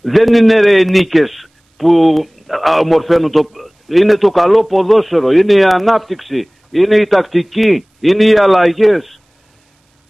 Δεν είναι ρε οι νίκες που α, ομορφαίνουν το... Είναι το καλό ποδόσφαιρο, είναι η ανάπτυξη, είναι η τακτική, είναι οι αλλαγές.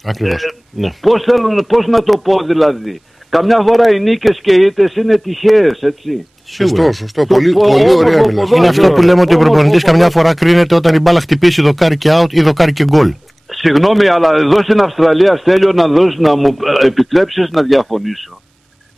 Ακριβώς. Ναι. Πώς, θέλουν, πώς να το πω δηλαδή. Καμιά φορά οι νίκες και οι ήττες είναι τυχαίες, έτσι. Σωστό, σωστό. Το Πολύ, πο- πολύ όμορφο ωραία μιλάς. ποδόσφαιρο. Είναι αυτό που λέμε ότι ο Όμως, προπονητής όμως, καμιά φορά κρίνεται όταν η μπάλα χτυπήσει δοκάρι και out ή δοκάρι και γκολ. Συγγνώμη, αλλά εδώ στην Αυστραλία Στέλιο να, δώσεις, να μου ε, επιτρέψεις να διαφωνήσω.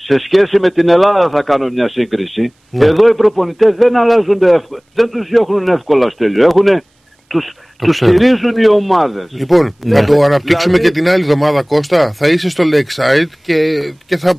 Σε σχέση με την Ελλάδα θα κάνω μια σύγκριση. Ναι. Εδώ οι προπονητές δεν αλλάζουν, δεν τους διώχνουν εύκολα Στέλιο. Έχουνε, τους, τους ξέρω. στηρίζουν οι ομάδες. Λοιπόν, Ναι. να το αναπτύξουμε Δηλαδή- και την άλλη εβδομάδα, Κώστα. Θα είσαι στο Lakeside και, και θα,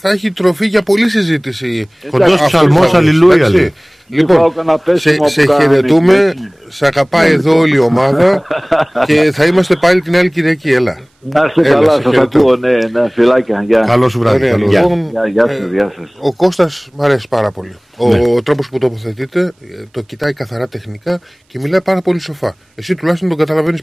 θα έχει τροφή για πολλή συζήτηση. Κοντός Αυτό ψαλμός, θα- αλληλούια, εντάξει. λέει. Λοιπόν, Πάω κανένα σε, πέσιμο σε που κάνανε χαιρετούμε, εκεί. σε αγαπάει Ναι, εδώ λοιπόν. όλη η ομάδα και θα είμαστε πάλι την άλλη Κυριακή. Έλα. Να είστε Έλα, καλά, σε σας χαιρετώ. ακούω, ναι, ναι, φιλάκια. Γεια. Καλό σου βράδυ. Ωραία, καλό. λοιπόν, Γεια, γεια σας, ε, γεια σας. Ο Κώστας μ' αρέσει πάρα πολύ. Ο, Ναι. ο τρόπος που τοποθετείται, ε, το κοιτάει καθαρά τεχνικά και μιλάει πάρα πολύ σοφά. Εσύ τουλάχιστον τον καταλαβαίνεις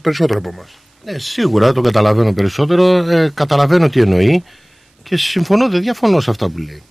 περισσότερο από εμάς. Ναι, σίγουρα τον καταλαβαίνω περισσότερο. Ε, καταλαβαίνω τι εννοεί και συμφωνώ, δεν διαφωνώ σε αυτά που λέει.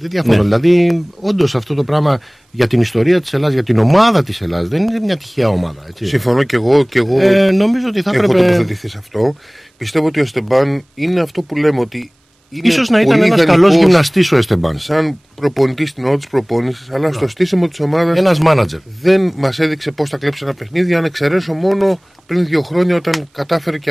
Δεν διαφωνώ. Ναι. Δηλαδή, όντως αυτό το πράγμα για την ιστορία της Ελλάδας, για την ομάδα της Ελλάδας, δεν είναι μια τυχαία ομάδα. Έτσι. Συμφωνώ και εγώ, και εγώ Ε, νομίζω ότι θα έχω έπρεπε- τοποθετηθεί σε αυτό. Πιστεύω ότι ο Στεμπάν είναι αυτό που λέμε ότι είναι Ίσως να ήταν πολύ ένας ιδανικός καλός γυμναστής ο Εστεμπάν. Σαν προπονητής στην ώρα της προπόνησης, αλλά στο στήσιμο της ομάδας Ένας μάνατζερ. δεν μας έδειξε πώς θα κλέψει ένα παιχνίδι. Αν εξαιρέσω μόνο πριν δύο χρόνια όταν κατάφερε και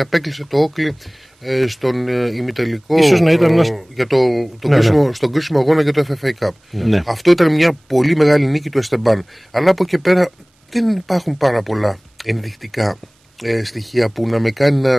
απέκλεισε το Όκλι ε, στον ε, ημιτελικό Ίσως να ήταν ε, ένας- για το, το Ναι, κρίσιμο, ναι. στον κρίσιμο αγώνα για το FFA Cup. Ναι. Αυτό ήταν μια πολύ μεγάλη νίκη του Εστεμπάν. Αλλά από εκεί πέρα δεν υπάρχουν πάρα πολλά ενδεικτικά ε, στοιχεία που να με κάνει να,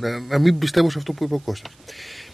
να, να μην πιστεύω σε αυτό που είπε ο Κώστας.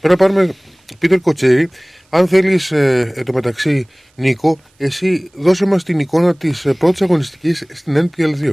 Πρέπει να πάρουμε Πίτερ Κοτσέρη. Αν θέλεις ε, εν τω μεταξύ Νίκο, εσύ δώσε μας την εικόνα της ε, πρώτης αγωνιστικής στην NPL2.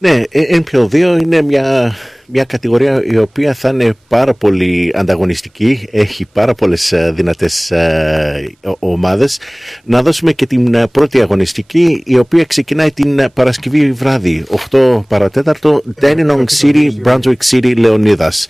Ναι, ε, NPL2 είναι μια, μια κατηγορία η οποία θα είναι πάρα πολύ ανταγωνιστική, έχει πάρα πολλές ε, δυνατές ε, ο- ομάδες. Να δώσουμε και την ε, πρώτη αγωνιστική, η οποία ξεκινάει την ε, Παρασκευή βράδυ, 8 παρατέταρτο, Dandenong City, Brunswick City, Λεωνίδας.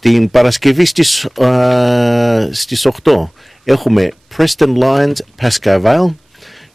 Την Παρασκευή στις, ε, στις 8 έχουμε Preston Lions, Pascal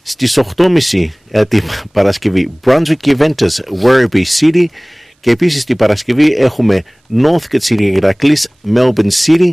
στις 8.30 ε, την Παρασκευή. Brunswick Juventus Werribee City. Και επίσης την Παρασκευή έχουμε Northcote City Ηρακλής Melbourne City.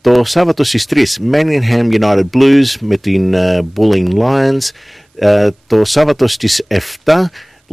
Το Σάββατο στις 3 Manningham United Blues με την ε, Bulling Lions. Ε, το Σάββατο στις 7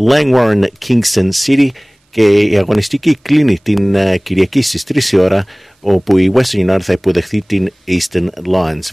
Langwarren Kingston City. Και η αγωνιστική κλείνει την ε, Κυριακή στις 3 η ώρα όπου η Western United θα υποδεχθεί την Eastern Lions.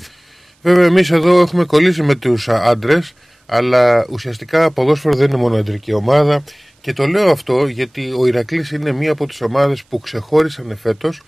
Βέβαια εμείς εδώ έχουμε κολλήσει με τους άντρες, αλλά ουσιαστικά ποδόσφαιρο δεν είναι μόνο αντρική ομάδα. Και το λέω αυτό γιατί ο Ηρακλής είναι μία από τις ομάδες που ξεχώρισαν φέτος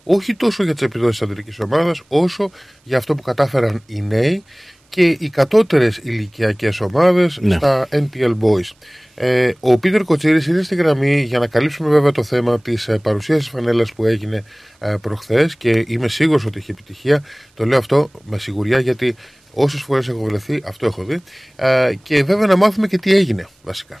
όχι τόσο για τις επιδόσεις της αντρικής ομάδας όσο για αυτό που κατάφεραν οι νέοι και οι κατώτερες ηλικιακές ομάδες Ναι. στα NPL Boys. Ε, ο Πίτερ Κοτσίρης είναι στη γραμμή για να καλύψουμε βέβαια το θέμα της ε, παρουσίας της φανέλας που έγινε ε, προχθές και είμαι σίγουρος ότι έχει επιτυχία. Το λέω αυτό με σιγουριά γιατί όσες φορές έχω βρεθεί αυτό έχω δει ε, και βέβαια να μάθουμε και τι έγινε βασικά.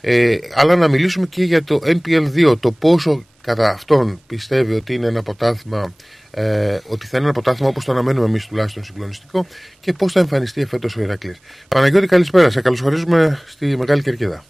Ε, αλλά να μιλήσουμε και για το NPL2, το πόσο κατά αυτόν πιστεύει ότι είναι ένα ποτάθημα ε, ότι θα είναι ένα ποτάθημα όπως το αναμένουμε εμείς τουλάχιστον συγκλονιστικό και πώς θα εμφανιστεί εφέτος ο Ηρακλής. Παναγιώτη καλησπέρα, σε καλωσορίζουμε στη Μεγάλη Κερκίδα.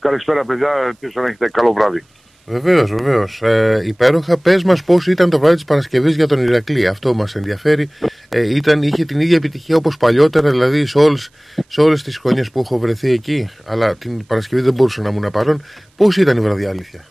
Καλησπέρα, παιδιά. Ελπίζω να έχετε καλό βράδυ. Βεβαίως, βεβαίως. Ε, υπέροχα. Πες μας πώς ήταν το βράδυ της Παρασκευής για τον Ηρακλή. Αυτό μας ενδιαφέρει. Ε, ήταν, είχε την ίδια επιτυχία όπως παλιότερα, δηλαδή σε, όλες, σε όλες τις χρονιές που έχω βρεθεί εκεί. Αλλά την Παρασκευή δεν μπορούσα να ήμουν παρόν. Πώς ήταν η βραδιά, αλήθεια;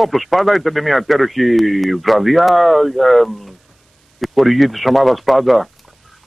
Όπως πάντα ήταν μια τέροχη βραδιά. Ε, οι χορηγοί της ομάδας πάντα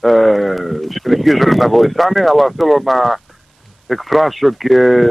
ε, συνεχίζουν να βοηθάνε, αλλά θέλω να εκφράσω και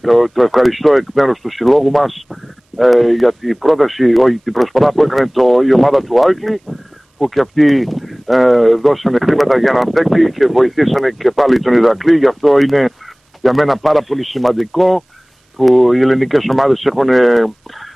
το, το ευχαριστώ εκ μέρους του συλλόγου μας ε, για την πρόταση, όχι την προσφορά που έκανε το, η ομάδα του Άικλη που και αυτοί ε, δώσανε χρήματα για έναν παίκτη και βοηθήσανε και πάλι τον Ηρακλή. Γι' αυτό είναι για μένα πάρα πολύ σημαντικό που οι ελληνικές ομάδες έχουν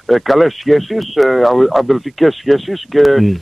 ε, ε, καλές σχέσεις, ε, α- αδελφικές σχέσεις και θέλω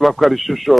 να ευχαριστήσω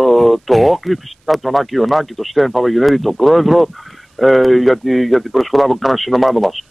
το Όκλι, φυσικά τον Άκη Ιωνάκη, τον Στέν Παπαγενέρη, τον Πρόεδρο ε, για, τη, για την προσφορά που έκαναν στην ομάδα μας.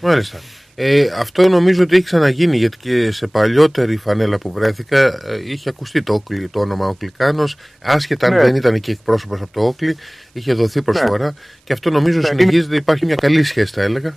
Μάλιστα. Ε, αυτό νομίζω ότι έχει ξαναγίνει γιατί και σε παλιότερη φανέλα που βρέθηκα ε, είχε ακουστεί το, Όκλι, το όνομα Οκλικάνος άσχετα αν Ναι. δεν ήταν εκεί εκπρόσωπος από το Όκλι είχε δοθεί προσφορά και αυτό νομίζω Ναι, συνεχίζεται υπάρχει μια καλή σχέση θα έλεγα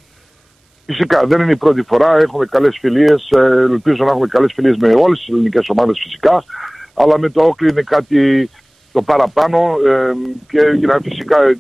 Φυσικά δεν είναι η πρώτη φορά, έχουμε καλές φιλίες, ε, ελπίζω να έχουμε καλές φιλίες με όλες τις ελληνικές ομάδες φυσικά, αλλά με το Όκλι είναι κάτι το παραπάνω ε, και για- φυσικά ε,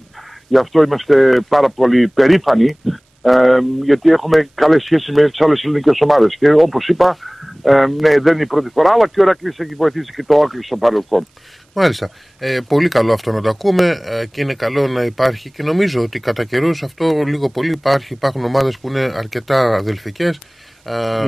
γι' αυτό είμαστε πάρα πολύ περήφανοι Ε, γιατί έχουμε καλές σχέσεις με τις άλλες ελληνικές ομάδες. Και όπως είπα, ε, ναι, δεν είναι η πρώτη φορά, αλλά και ο Ρακλής έχει βοηθήσει και το Όκλη στο παρελθόν. Μάλιστα. Ε, πολύ καλό αυτό να το ακούμε ε, και είναι καλό να υπάρχει και νομίζω ότι κατά καιρούς αυτό λίγο πολύ υπάρχει. Υπάρχουν ομάδες που είναι αρκετά αδελφικές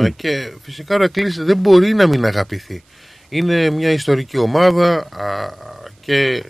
ε, και φυσικά ο Ρακλής δεν μπορεί να μην αγαπηθεί. Είναι μια ιστορική ομάδα α, και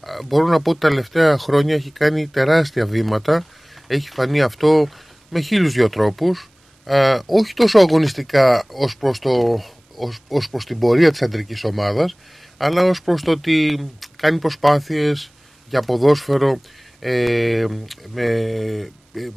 α, μπορώ να πω ότι τα τελευταία χρόνια έχει κάνει τεράστια βήματα. Έχει φανεί αυτό με χίλιους δυο τρόπους. Α, όχι τόσο αγωνιστικά ως προς, το, ως, ως προς την πορεία της αντρικής ομάδας αλλά ως προς το ότι κάνει προσπάθειες για ποδόσφαιρο ε, με,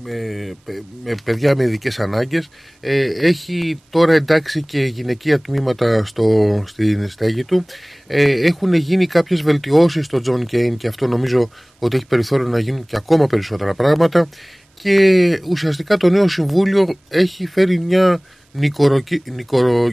με, με παιδιά με ειδικές ανάγκες ε, έχει τώρα εντάξει και γυναικεία τμήματα στο, στην στέγη του. Ε, έχουν γίνει κάποιες βελτιώσεις στο John Cain και αυτό νομίζω ότι έχει περιθώριο να γίνουν και ακόμα περισσότερα πράγματα. Και ουσιαστικά το νέο συμβούλιο έχει φέρει μια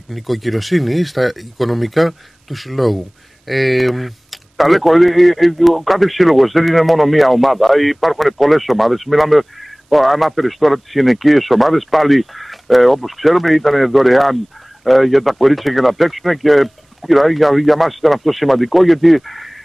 νοικοκυροσύνη στα οικονομικά του συλλόγου. Ε, τα λέγω, ο κάθε σύλλογος δεν είναι μόνο μία ομάδα. Υπάρχουν πολλές ομάδες. Μιλάμε, ανάφερε τώρα τις γυναικείες ομάδες. Πάλι, ε, όπως ξέρουμε, ήταν δωρεάν ε, για τα κορίτσια για να παίξουν και για, για, για μας ήταν αυτό σημαντικό γιατί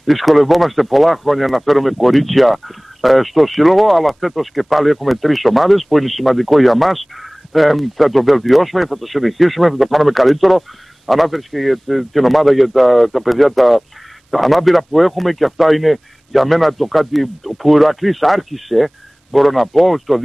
δυσκολευόμαστε πολλά χρόνια να φέρουμε κορίτσια ε, στο σύλλογο. Αλλά φέτος και πάλι έχουμε τρεις ομάδες που είναι σημαντικό για μας. Ε, θα το βελτιώσουμε, θα το συνεχίσουμε, θα το κάνουμε καλύτερο. Ανάφερες και για την ομάδα για τα, τα παιδιά τα, τα ανάπηρα που έχουμε και αυτά είναι για μένα το κάτι που ο Ρακλής άρχισε, μπορώ να πω, το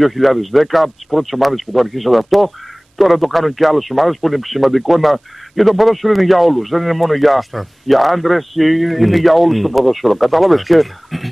2010, από τις πρώτες ομάδες που το αρχίσαν αυτό. Τώρα το κάνουν και άλλες ομάδες που είναι σημαντικό να... Γιατί το ποδόσφαιρο είναι για όλους, δεν είναι μόνο για, για άντρες, είναι για όλους το ποδόσφαιρο. Κατάλαβες; Και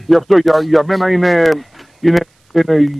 γι' αυτό για, για μένα είναι, είναι, είναι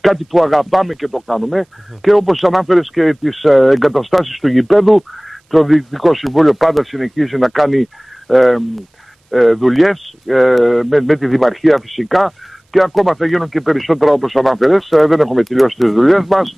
κάτι που αγαπάμε και το κάνουμε. Και όπως ανάφερες και τις ε, εγκαταστάσεις του γηπέδου το Διοικητικό Συμβούλιο πάντα συνεχίζει να κάνει ε, ε, δουλειές ε, με, με τη Δημαρχία φυσικά. Και ακόμα θα γίνουν και περισσότερα όπως ανάφερες. Ε, δεν έχουμε τελειώσει τις δουλειές μας.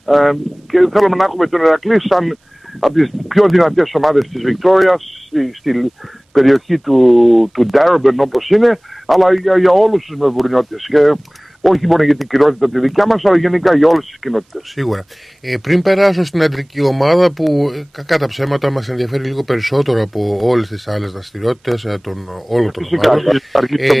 Ε, και θέλουμε να έχουμε τον Ερακλή σαν από τις πιο δυνατές ομάδες της Βικτόριας στη, στη περιοχή του, του Darabin όπως είναι αλλά για, για όλους τους μεβουρνιώτες. Και όχι μόνο για την κοινότητα τη δικιά μας, αλλά γενικά για όλες τις κοινότητες. Σίγουρα. Ε, πριν περάσω στην αντρική ομάδα, που ε, κακά τα ψέματα μας ενδιαφέρει λίγο περισσότερο από όλες τις άλλες δραστηριότητες, ε, των όλων των ομάδων. Ε,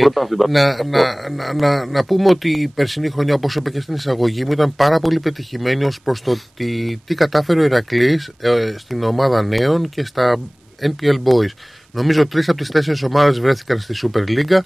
να, να, να, να, να πούμε ότι η περσινή χρονιά, όπως είπα και στην εισαγωγή μου, ήταν πάρα πολύ πετυχημένη ως προς το τι, τι κατάφερε ο Ηρακλής ε, στην ομάδα νέων και στα NPL Boys. Νομίζω τρεις από τις τέσσερις ομάδες βρέθηκαν στη Super League.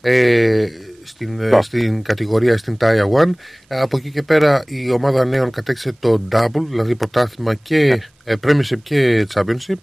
Ε, στην, ε, στην κατηγορία στην Taya One. Από εκεί και πέρα η ομάδα νέων κατέξε το Double, δηλαδή πρωτάθλημα και ε, Premiership και Championship.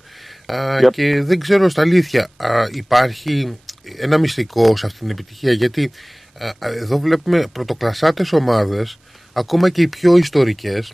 Και δεν ξέρω στα αλήθεια, υπάρχει ένα μυστικό σε αυτή την επιτυχία γιατί εδώ βλέπουμε πρωτοκλασσάτες ομάδες, ακόμα και οι πιο ιστορικές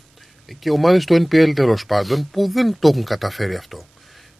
και ομάδες του NPL τέλος πάντων που δεν το έχουν καταφέρει αυτό.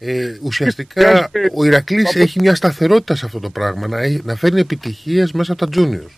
Ε, ουσιαστικά ο Ηρακλής έχει μια σταθερότητα σε αυτό το πράγμα, να, να φέρνει επιτυχίες μέσα από τα juniors.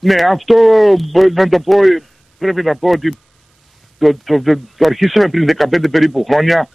Ναι, αυτό να το πω, πρέπει να πω ότι το, το, το, το αρχίσαμε πριν 15 περίπου χρόνια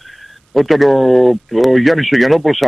όταν ο, ο Γιάννης ο Γιαννόπουλος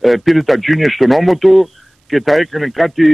ε, πήρε τα juniors στον νόμο του και τα έκανε κάτι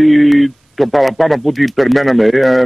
το παραπάνω από ό,τι περιμέναμε. Ε,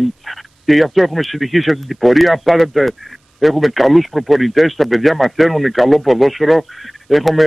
και γι' αυτό έχουμε συνεχίσει αυτή την πορεία. Πάντα Έχουμε καλούς προπονητές, τα παιδιά μαθαίνουν καλό ποδόσφαιρο. Έχουμε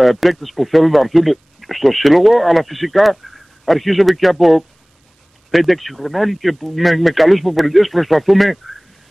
ε, παίκτες που θέλουν να έρθουν στο σύλλογο, αλλά φυσικά αρχίζουμε και από 5-6 χρονών και με, με καλούς προπονητές προσπαθούμε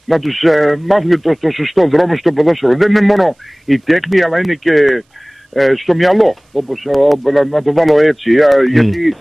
να τους ε, μάθουμε το, το σωστό δρόμο στο ποδόσφαιρο. Δεν είναι μόνο η τέχνη, αλλά είναι και ε, στο μυαλό, όπως να, να, το βάλω έτσι. Γιατί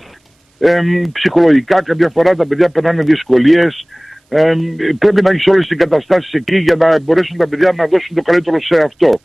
ψυχολογικά κάποια φορά τα παιδιά περνάνε δυσκολίες, ε, πρέπει να έχεις όλες τις εγκαταστάσεις εκεί για να μπορέσουν τα παιδιά να δώσουν το καλύτερο σε αυτό.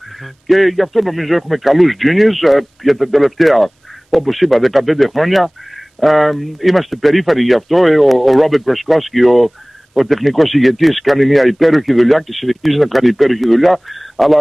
Και γι' αυτό νομίζω έχουμε καλούς juniors ε, για τα τελευταία, όπως είπα, 15 χρόνια. Ε, είμαστε περήφανοι γι' αυτό. Ε, ο Ρόμπερτ Κρασκόσκι, ο, ο τεχνικός ηγετής, κάνει μια υπέροχη δουλειά και συνεχίζει να κάνει υπέροχη δουλειά. Αλλά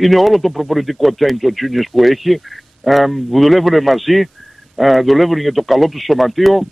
είναι όλο το προπονητικό team το juniors που έχει. Ε, δουλεύουν μαζί, ε, δουλεύουν για το καλό του σωματείο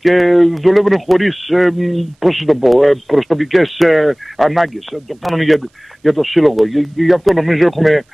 και δουλεύουν χωρίς, ε, πώς το πω, ε, προσωπικές ε, ανάγκες. Ε, το κάνουν για, για το σύλλογο. Γι, γι' αυτό νομίζω έχουμε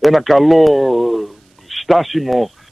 ένα καλό στάσιμο ε,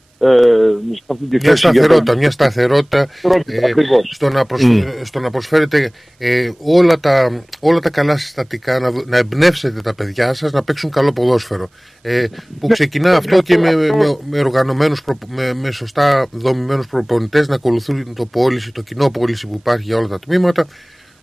σε αυτή τη Μια θέση. για σταθερότητα, το- μια σταθερότητα Σταθερότητα, ε, ακριβώς. στο, να προσ... Μμ. στο να προσφέρετε ε, όλα, τα, όλα τα καλά συστατικά, να, δω- να εμπνεύσετε τα παιδιά σας να παίξουν καλό ποδόσφαιρο. Ε, που Ναι, ξεκινά ναι, αυτό και με, αυτό- με, με, οργανωμένους προπο- με, με σωστά δομημένους προπονητές να ακολουθούν το πώληση, το κοινό πώληση που υπάρχει για όλα τα τμήματα.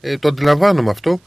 Ε, το αντιλαμβάνομαι αυτό.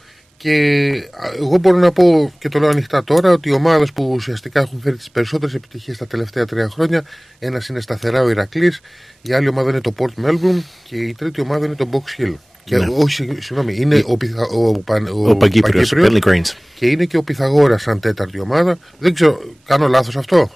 Και α, εγώ μπορώ να πω και το λέω ανοιχτά τώρα ότι οι ομάδες που ουσιαστικά έχουν φέρει τις περισσότερες επιτυχίες τα τελευταία τρία χρόνια, ένας είναι σταθερά ο Ηρακλής, η άλλη ομάδα είναι το Port Melbourne και η τρίτη ομάδα είναι το Box Hill. Και Ναι. όχι, συγ- συγγνώμη, είναι ο, Πιθα, ο, Παν- Ο Παγκύπριος, ο Παγκύπριος Pellegrini. και είναι και ο Πιθαγόρα σαν τέταρτη ομάδα. Δεν ξέρω, κάνω λάθος αυτό;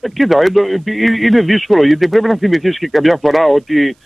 Ε, κοίτα, είναι, είναι δύσκολο γιατί πρέπει να θυμηθείς και καμιά φορά ότι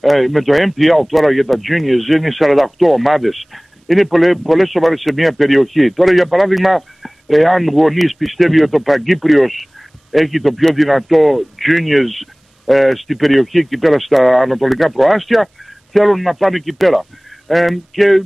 ε, με το MPL τώρα για τα juniors είναι 48 ομάδες. Είναι πολλέ, πολλές ομάδες σε μια περιοχή. Τώρα για παράδειγμα, εάν γονείς πιστεύει ότι ο Παγκύπριος έχει το πιο δυνατό juniors ε, στην περιοχή εκεί πέρα στα ανατολικά προάστια, θέλουν να πάνε εκεί πέρα. Ε, και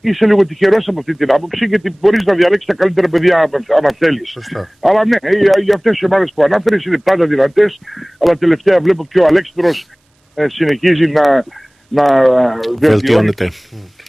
είσαι λίγο τυχερός από αυτή την άποψη γιατί μπορείς να διαλέξεις τα καλύτερα παιδιά άμα, άμα θέλεις. Σωστά. Αλλά ναι, για, για αυτές τις ομάδες που ανάφερες είναι πάντα δυνατές, αλλά τελευταία βλέπω και ο Αλέξανδρος ε, συνεχίζει να, να ε, βελτιώνει. Βελτιώνεται.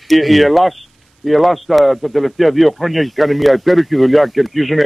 Η, η Ελλάς, η Ελλάς τα, τα τελευταία δύο χρόνια έχει κάνει μια υπέροχη δουλειά και αρχίζουν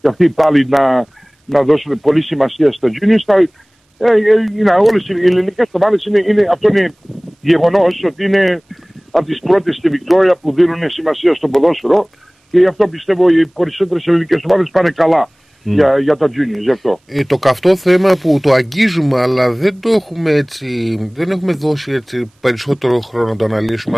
και αυτοί πάλι να, να δώσουν πολύ σημασία στα juniors. Τα, ε, ε, είναι, όλες οι ελληνικές ομάδες είναι, είναι, αυτό είναι γεγονός ότι είναι από τις πρώτες στη Βικτόρια που δίνουν σημασία στο ποδόσφαιρο και γι' αυτό πιστεύω οι περισσότερες ελληνικές ομάδες πάνε καλά για, για τα juniors. Γι' αυτό. Ε, το καυτό θέμα που το αγγίζουμε αλλά δεν το έχουμε έτσι, δεν έχουμε δώσει έτσι περισσότερο χρόνο να το αναλύσουμε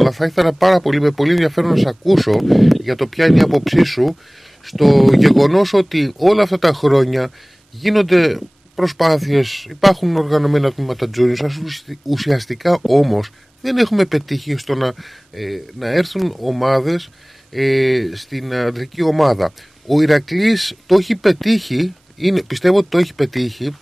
αλλά θα ήθελα πάρα πολύ με πολύ ενδιαφέρον να σε ακούσω για το ποια είναι η άποψή σου στο γεγονός ότι όλα αυτά τα χρόνια γίνονται προσπάθειες, υπάρχουν οργανωμένα τμήματα juniors ας ουσιαστι- ουσιαστικά όμως δεν έχουμε πετύχει στο να, ε, να έρθουν ομάδες ε, στην αντρική ομάδα. Ο Ηρακλής το έχει πετύχει, είναι, πιστεύω ότι το έχει πετύχει,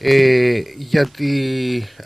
ε, γιατί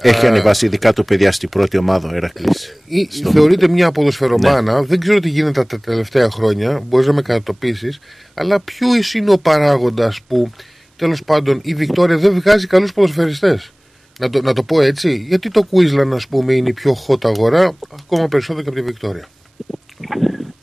Έχει α, ανεβάσει ειδικά το παιδιά στην πρώτη ομάδα ο Ερακλής. ή- θεωρείται μια ποδοσφαιρομάνα. Δεν ξέρω τι γίνεται τα τελευταία χρόνια, μπορείς να με κατατοπίσεις, αλλά ποιο είναι ο παράγοντας που τέλος πάντων η Βικτόρια δεν βγάζει καλούς ποδοσφαιριστές; Να το, να το πω έτσι, γιατί το Queensland, ας πούμε, είναι η πιο hot αγορά, ακόμα περισσότερο και από τη Βικτόρια.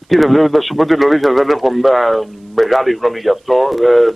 Κύριε Βλέβη, να σου πω την αλήθεια, δεν έχω ε, μεγάλη γνώμη γι' αυτό. Ε,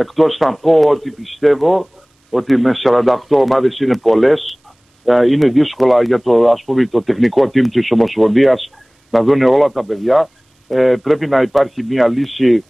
εκτός να πω ότι πιστεύω ότι με 48 ομάδες είναι πολλές. Ε, είναι δύσκολα για το, ας πούμε, το τεχνικό team της Ομοσπονδίας να δουν όλα τα παιδιά. Ε, πρέπει να υπάρχει μια λύση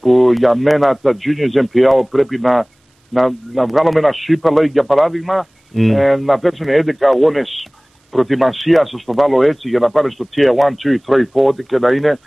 που για μένα τα Juniors MPL πρέπει να, να, να βγάλουμε ένα Super League για παράδειγμα, Mm. ε, να παίξουν 11 αγώνες προετοιμασία, σας το βάλω έτσι, για να πάνε στο Tier 1, 2, 3, 4 και να είναι.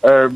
Ε,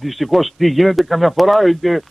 δυστυχώς τι γίνεται καμιά φορά, είτε,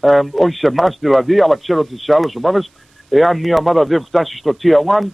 ε, όχι σε εμάς δηλαδή, αλλά ξέρω ότι σε άλλες ομάδες, εάν μια ομάδα δεν φτάσει στο Tier 1,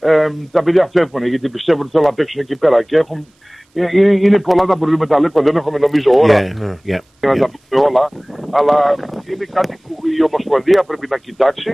ε, τα παιδιά φεύγουν γιατί πιστεύουν ότι θέλουν να παίξουν εκεί πέρα. Και έχουν, ε, είναι, είναι πολλά τα προβλήματα, Λέκο, δεν έχουμε νομίζω ώρα Yeah, yeah, για να yeah. τα πούμε όλα, αλλά είναι κάτι που η Ομοσπονδία πρέπει να κοιτάξει.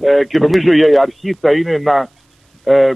Ε, και νομίζω η αρχή θα είναι να ε,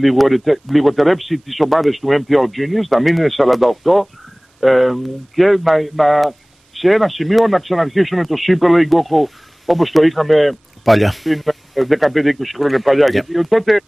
λιγορετε- λιγοτερέψει τις ομάδες του MPL Juniors, να μην είναι 48 ε, και να, να, σε ένα σημείο να ξαναρχίσουμε το Super League όπω- όπως το είχαμε Παλιά. πριν ε, 15-20 χρόνια παλιά. Γιατί τότε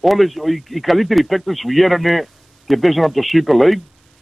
όλες, οι, οι καλύτεροι παίκτες βγαίνανε και παίζανε από το Super League.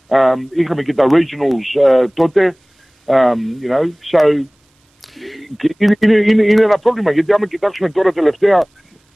Um, είχαμε και τα Regionals ε, τότε. Um, you know, so, και είναι, είναι, είναι, είναι ένα πρόβλημα γιατί άμα κοιτάξουμε τώρα τελευταία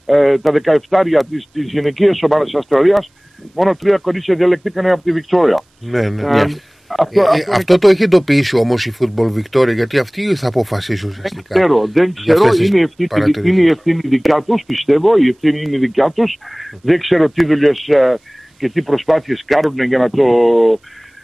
ε, τα 17 της, της γυναικείας ομάδας της Αυστραλίας μόνο τρία κορίτσια διαλεκτήκανε από τη Βικτόρια. Ναι, ναι. Ε, αυτό, Ε, ε, αυτό αυτό το έχει εντοπίσει όμως η Football Victoria, γιατί αυτή θα αποφασίσει ουσιαστικά. Δεν ξέρω, δεν για ξέρω. αυτές τις Είναι, ευθύνη, παρατηρήσεις. είναι η ευθύνη δικιά τους, πιστεύω. Η ευθύνη είναι δικιά τους. Δεν ξέρω τι δουλειές ε, και τι προσπάθειες κάνουν για να, το,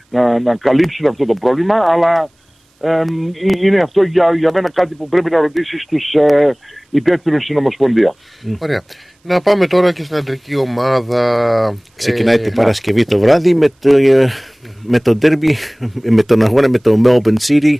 να, να καλύψουν αυτό το πρόβλημα, αλλά εμ, ε, είναι αυτό για, για μένα κάτι που πρέπει να ρωτήσεις στους ε, υπεύθυνους στην Ομοσπονδία. Ωραία. Να πάμε τώρα και στην αντρική ομάδα. Ξεκινάει Ε, την Παρασκευή το βράδυ με το, ε, με το derby, με τον αγώνα με το Melbourne City.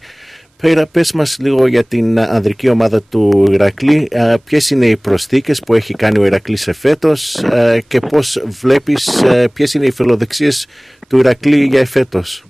Πέρα, πες μας λίγο για την ανδρική ομάδα του Ηρακλή. Ε, ποιες είναι οι προσθήκες που έχει κάνει ο Ηρακλής εφέτος ε, και πώς βλέπεις ε, ποιες είναι οι φιλοδεξίες του Ηρακλή για εφέτος;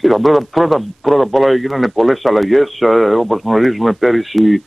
Κοίτα, πρώτα, πρώτα, πρώτα απ' όλα έγιναν πολλές αλλαγές. Ε, όπως γνωρίζουμε πέρυσι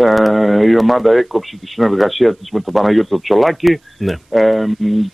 Ε, η ομάδα έκοψε τη συνεργασία της με τον Παναγιώτο Τσολάκη. Ναι. Ε,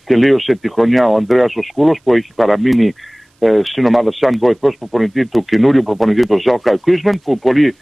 τελείωσε τη χρονιά ο Ανδρέας ο Σκούλος που έχει παραμείνει ε, στην ομάδα σαν βοηθός προπονητή του καινούριου προπονητή του Ζέλκα Κρίσμεν που πολλοί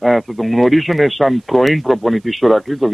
ε, θα τον γνωρίζουν σαν πρώην προπονητή στο Ρακλή το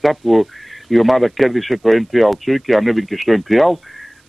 2017 που η ομάδα κέρδισε το NPL 2 και ανέβηκε στο NPL.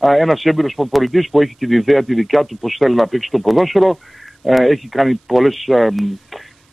Ε, ένας έμπειρος προπονητής που έχει την ιδέα τη δικιά του πώς θέλει να παίξει το ποδόσφαιρο. Ε, έχει κάνει πολλές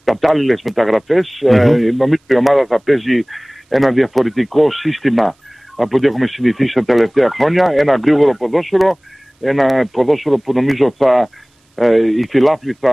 ε, κατάλληλες μεταγραφές. Ε, νομίζω η ομάδα θα παίζει ένα διαφορετικό σύστημα από ό,τι έχουμε συνηθίσει τα τελευταία χρόνια. Ένα γρήγορο ποδόσφαιρο, ένα ποδόσφαιρο που νομίζω θα, ε, οι φιλάθλοι θα,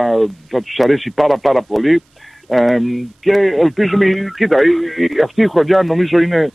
θα τους αρέσει πάρα πάρα πολύ. Ε, και ελπίζουμε, κοίτα, η- η- αυτή η χρονιά νομίζω είναι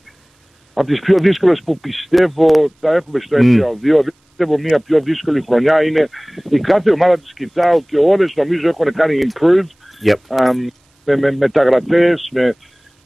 από τις πιο δύσκολες που πιστεύω θα έχουμε στο Μμ. NPL2. Δεν πιστεύω μια πιο δύσκολη χρονιά. Είναι η κάθε ομάδα της κοιτάω και όλες νομίζω έχουν κάνει improve Yep. αμ, με, με μεταγραφές, με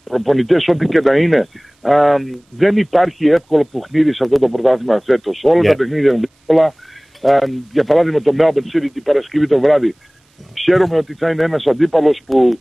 προπονητές, ό,τι και να είναι. Αμ, δεν υπάρχει εύκολο παιχνίδι σε αυτό το πρωτάθλημα φέτος. Όλα Yeah. τα παιχνίδια είναι δύσκολα. Αμ, για παράδειγμα το Melbourne City την Παρασκευή το βράδυ. Ξέρουμε ότι θα είναι ένας αντίπαλος που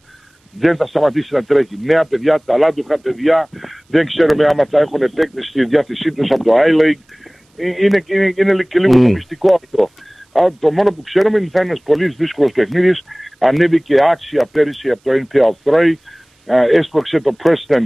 δεν θα σταματήσει να τρέχει. Νέα παιδιά, ταλάντουχα παιδιά, δεν ξέρουμε άμα θα έχουν επέκτηση στη διάθεσή τους από το I-League. Ε, Είναι, είναι, είναι και λίγο Μμ. το μυστικό αυτό. Α, το μόνο που ξέρουμε είναι ότι θα είναι ένας πολύ δύσκολος παιχνίδις. Ανέβηκε άξια πέρυσι από το NPL3. Α, έσπρωξε το Preston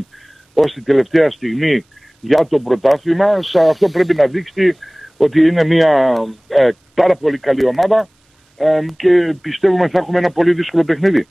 ως την τελευταία στιγμή για το πρωτάθλημα. Σε αυτό πρέπει να δείξει ότι είναι μια ε, πάρα πολύ καλή ομάδα ε, και πιστεύουμε θα έχουμε ένα πολύ δύσκολο παιχνίδι.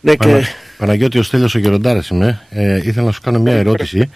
Ναι, Πανα... Παναγιώτη, ο Στέλιος ο Γεροντάρας είμαι. Ε, ήθελα να σου κάνω μια ερώτηση.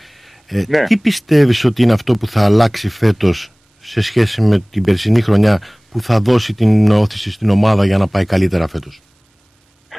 Ε, Ναι. Τι πιστεύεις ότι είναι αυτό που θα αλλάξει φέτος σε σχέση με την περσινή χρονιά που θα δώσει την όθηση στην ομάδα για να πάει καλύτερα φέτος;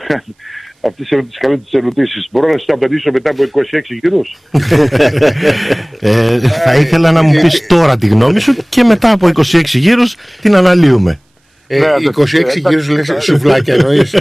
Αυτές είναι τις καλύτερες ερωτήσεις. Μπορώ να σας τα απαντήσω μετά από 26 γύρους; Ε, θα ήθελα να μου πεις τώρα τη γνώμη σου και μετά από 26 γύρους την αναλύουμε. Ε, Ναι, 26 εντάξει, γύρους λες σουβλάκια εννοείς.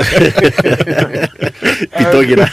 Πιτόγυρα.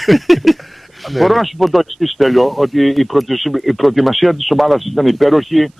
Μπορώ να σου πω το εξής τέλειο, ότι η, προτι- η προετοιμασία της ομάδας ήταν υπέροχη.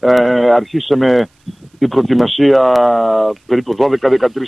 Ε, αρχίσαμε η προετοιμασία περίπου 12-13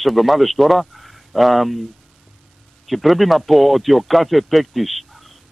εβδομάδες τώρα Ε, και πρέπει να πω ότι ο κάθε παίκτης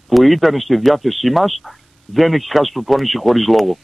που ήταν στη διάθεσή μας δεν έχει χάσει προπόνηση χωρίς λόγο.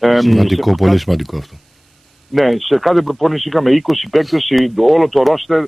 Ε, Σημαντικό, σε- πολύ σημαντικό αυτό. ναι, σε κάθε προπόνηση είχαμε 20 παίκτες, η- όλο το ρόστερ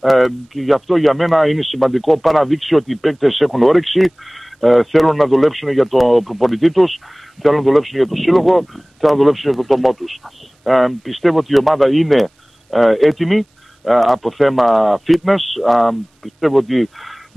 ε, και γι' αυτό για μένα είναι σημαντικό πάρα να δείξει ότι οι παίκτες έχουν όρεξη, ε, θέλουν να δουλέψουν για το προπονητή τους, θέλουν να δουλέψουν για το σύλλογο, θέλουν να δουλέψουν για το τομό τους. Ε, πιστεύω ότι η ομάδα είναι ε, έτοιμη ε, από θέμα fitness. Ε, πιστεύω ότι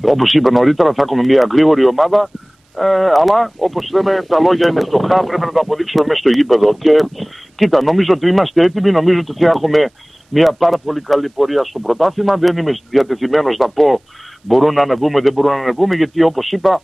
όπως είπα νωρίτερα θα έχουμε μια γρήγορη ομάδα ε, αλλά όπως λέμε τα λόγια είναι φτωχά, πρέπει να τα αποδείξουμε μέσα στο γήπεδο. Και κοίτα, νομίζω ότι είμαστε έτοιμοι, νομίζω ότι θα έχουμε μια πάρα πολύ καλή πορεία στο πρωτάθλημα. Δεν είμαι διατεθειμένος να πω μπορούν να ανεβούμε, δεν μπορούν να ανεβούμε, γιατί όπως είπα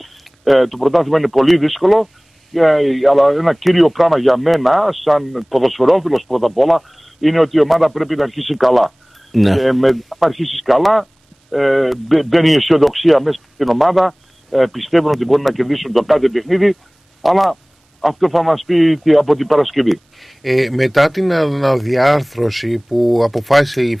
ε, το πρωτάθλημα είναι πολύ δύσκολο. Ε, αλλά ένα κύριο πράγμα για μένα, σαν ποδοσφαιρόφιλος πρώτα απ' όλα, είναι ότι η ομάδα πρέπει να αρχίσει καλά. Ναι. Και με, αν αρχίσεις καλά, ε, μπαι- μπαίνει η αισιοδοξία μέσα στην ομάδα. Ε, πιστεύουν ότι μπορεί να κερδίσουν το κάθε παιχνίδι. Αλλά αυτό θα μας πει τι- από την Παρασκευή. Ε, μετά την αναδιάρθρωση που αποφάσισε η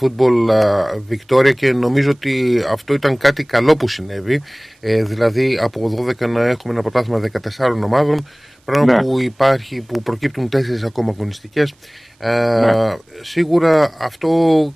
Football α, Victoria και νομίζω ότι αυτό ήταν κάτι καλό που συνέβη, ε, δηλαδή από 12 να έχουμε ένα πρωτάθλημα 14 ομάδων, πράγμα Ναι. που υπάρχει, που προκύπτουν τέσσερις ακόμα αγωνιστικές. Ε, Ναι. Σίγουρα αυτό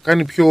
κάνει πιο,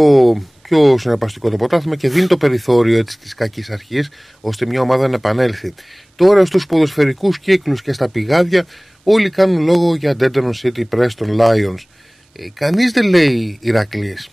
πιο συναρπαστικό το πρωτάθλημα και δίνει το περιθώριο έτσι, της κακής αρχής ώστε μια ομάδα να επανέλθει. Τώρα στους ποδοσφαιρικούς κύκλους και στα πηγάδια όλοι κάνουν λόγο για Denton City, Preston, Lions. Ε, κανείς δεν λέει Ηρακλής.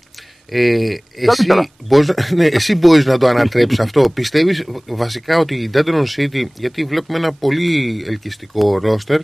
Ε, εσύ, μπορείς, ναι, εσύ μπορείς να το ανατρέψεις αυτό. Πιστεύεις βασικά ότι η Denton City, γιατί βλέπουμε ένα πολύ ελκυστικό ρόστερ,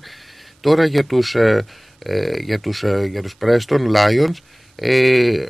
τώρα για τους, ε, ε, για τους, ε, για τους Preston, Lions, ε,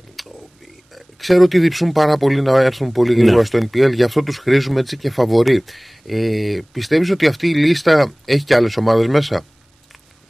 ξέρω ότι διψούν πάρα πολύ να έρθουν πολύ γρήγορα Ναι. στο NPL, γι' αυτό τους χρήζουμε έτσι και φαβορεί. Ε, πιστεύεις ότι αυτή η λίστα έχει και άλλες ομάδες μέσα;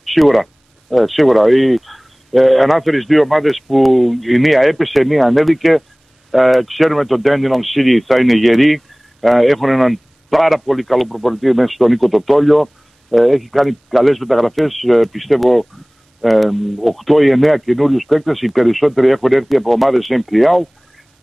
Σίγουρα. Ε, σίγουρα. Η, ε, ανάφερες δύο ομάδες που η μία έπεσε, η μία ανέβηκε. Ε, ξέρουμε το Dandelion City θα είναι γεροί. Ε, έχουν έναν πάρα πολύ καλό προπονητή μέσα στον Νίκο Τotόλιο. Ε, έχει κάνει καλές μεταγραφές. Ε, πιστεύω ε, 8 ή 9 καινούριους παίκτες. Οι περισσότεροι έχουν έρθει από ομάδες MPL.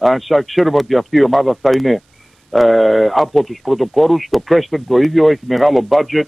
Ε, σα- ξέρουμε ότι αυτή η ομάδα θα είναι ε, από τους πρωτοπόρους. Το Preston το ίδιο έχει μεγάλο budget,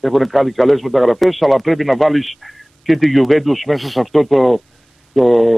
έχουν κάνει καλές μεταγραφές, αλλά πρέπει να βάλεις και τη Juventus μέσα σε αυτό το, το,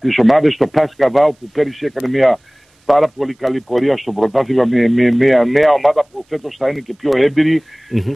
τις ομάδες, το Pascal που πέρυσι έκανε μια πάρα πολύ καλή πορεία στο πρωτάθλημα με, με μια νέα ομάδα που φέτος θα είναι και πιο εμπειρη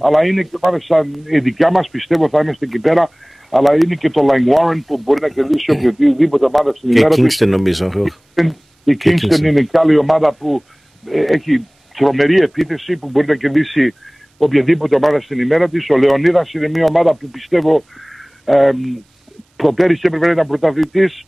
αλλά είναι και ομάδες σαν η δικιά μας πιστεύω θα είμαστε εκεί πέρα αλλά είναι και το Line Warren που μπορεί να κερδίσει οποιοδήποτε ομάδα στην Και ημέρα η της. Kingston νομίζω. Η Και Kingston Kingston. είναι και άλλη ομάδα που ε, έχει τρομερή επίθεση που μπορεί να κερδίσει οποιαδήποτε ομάδα στην ημέρα της. Ο Λεωνίδας είναι μια ομάδα που πιστεύω ε, προπέρυσι έπρεπε να ήταν πρωταθλητής.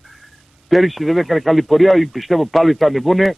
Πέρυσι δεν έκανε καλή πορεία. Πιστεύω πάλι θα ανεβούν. Ε,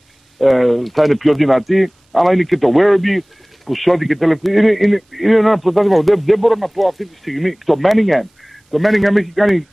θα είναι πιο δυνατοί. Αλλά είναι και το Werribee που σώθηκε τελευταία. Είναι, είναι, είναι ένα πρωτάθλημα που δεν, δεν μπορώ να πω αυτή τη στιγμή. Το Manningham. Το Manningham έχει κάνει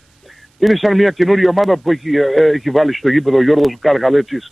είναι σαν μια καινούργια ομάδα που έχει, ε, έχει βάλει στο γήπεδο ο Γιώργος Καργαλέτσης.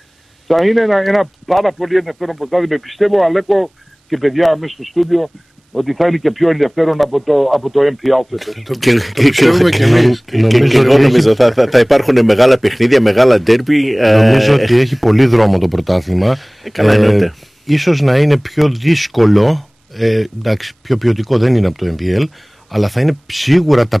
Θα είναι ένα, ένα πάρα πολύ ενδιαφέρον πρωτάθλημα. Πιστεύω, Αλέκο και παιδιά μέσα στο στούντιο, ότι θα είναι και πιο ενδιαφέρον από το, από το MPL φέτος. Και, και, και, ξέρουμε κι εμείς. και- και- και εγώ ότι νομίζω θα, θα, θα υπάρχουν μεγάλα παιχνίδια, μεγάλα ντέρμπι. ε, Νομίζω ότι έχει πολύ δρόμο το πρωτάθλημα. καλά εννοείται. ίσως να είναι πιο δύσκολο, ε, εντάξει, πιο ποιοτικό δεν είναι από το MPL, αλλά θα είναι σίγουρα τα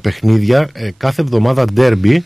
παιχνίδια ε, κάθε εβδομάδα derby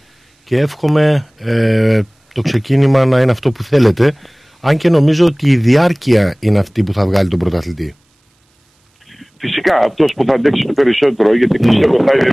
και εύχομαι ε, το ξεκίνημα να είναι αυτό που θέλετε. Αν και νομίζω ότι η διάρκεια είναι αυτή που θα βγάλει τον πρωταθλητή. Φυσικά αυτός που θα αντέξει το περισσότερο, γιατί πιστεύω θα είναι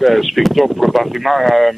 ε, σφιχτό πρωτάθλημα. Ε,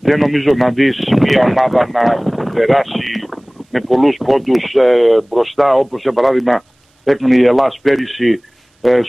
δεν νομίζω να δεις μια ομάδα να περάσει με πολλούς πόντους ε, μπροστά, όπως για παράδειγμα έκανε η Ελλάς πέρυσι ε,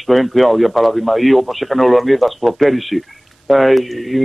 στο MPL για παράδειγμα ή όπως έκανε ο Λεωνίδας προπέρυσι. Ε,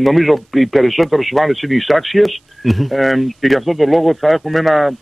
νομίζω οι περισσότερες ομάδες είναι εισάξιες ε, και γι' αυτό το λόγο θα έχουμε ένα,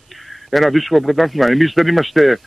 ένα δύσκολο πρωτάθλημα. Εμείς δεν είμαστε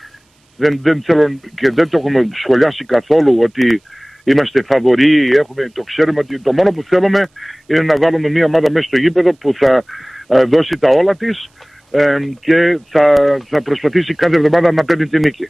δεν, δεν θέλω και δεν το έχουμε σχολιάσει καθόλου ότι είμαστε φαβοροί, έχουμε, το ξέρουμε ότι το μόνο που θέλουμε είναι να βάλουμε μια ομάδα μέσα στο γήπεδο που θα ε, δώσει τα όλα της ε, και θα, θα προσπαθήσει κάθε εβδομάδα να παίρνει την νίκη.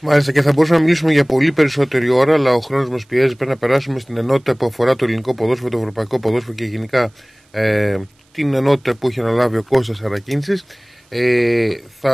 Μάλιστα και θα μπορούσαμε να μιλήσουμε για πολύ περισσότερη ώρα, αλλά ο χρόνος μας πιέζει. Πρέπει να περάσουμε στην ενότητα που αφορά το ελληνικό ποδόσφαιρο, το ευρωπαϊκό ποδόσφαιρο και γενικά ε, την ενότητα που έχει αναλάβει ο Κώστας Αρακίνησης. Ε, θα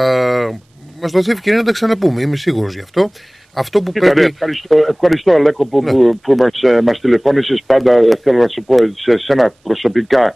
μας δοθεί ευκαιρία να τα ξαναπούμε, είμαι σίγουρος γι' αυτό. Αυτό που Κοίτα, ναι, πρέπει. ευχαριστώ, ευχαριστώ Αλέκο που, που, που μας, ε, μας τηλεφώνησες πάντα ε, θέλω να σου πω σε σένα προσωπικά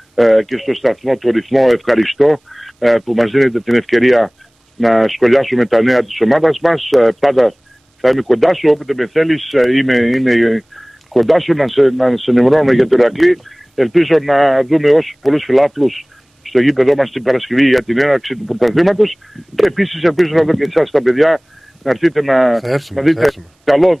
ε, και στο σταθμό του ρυθμό ευχαριστώ ε, που μας δίνετε την ευκαιρία να σχολιάσουμε τα νέα της ομάδας μας Ε, πάντα θα είμαι κοντά σου όποτε με θέλεις ε, είμαι, είμαι κοντά σου να σε, να σε ενημερώνω για το Ηρακλή ελπίζω να δούμε όσους πολλούς φιλάθλους στο γήπεδό μας την Παρασκευή για την έναρξη του πρωταθλήματος και επίσης ελπίζω να δω και εσάς τα παιδιά να έρθετε να, έρθουμε, να δείτε θα έρθουμε. καλό,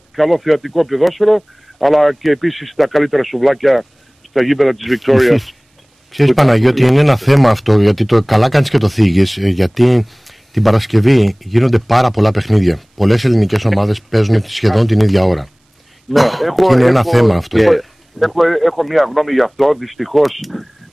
καλό θεατικό ποδόσφαιρο αλλά και επίσης τα καλύτερα σουβλάκια στα γήπεδα της Βικτόριας. Ξέρεις Παναγιώτη είναι ένα θέμα αυτό γιατί το καλά κάνεις και το θίγεις ε, γιατί την Παρασκευή γίνονται πάρα πολλά παιχνίδια. Πολλές ελληνικές ομάδες παίζουν σχεδόν την ίδια ώρα. ναι, Και είναι ένα θέμα αυτό. Έχω, έχω, έχω μια γνώμη γι' αυτό. Δυστυχώς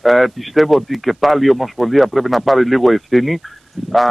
ε, πιστεύω ότι και πάλι η Ομοσπονδία πρέπει να πάρει λίγο ευθύνη. Α,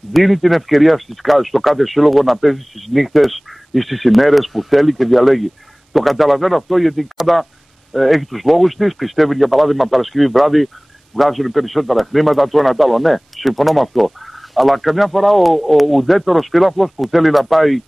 δίνει την ευκαιρία στις, κα- στο κάθε σύλλογο να παίζει στις νύχτες ή στις ημέρες που θέλει και διαλέγει. Το καταλαβαίνω αυτό γιατί η Κάντα ε, έχει τους λόγους της. Πιστεύει για παράδειγμα Παρασκευή βράδυ βγάζουν περισσότερα χρήματα, το ένα το άλλο. Ναι, συμφωνώ με αυτό. Αλλά καμιά φορά ο, ο ουδέτερος φίλαθλος που θέλει να πάει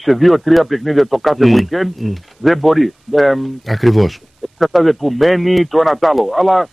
σε δύο-τρία παιχνίδια το κάθε Μμ, weekend μμ. δεν μπορεί. Ε, Ακριβώς. εξαρτάται που μένει το ένα το άλλο. Αλλά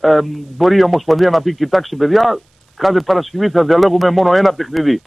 ε, μπορεί η Ομοσπονδία να πει, κοιτάξτε παιδιά, κάθε Παρασκευή θα διαλέγουμε μόνο ένα παιχνίδι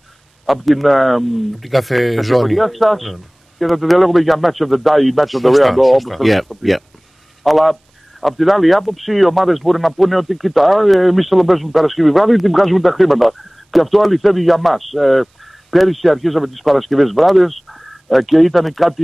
από την, ε, την κάθε κατηγορία ζώνη. σας Ναι. και θα το διαλέγουμε για match of the day ή match of the Σωστά, round, όπως σωστά. θέλετε να Yeah, το πείτε. yeah. Αλλά από την άλλη άποψη οι ομάδες μπορεί να πούνε ότι κοιτά, ε, εμείς θέλουμε να παίζουμε Παρασκευή βράδυ και βγάζουμε τα χρήματα. Και αυτό αληθεύει για μας. Ε, πέρυσι αρχίσαμε τις Παρασκευές βράδες ε, και ήταν κάτι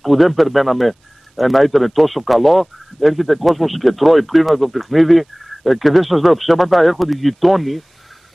που δεν περιμέναμε ε, να ήταν τόσο καλό. Έρχεται κόσμος και τρώει πριν από το παιχνίδι ε, και δεν σας λέω ψέματα, έρχονται γειτόνοι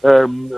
ε,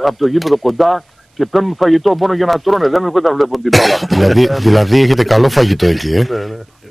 από το γήπεδο κοντά και παίρνουν φαγητό μόνο για να τρώνε, δεν έρχονται να βλέπουν την μπάλα. δηλαδή, δηλαδή έχετε καλό φαγητό εκεί, ε.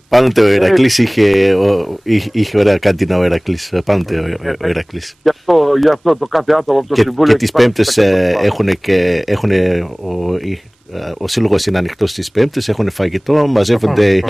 Πάντοτε ο Ηρακλής είχε, ο- είχε, είχε ωραία καντίνα ο Ηρακλής. Πάντοτε ο, ο Ηρακλής. Γι' αυτό, γι' αυτό το κάθε άτομο από το Και, Συμβούλιο... και τις έχει πέμπτες πάρει ε, τα έχουν και έχουν ο, η- ε, ο σύλλογος είναι ανοιχτός στις πέμπτες, έχουν φαγητό, μαζεύονται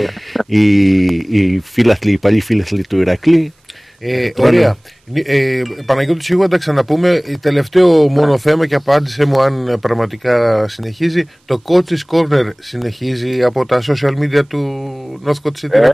οι, οι φίλαθλοι, οι παλιοί φίλαθλοι του Ηρακλή Ε, ωραία. Ε, Παναγιώτη, σίγουρα τα ξαναπούμε. Τελευταίο μόνο θέμα και απάντησε μου αν πραγματικά συνεχίζει. Το Coach's Corner συνεχίζει από τα social media του Northcote City. Ε, ε,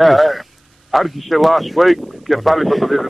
άρχισε last week και πάλι θα το δείτε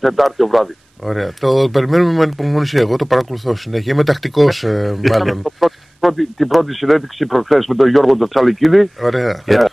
Τετάρτη το βράδυ. Ωραία. Το περιμένουμε με ανυπομονησία. Εγώ το παρακολουθώ συνέχεια. Είμαι τακτικός ε, μάλλον. Το πρώτη, πρώτη, την πρώτη συνέντευξη προχθές με τον Γιώργο Τατσαλικίδη. Ωραία. Ε,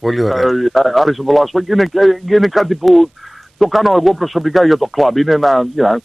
Πολύ ωραία. ε, άρχισε το last week και είναι, και είναι κάτι που το κάνω εγώ προσωπικά για το club. Είναι ένα, you know,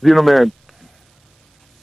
δίνουμε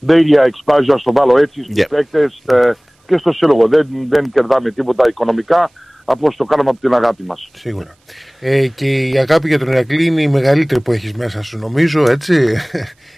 media exposure, στο βάλω έτσι, στους Yeah. παίκτες ε, και στο σύλλογο. Δεν, δεν κερδάμε τίποτα οικονομικά, απλώς το κάνουμε από την αγάπη μας. Σίγουρα. Ε, και η αγάπη για τον Ηρακλή είναι η μεγαλύτερη που έχεις μέσα σου, νομίζω, έτσι.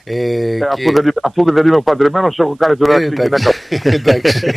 Ε, Ε, και- αφού, δεν, αφού δεν είμαι παντρεμένος, έχω κάνει τον Ε, Ηρακλή εντάξει. γυναίκα. εντάξει.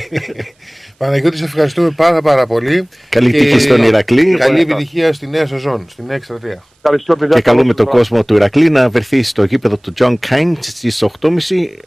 Παναγιώτη, σε ευχαριστούμε πάρα πάρα πολύ. Καλή Και τύχη στον Ηρακλή. Καλή επιτυχία στη νέα σεζόν, στη νέα εκστρατεία. Ευχαριστώ, παιδιά. Και καλούμε τον Καλό κόσμο του Ηρακλή να βρεθεί στο γήπεδο του John Kine στις 8.30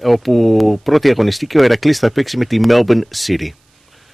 όπου πρώτη αγωνιστική ο Ηρακλής θα παίξει με τη Melbourne City.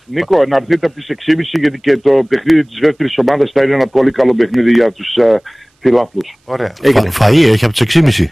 Νίκο, να έρθετε από τις 6.30 γιατί και το παιχνίδι της δεύτερης ομάδας θα είναι ένα πολύ καλό παιχνίδι για τους uh, φιλάθλους. Ωραία. Φα, φαΐ έχει από τις 6.30.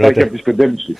Θα έχει από τις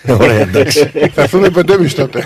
5.30. Ωραία, εντάξει. θα έρθουμε 5.30 τότε.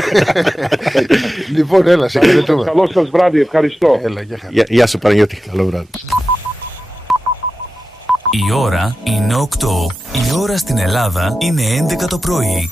λοιπόν, έλα, σε χαιρετούμε. Καλό σας βράδυ, ευχαριστώ. Έλα, γεια χαρά. Γεια, γεια σου Παναγιώτη. Καλό βράδυ. Η ώρα είναι 8. Η ώρα στην Ελλάδα είναι 11 το πρωί.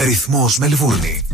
Ρυθμός Μελβούρνη.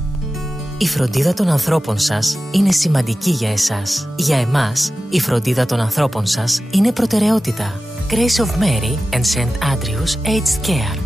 Η φροντίδα των ανθρώπων σας είναι σημαντική για εσάς. Για εμάς, η φροντίδα των ανθρώπων σας είναι προτεραιότητα. Grace of Mary and St. Andrews Aged Care.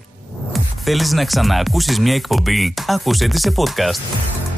Θέλεις να ξαναακούσεις μια εκπομπή; Άκουσέ τη σε podcast.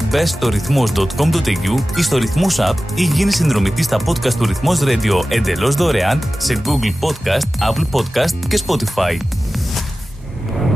Μπες στο ρυθμός.com.au ή στο ρυθμός app ή γίνεις συνδρομητής στα podcast του Ρυθμός Radio εντελώς δωρεάν σε Google Podcast, Apple Podcast και Spotify.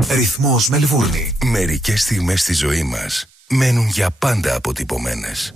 Ρυθμός Μελβούρνη. Μερικές στιγμές στη ζωή μας μένουν για πάντα αποτυπωμένες.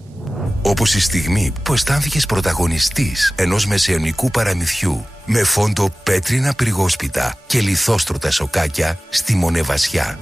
Όπως η στιγμή που αισθάνθηκες πρωταγωνιστής ενός μεσαιωνικού παραμυθιού με φόντο πέτρινα πυργόσπιτα και λιθόστρωτα σοκάκια στη Μονεβασιά.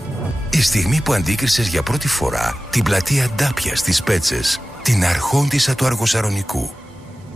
Η στιγμή που αντίκρισες για πρώτη φορά την πλατεία Ντάπια στις Πέτσες, την αρχόντισσα του Αργοσαρονικού.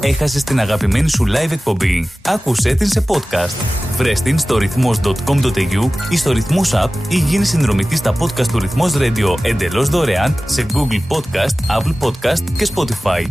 Έχασες την αγαπημένη σου live εκπομπή; Άκουσέ την σε podcast. Βρες την στο ρυθμός.com.au ή στο ρυθμός app ή γίνει συνδρομητής στα podcast του Ρυθμός Radio εντελώς δωρεάν σε Google Podcast, Apple Podcast και Spotify.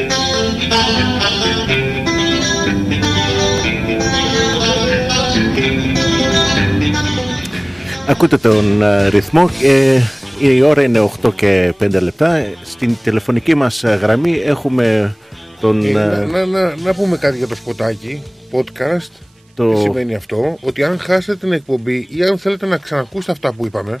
Ακούτε τον ε, ρυθμό. Ε, η ώρα είναι 8 και 5 λεπτά. Ε, Στην τηλεφωνική μας ε, γραμμή έχουμε τον... Ε, ε, να, να, να, να πούμε κάτι για το σποτάκι, podcast. Το- Τι σημαίνει αυτό, ότι αν χάσετε την εκπομπή ή αν θέλετε να ξανακούσετε αυτά που είπαμε,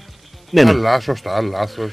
Ναι, ναι. καλά, σωστά, λάθος,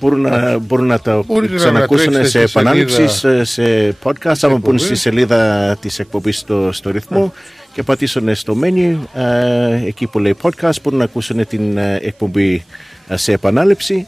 μπορούν, να, μπορούν να τα Μπορείτε να ξανακούσουν ανατρέξετε σε στη επανάληψη, σελίδα σε, σε podcast, άμα μπουν εκπομπής. στη σελίδα της εκπομπής στο, στο ρυθμό και πατήσουν στο menu ε, εκεί που λέει podcast μπορούν να ακούσουν την ε, εκπομπή ε, σε επανάληψη.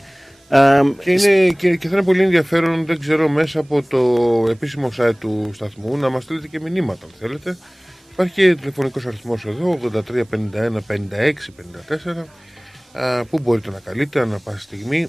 Ε, Και, είναι, και, και θα είναι πολύ ενδιαφέρον, δεν ξέρω, μέσα από το επίσημο site του σταθμού να μας στείλετε και μηνύματα αν θέλετε. Υπάρχει και τηλεφωνικός αριθμός εδώ, 83 51 56 54, α, που μπορείτε να καλείτε ανά πάση στιγμή, α,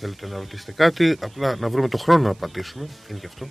θέλετε να ρωτήσετε κάτι, απλά να βρούμε το χρόνο να απαντήσουμε, είναι και αυτό.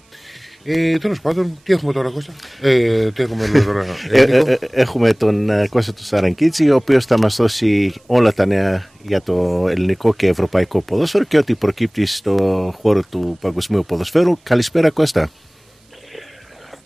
Ε, Τέλος πάντων, τι έχουμε τώρα, Κώστα; Ε, τι έχουμε λέω τώρα, Ε, ε, ε, Νίκο; ε, έχουμε τον ε, Κώστα του Σαρανκίτσι, ο οποίος θα μας δώσει όλα τα νέα για το ελληνικό και ευρωπαϊκό ποδόσφαιρο και ό,τι προκύπτει στο χώρο του παγκοσμίου ποδοσφαίρου. Καλησπέρα Κώστα.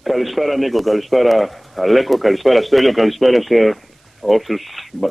Καλησπέρα Νίκο, καλησπέρα Αλέκο, καλησπέρα Στέλιο, καλησπέρα σε όσους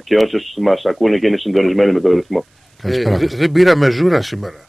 και όσες μας ακούνε και είναι συντονισμένοι με τον ρυθμό. Ε, δε- δεν πήραμε ζούρα σήμερα.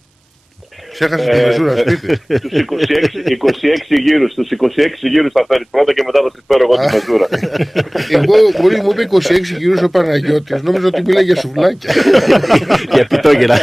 Ξέχασε τη Ε, μεζούρα ε, σπίτι. Τους 26, 26 γύρους, τους 26 γύρους θα φέρεις πρώτα και μετά θα τις φέρω εγώ τη μεζούρα. Εγώ μπορεί μου είπε 26 γύρους ο Παναγιώτης, νόμιζα ότι μίλαγε για σουβλάκια. Για πιτόγερα.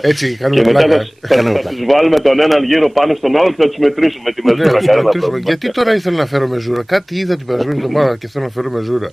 Έτσι, και κάνουμε μετά πλάκα. θα, θα, θα τους βάλουμε τον έναν γύρο πάνω στον άλλο και θα τους μετρήσουμε τη Ναι, μεζούρα. να σου κανένα ρωτήσουμε, πρόβλημα. Γιατί τώρα ήθελα να φέρω μεζούρα. Κάτι είδα την περασμένη εβδομάδα και θέλω να φέρω μεζούρα.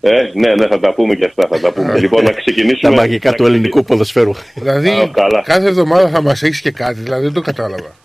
Ε, ναι, ναι, θα τα πούμε και αυτά, θα τα πούμε. λοιπόν, να ξεκινήσουμε. Τα μαγικά του ελληνικού ποδοσφαίρου. Δηλαδή, Α, καλά. κάθε εβδομάδα θα μας έχεις και κάτι, δηλαδή δεν το κατάλαβα.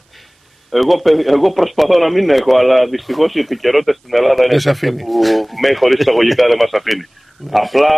Εγώ, παιδι- εγώ προσπαθώ να μην έχω, αλλά δυστυχώς η επικαιρότητα στην Ελλάδα είναι Δεν σε τέτοια αφήνει. που με χωρίς εισαγωγικά δεν μας αφήνει. Απλά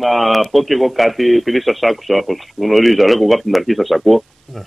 να πω κι εγώ κάτι, επειδή σας άκουσα, όπως γνωρίζω, εγώ από την αρχή σας ακούω.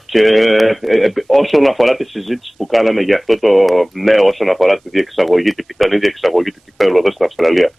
Και ε, ε, όσον αφορά τη συζήτηση που κάναμε για αυτό το νέο, όσον αφορά τη διεξαγωγή, την πιθανή διεξαγωγή του κυπέλου εδώ στην Αυστραλία.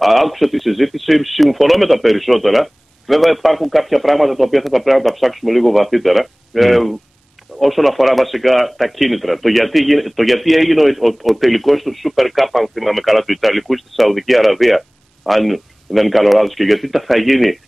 Α, Άκουσα τη συζήτηση, συμφωνώ με τα περισσότερα. Βέβαια υπάρχουν κάποια πράγματα τα οποία θα τα πρέπει να τα ψάξουμε λίγο βαθύτερα. Ε, όσον αφορά βασικά τα κίνητρα. Το γιατί, γίν- το γιατί έγινε ο, ο, ο τελικός του Super Cup, αν θυμάμαι καλά, του Ιταλικού στη Σαουδική Αραβία, αν δεν κάνω λάθος, και γιατί τα θα γίνει,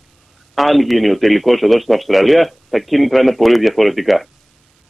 αν γίνει ο τελικός εδώ στην Αυστραλία, τα κίνητρα είναι πολύ διαφορετικά.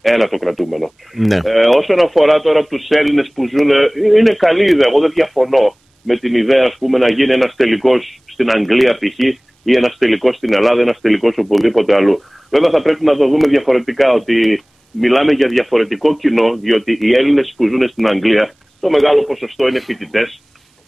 Ένα το κρατούμενο. Ναι. Ε, όσον αφορά τώρα τους Έλληνες που ζουν, ε, είναι καλή ιδέα. Εγώ δεν διαφωνώ με την ιδέα ας πούμε, να γίνει ένας τελικός στην Αγγλία π.χ. ή ένας τελικός στην Ελλάδα, ένας τελικός οπουδήποτε αλλού. Βέβαια θα πρέπει να το δούμε διαφορετικά ότι μιλάμε για διαφορετικό κοινό, διότι οι Έλληνες που ζουν στην Αγγλία, το μεγάλο ποσοστό είναι φοιτητές.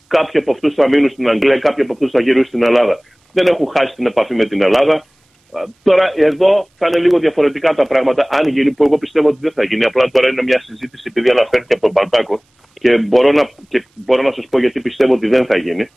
Κάποιοι από αυτούς θα μείνουν στην Αγγλία, κάποιοι από αυτούς θα γυρίσουν στην Ελλάδα. Δεν έχουν χάσει την επαφή με την Ελλάδα. Α, Τώρα εδώ θα είναι λίγο διαφορετικά τα πράγματα, αν γίνει, που εγώ πιστεύω ότι δεν θα γίνει. Απλά τώρα είναι μια συζήτηση επειδή αναφέρθηκε από τον Παντάκο και μπορώ να, και μπορώ να σας πω γιατί πιστεύω ότι δεν θα γίνει.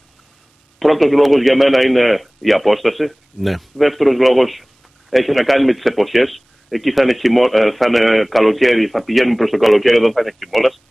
Πρώτος λόγος για μένα είναι η απόσταση. Ναι. Δεύτερος λόγος έχει να κάνει με τις εποχές. Εκεί θα είναι, χειμώ, ε, θα είναι καλοκαίρι, θα πηγαίνουμε προς το καλοκαίρι, εδώ θα είναι χειμώνας.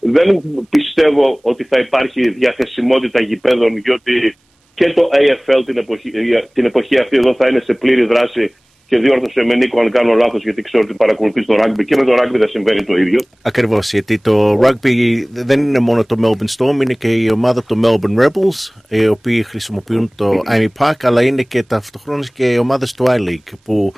Δεν πιστεύω ότι θα υπάρχει διαθεσιμότητα γηπέδων, διότι και το AFL την εποχή, ε, την εποχή αυτή εδώ θα είναι σε πλήρη δράση και διόρθωσε με Νίκο αν κάνω λάθος, γιατί ξέρω ότι παρακολουθεί το rugby και με το rugby δεν συμβαίνει το ίδιο. Ακριβώς, γιατί το rugby δεν είναι μόνο το Melbourne Storm, είναι και η ομάδα των Melbourne Rebels, οι οποίοι χρησιμοποιούν το Amy Park, αλλά είναι και ταυτοχρόνως και οι ομάδες του I-League, που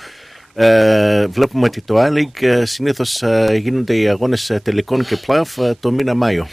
ε, βλέπουμε ότι το I-League ε, συνήθως ε, γίνονται οι αγώνες ε, τελικών και playoff ε, το μήνα Μάιο.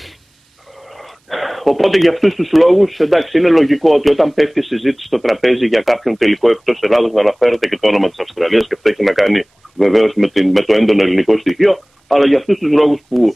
Οπότε για αυτούς τους λόγους, εντάξει, είναι λογικό ότι όταν πέφτει η συζήτηση στο τραπέζι για κάποιον τελικό εκτός Ελλάδος να αναφέρεται και το όνομα της Αυστραλίας και αυτό έχει να κάνει βεβαίως με, την- με το έντονο ελληνικό στοιχείο. Αλλά για αυτούς τους λόγους που,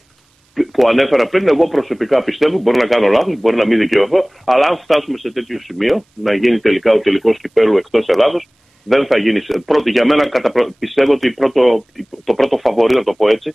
που ανέφερα πριν, εγώ προσωπικά πιστεύω, μπορεί να κάνω λάθος, μπορεί να μην δικαιωθώ, αλλά αν φτάσουμε σε τέτοιο σημείο να γίνει τελικά ο τελικός κυπέλου εκτός Ελλάδος, δεν θα γίνει. σε- Πρώτο, για μένα κατα, προ- πιστεύω ότι πρώτο, το πρώτο φαβορή, να το πω έτσι,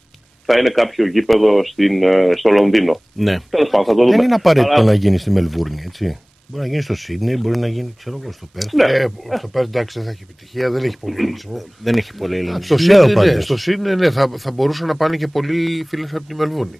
θα είναι κάποιο γήπεδο στην, ε, στο Λονδίνο. Ναι. Τέλος πάντων, θα το δούμε. Δεν είναι απαραίτητο Αλλά- να γίνει στη Μελβούρνη, έτσι. Μπορεί να γίνει στο Σίδνεϊ, μπορεί να γίνει ξέρω εγώ, στο Πέρθ. Ναι. Ε, στο Πέρθ εντάξει δεν θα έχει επιτυχία, δεν έχει πολύ ελληνισμό. Δεν έχει πολύ ελληνισμό. Στο Λέω Σίδνεϊ, ναι, πάντως. στο Σίδνεϊ, ναι, θα, θα μπορούσαν να πάνε και πολλοί φίλες από τη Μελβούνη.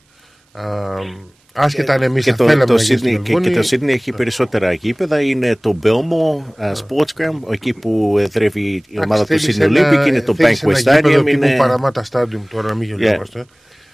Α, άσχετα αν εμείς Και θα το, θέλαμε το, να γίνει στη Sydney, και, Μελβούνη. και το Sydney έχει περισσότερα γήπεδα. Είναι το Belmore uh, Sportsground, εκεί που εδρεύει η ομάδα του Θέλεις Sydney ένα- Olympic. Είναι το θέλεις Bankwest ένα γήπεδο Stadium. τύπου Είναι... Παραμάτα Stadium τώρα, να μην γελιόμαστε.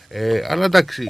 Ε, αλλά εντάξει,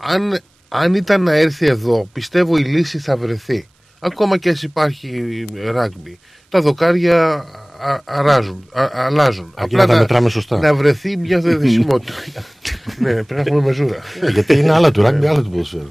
αν, αν ήταν να έρθει εδώ, πιστεύω η λύση θα βρεθεί. Ακόμα και ας υπάρχει ράγμπι. Τα δοκάρια α- αράζουν, α- αλλάζουν. Αρκεί να τα μετράμε σωστά. Να βρεθεί μια διαδεσιμότητα. ναι, πρέπει να έχουμε μεζούρα. Ε, Γιατί είναι άλλα του ράγκμπι, άλλα του ποδοσφαίρου.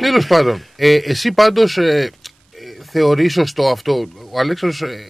Τέλος πάντων, ε, εσύ πάντως ε, ε, θεωρείς σωστό αυτό. Ο Αλέξανδρος, ε,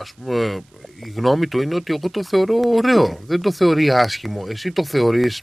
ας πούμε, η γνώμη του είναι ότι εγώ το θεωρώ ωραίο. Δεν το θεωρεί άσχημο. Εσύ το θεωρείς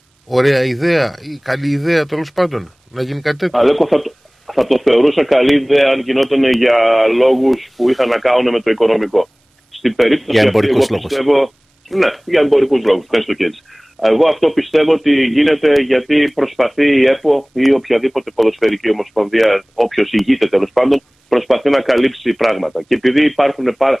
ωραία ιδέα ή καλή ιδέα τέλος πάντων να γίνει κάτι τέτοιο; Αλέκο, θα, το- θα το θεωρούσα καλή ιδέα αν γινόταν για λόγους που είχαν να κάνουν με το οικονομικό. Στην περίπτωση Για αυτή, εμπορικούς εγώ λόγους. πιστεύω. Ναι, για εμπορικούς λόγους. Πες το και έτσι. Εγώ αυτό πιστεύω ότι γίνεται γιατί προσπαθεί η ΕΠΟ ή οποιαδήποτε ποδοσφαιρική ομοσπονδία, όποιος ηγείται τέλος πάντων, προσπαθεί να καλύψει πράγματα. Και επειδή υπάρχουν πάρα...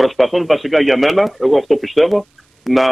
προσπαθούν βασικά για μένα, εγώ αυτό πιστεύω, να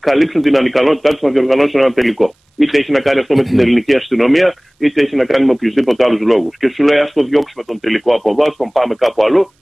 καλύψουν την ανικανότητά τους να διοργανώσουν ένα τελικό. Είτε έχει να κάνει αυτό με την ελληνική αστυνομία, είτε έχει να κάνει με οποιοδήποτε άλλους λόγους. Και σου λέει, ας το διώξουμε τον τελικό από εδώ, ας τον πάμε κάπου αλλού.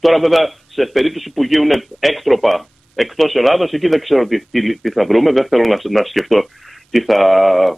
Τώρα, βέβαια, σε περίπτωση που γίνουν έκτροπα εκτός Ελλάδος, εκεί δεν ξέρω τι, τι, τι θα βρούμε. Δεν θέλω να, να σκεφτώ τι θα,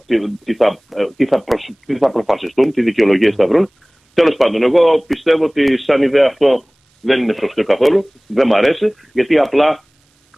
τι, τι θα, ε, τι θα, προσ- τι θα προφασιστούν, τι δικαιολογίες θα βρουν. Τέλος πάντων, εγώ πιστεύω ότι σαν ιδέα αυτό δεν είναι σωστό καθόλου. Δεν μ' αρέσει, γιατί απλά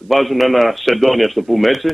βάζουν ένα σεντόνι, ας το πούμε έτσι,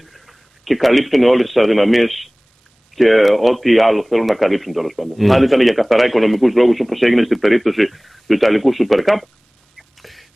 και καλύπτουν όλες τις αδυναμίες και ό,τι άλλο θέλουν να καλύψουν τέλος πάντων. Mm. Αν ήταν για καθαρά οικονομικούς λόγους, όπως έγινε στην περίπτωση του Ιταλικού Super Cup,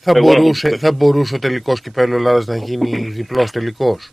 Θα Εγώ να το μπορούσε, πιστεύω. θα μπορούσε ο τελικός κυπέλο Ελλάδας να γίνει διπλός τελικός.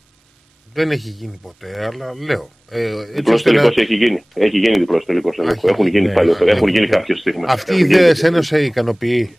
Δεν έχει γίνει ποτέ, αλλά λέω. Ε, έτσι διπλός ώστε να- τελικός έχει γίνει. Έχει γίνει διπλός τελικός. Έχουν γίνει ναι, παλιότερα. ναι, Έχουν ναι. γίνει κάποιε στιγμέ. Αυτή η ιδέα εσένα σε ικανοποιεί;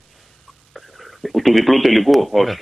Του διπλού τελικού, όχι.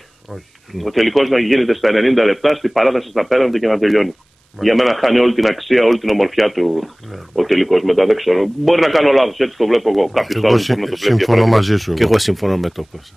Ο τελικός να γίνεται στα 90 λεπτά, στην παράταση στα πέραντα και να τελειώνει. Για μένα χάνει όλη την αξία, όλη την ομορφιά του ο τελικός μετά. Δεν ξέρω. Μπορεί να κάνω λάθος, έτσι το βλέπω εγώ. Κάποιο Εγώ άλλο συ- μπορεί να το βλέπει. συμφωνώ διαφορετικά. μαζί σου. Και εγώ συμφωνώ με το Κώστα.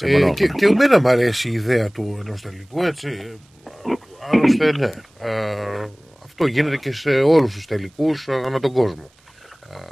Ε, και, και εμένα μου αρέσει η ιδέα του ενός τελικού, έτσι. Άλλωστε, ναι. Ε, αυτό γίνεται και σε όλους τους τελικούς ανά τον κόσμο.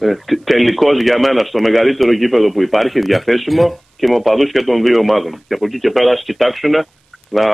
Ε, Τελικός για μένα στο μεγαλύτερο γήπεδο που υπάρχει, διαθέσιμο και με οπαδούς και των δύο ομάδων. Και από εκεί και πέρα, ας κοιτάξουν να,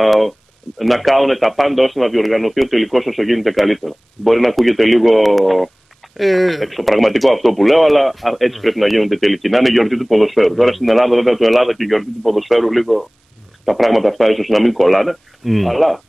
να κάνουν τα πάντα ώστε να διοργανωθεί ο τελικός όσο γίνεται καλύτερα. Μπορεί να ακούγεται λίγο Ε, εξωπραγματικό αυτό που λέω, αλλά α, έτσι πρέπει να γίνονται τελικοί. Να είναι γιορτή του ποδοσφαίρου. Τώρα στην Ελλάδα, βέβαια, το Ελλάδα και η γιορτή του ποδοσφαίρου λίγο τα πράγματα αυτά ίσως να μην κολλάνε. Αλλά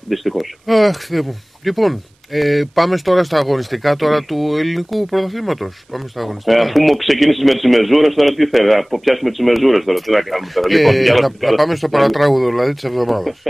δυστυχώς. Αχ, Θεέ μου. Λοιπόν, ε, πάμε τώρα στα αγωνιστικά τώρα του ελληνικού πρωταθλήματος. Πάμε στα Ε, αγωνιστικά. αφού μου ξεκίνησες με τις μεζούρες, τώρα τι θέλεις, να πιάσουμε τις μεζούρες τώρα, τι να κάνουμε τώρα. Ε, για να, να πάμε στο παρατράγουδο δηλαδή της εβδομάδας.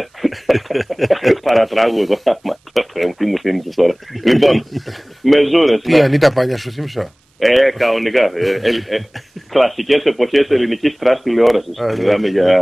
Παρατράγουδο. Μα, Θεέ μου, Τι μου θύμισες τώρα. λοιπόν, μεζούρες. Τι Ανίτα Πάνια σου θύμισα; Ε, κανονικά. Ε, ε, ε, Κλασικές εποχές ελληνικής trash τηλεόρασης. ναι. Μιλάμε για,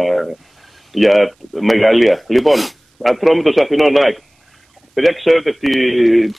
για μεγαλεία. Λοιπόν, Ατρόμητο Αθηνών ΑΕΚ. Παιδιά, ξέρετε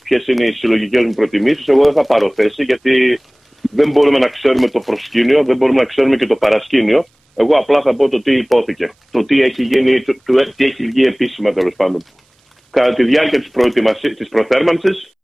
ποιες είναι οι συλλογικές μου προτιμήσεις. Εγώ δεν θα πάρω θέση γιατί δεν μπορούμε να ξέρουμε το προσκήνιο, δεν μπορούμε να ξέρουμε και το παρασκήνιο. Εγώ απλά θα πω το τι ειπώθηκε. Το τι έχει γίνει, το, το- τι έχει βγει επίσημα τέλος πάντων. Κατά τη διάρκεια της της προθέρμανσης,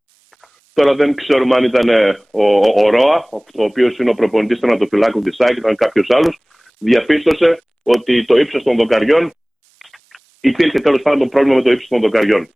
Τώρα δεν ξέρουμε αν ήταν ε, ο, ο, ο Ρώα, ο, ο οποίος είναι ο προπονητής τερματοφυλάκου της ΑΕΚ, ήταν κάποιος άλλος, διαπίστωσε ότι το ύψος των δοκαριών υπήρχε τέλος πάντων πρόβλημα με το ύψος των δοκαριών.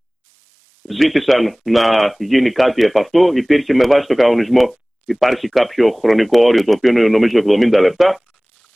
Ζήτησαν να γίνει κάτι επ' αυτού. Υπήρχε με βάση το κανονισμό, υπάρχει κάποιο χρονικό όριο το οποίο είναι νομίζω 70 λεπτά.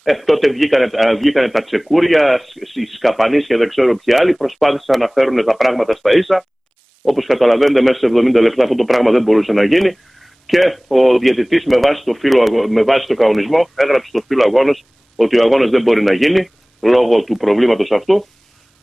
Ε, τότε βγήκανε, α, βγήκανε τα τσεκούρια, οι σκαπανίσια δεν ξέρω ποιοι άλλοι, προσπάθησαν να φέρουν τα πράγματα στα ίσα. Όπως καταλαβαίνετε, μέσα σε 70 λεπτά αυτό το πράγμα δεν μπορούσε να γίνει. Και ο διαιτητής με, βάση το φύλλο αγω- με βάση το κανονισμό έγραψε στο φύλλο αγώνας ότι ο αγώνας δεν μπορεί να γίνει λόγω του προβλήματος αυτού.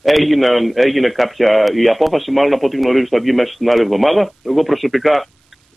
Έγινε, έγινε κάποια. Η απόφαση, μάλλον από ό,τι γνωρίζω, θα βγει μέσα στην άλλη εβδομάδα. Εγώ προσωπικά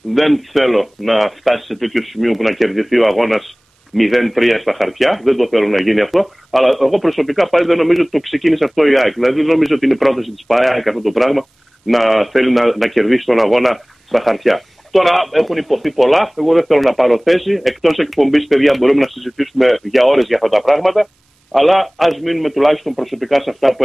δεν θέλω να φτάσει σε τέτοιο σημείο που να κερδιθεί ο αγώνας 0-3 στα χαρτιά. Δεν το θέλω να γίνει αυτό. Αλλά εγώ προσωπικά πάλι δεν νομίζω ότι το ξεκίνησε αυτό η ΑΕΚ. Δηλαδή δεν νομίζω ότι είναι η πρόθεση της ΠΑΕΑΚ αυτό το πράγμα να θέλει να, να κερδίσει τον αγώνα στα χαρτιά. Τώρα έχουν υποθεί πολλά. Εγώ δεν θέλω να πάρω θέση. Εκτός εκπομπής, παιδιά, μπορούμε να συζητήσουμε για ώρες για αυτά τα πράγματα. Αλλά ας μείνουμε τουλάχιστον προσωπικά σε αυτά που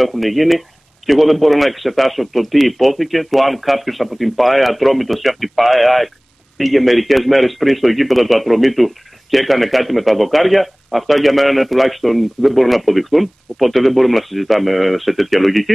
έχουν γίνει. Και εγώ δεν μπορώ να εξετάσω το τι υπόθηκε, το αν κάποιος από την ΠΑΕ Ατρόμητος ή από την ΠΑΕ ΑΕΚ πήγε μερικές μέρες πριν στο γήπεδο του Ατρομήτου και έκανε κάτι με τα δοκάρια. Αυτά για μένα είναι τουλάχιστον δεν μπορούν να αποδειχθούν. Οπότε δεν μπορούμε να συζητάμε σε τέτοια λογική.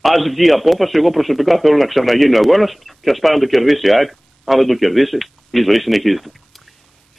Α βγει η απόφαση, εγώ προσωπικά θέλω να ξαναγίνει ο αγώνας και ας πάει να το κερδίσει η ΑΕΚ. Αν δεν το κερδίσει, η ζωή συνεχίζεται.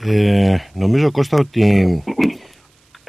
Ε, νομίζω Κώστα ότι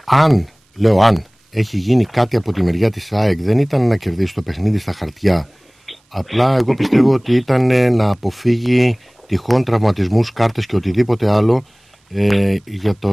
αν, λέω αν, έχει γίνει κάτι από τη μεριά της ΑΕΚ δεν ήταν να κερδίσει το παιχνίδι στα χαρτιά. Απλά εγώ πιστεύω ότι ήταν ε, να αποφύγει τυχόν τραυματισμούς, κάρτες και οτιδήποτε άλλο ε, για το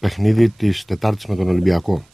παιχνίδι της Τετάρτης με τον Ολυμπιακό.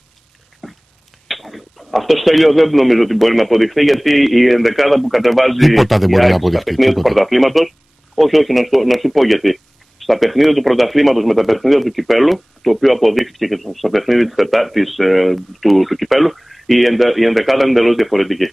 Αυτός τέλειο δεν νομίζω ότι μπορεί να αποδειχθεί γιατί η ενδεκάδα που κατεβάζει Τίποτα δεν η μπορεί να ΑΕΚ αποδειχθεί, στα παιχνίδια του τίποτα. πρωταθλήματο. Όχι, όχι, να σου, να σου πω γιατί. Στα παιχνίδια του πρωταθλήματος με τα παιχνίδια του κυπέλου, το οποίο αποδείχθηκε και στα παιχνίδια της, τετά- της, ε, του, του κυπέλου, η, εντε, η ενδεκάδα είναι εντελώς διαφορετική.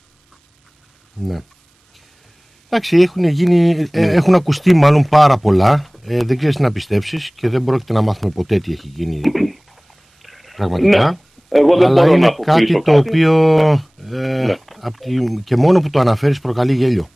Ναι. Εντάξει, έχουν, γίνει, ε, Ναι. έχουν ακουστεί μάλλον πάρα πολλά. Ε, δεν ξέρεις τι να πιστέψεις και δεν πρόκειται να μάθουμε ποτέ τι έχει γίνει πραγματικά. Ναι. Εγώ δεν Αλλά μπορώ είναι να αποκλείσω κάτι το κάτι. οποίο ε, απ' τη- και μόνο που το αναφέρεις προκαλεί γέλιο.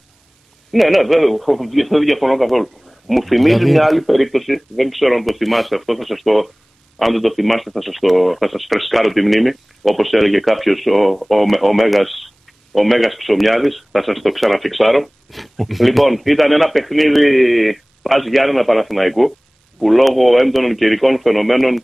Ναι, ναι, βέβαια, δεν διαφωνώ καθόλου. Μου θυμίζει Δηλαδή- μια άλλη περίπτωση, δεν ξέρω αν το θυμάστε αυτό, θα σας το, αν δεν το θυμάστε θα σας, το, θα σας φρεσκάρω τη μνήμη, όπως έλεγε κάποιος ο, ο, ο, Μέγας, ο Μέγας Ψωμιάδης, θα σας το ξαναφιξάρω. λοιπόν, ήταν ένα παιχνίδι Πας Γιάννενα Παναθηναϊκού, που λόγω έντονων καιρικών φαινομένων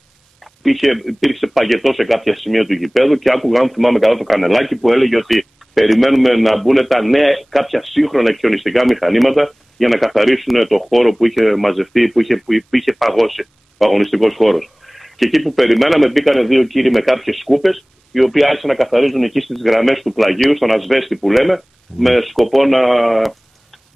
είχε, υπήρξε παγετό σε κάποια σημεία του γηπέδου και άκουγα, αν θυμάμαι καλά, το κανελάκι που έλεγε ότι περιμένουμε να μπουν τα νέα, κάποια σύγχρονα χιονιστικά μηχανήματα για να καθαρίσουν το χώρο που είχε μαζευτεί, που είχε, που είχε παγώσει ο αγωνιστικός χώρος. Και εκεί που περιμέναμε, μπήκαν δύο κύριοι με κάποιες σκούπες, οι οποίοι άρχισαν να καθαρίζουν εκεί στις γραμμές του πλαγίου, στον ασβέστη που λέμε, με σκοπό να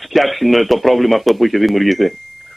φτιάξουν το πρόβλημα αυτό που είχε δημιουργηθεί.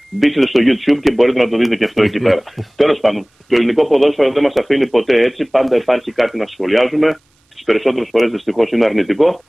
Μπείτε στο YouTube και μπορείτε να το δείτε και αυτό εκεί πέρα. Τέλος πάντων, το ελληνικό ποδόσφαιρο δεν μας αφήνει ποτέ έτσι. Πάντα υπάρχει κάτι να σχολιάζουμε. Τις περισσότερες φορές δυστυχώς είναι αρνητικό.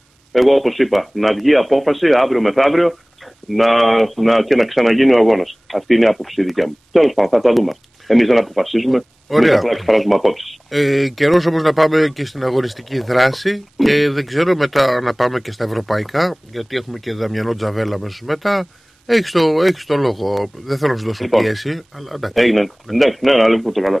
Εγώ, όπως είπα, να βγει απόφαση αύριο μεθαύριο να, να, και να ξαναγίνει ο αγώνας. Αυτή είναι η άποψη η δικιά μου. Τέλος πάντων, θα τα δούμε. Εμείς δεν αποφασίζουμε. Ωραία. Εμείς απλά εκφράζουμε απόψεις. Ε, Καιρός όμως να πάμε και στην αγωνιστική δράση και δεν ξέρω μετά να πάμε και στα ευρωπαϊκά, γιατί έχουμε και Δαμιανό Τζαβέλα αμέσως μετά. Έχεις το, έχεις το λόγο. Δεν θέλω να σου δώσω Λοιπόν. πίεση, αλλά εντάξει. Έγινε. Ναι, ναι, ναι, λοιπόν, το κατα-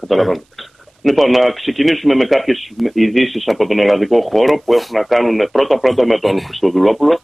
καταλαβαίνω. Λοιπόν, να ξεκινήσουμε με κάποιες ειδήσεις από τον ελλαδικό χώρο που έχουν να κάνουν πρώτα-πρώτα με τον Χριστοδουλόπουλο.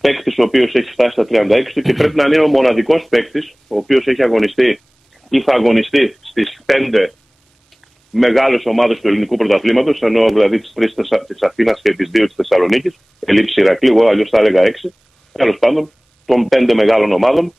Παίκτης ο οποίος έχει φτάσει στα 36 του και πρέπει να είναι ο μοναδικός παίκτης ο οποίος έχει αγωνιστεί ή θα αγωνιστεί στις πέντε μεγάλες ομάδες του ελληνικού πρωταθλήματος, ενώ δηλαδή τις τρεις της Αθήνας και τις δύο της Θεσσαλονίκης. Ελήψη Ηρακλή, εγώ αλλιώς θα έλεγα έξι. Τέλος πάντων, των πέντε μεγάλων ομάδων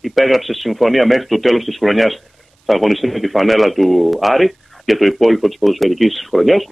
υπέγραψε συμφωνία μέχρι το τέλος της χρονιάς θα αγωνιστεί με τη φανέλα του Άρη για το υπόλοιπο της ποδοσφαιρικής χρονιάς.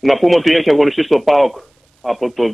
Να πούμε ότι έχει αγωνιστεί στο ΠΑΟΚ από το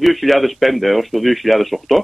2005 έως το 2008.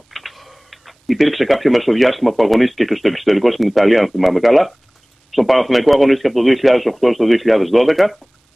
Υπήρξε κάποιο μεσοδιάστημα που αγωνίστηκε και στο εξωτερικό στην Ιταλία, αν θυμάμαι καλά. Στον Παναθηναϊκό αγωνίστηκε από το 2008 στο 2012.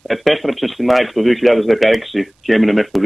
Επέστρεψε στην ΑΕΚ το 2016 και έμεινε μέχρι το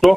2018.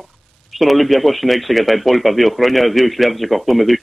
Στον Ολυμπιακό συνέχισε για τα υπόλοιπα δύο χρόνια, 2018 με 2020.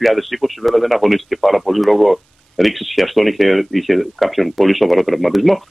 Βέβαια δεν αγωνίστηκε πάρα πολύ λόγω ρήξη χιαστών, είχε, είχε κάποιον πολύ σοβαρό τραυματισμό.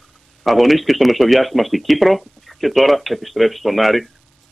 Αγωνίστηκε στο μεσοδιάστημα στην Κύπρο και τώρα επιστρέφει στον Άρη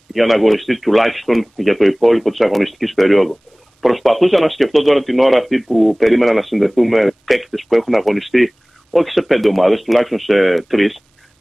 για να αγωνιστεί τουλάχιστον για το υπόλοιπο της αγωνιστικής περίοδου. Προσπαθούσα να σκεφτώ τώρα την ώρα αυτή που περίμενα να συνδεθούμε παίκτες που έχουν αγωνιστεί όχι σε πέντε ομάδες, τουλάχιστον σε τρεις.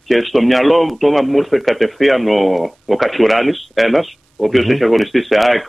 Και στο μυαλό μου τώρα μου ήρθε κατευθείαν ο, ο Κατσουράνης, ένας, ο οποιο έχει αγωνιστεί σε ΑΕΚ,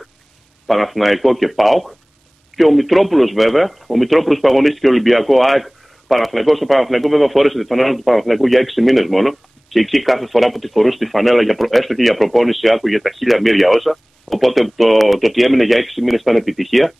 Παναθηναϊκό και ΠΑΟΚ. Και ο Μητρόπουλος βέβαια, ο Μητρόπουλος που αγωνίστηκε Ολυμπιακό, ΑΕΚ, Παναθηναϊκός. Στο Παναθηναϊκός βέβαια φόρεσε τη φανέλα του Παναθηναϊκού για 6 μήνες μόνο. Και εκεί κάθε φορά που τη φορούσε τη φανέλα, για, προ- έστω και για προπόνηση, άκουγε τα χίλια μύρια όσα. Οπότε το, το ότι έμεινε για 6 μήνες ήταν επιτυχία.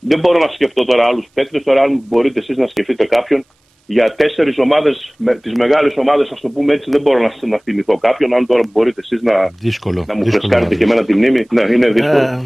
Δεν μπορώ να σκεφτώ τώρα άλλους παίκτες. Τώρα, αν μπορείτε εσείς να σκεφτείτε κάποιον για τέσσερις ομάδες, τις μεγάλες ομάδες, ας το πούμε έτσι, δεν μπορώ να, να θυμηθώ κάποιον. Αν τώρα μπορείτε εσείς να, Δύσκολο. να μου δύσκολο φρεσκάρετε να και εμένα τη μνήμη. Ναι, είναι δύσκολο. Ε,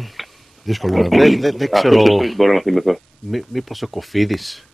Δύσκολο να Δεν- βρεις. δεν- δεν Αυτούς ξέρω. τους τρεις μπορώ να θυμηθώ. Μή- Μήπως ο Κοφίδης.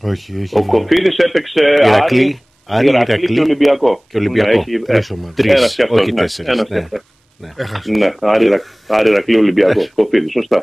Όχι, όχι. Ο Κοφίδης έπαιξε Ηρακλή, Άρη, Άρη, Ηρακλή Ηρακλή και Ολυμπιακό. και Ολυμπιακό. Ναι, έχει, Τρεις ε, ομάδες. Τρεις, ένας και αυτός, όχι ναι, τέσσερις, ένας ναι. και αυτός. Ναι. Ναι, Άρη, Ηρα- Άρη, Ηρακλή, Ολυμπιακό. Κοφίδης, σωστά.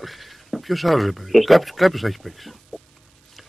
Ποιος άλλο, ρε παιδί. Σωστά. Κάποιος, κάποιος θα έχει παίξει.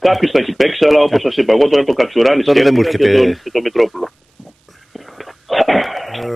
Κάποιος θα έχει παίξει, αλλά όπως σας είπα, εγώ τώρα το Κατσουράνη Τώρα δεν μου σκέφτηκα έρχεται- και τον, και τον Μητρόπουλο.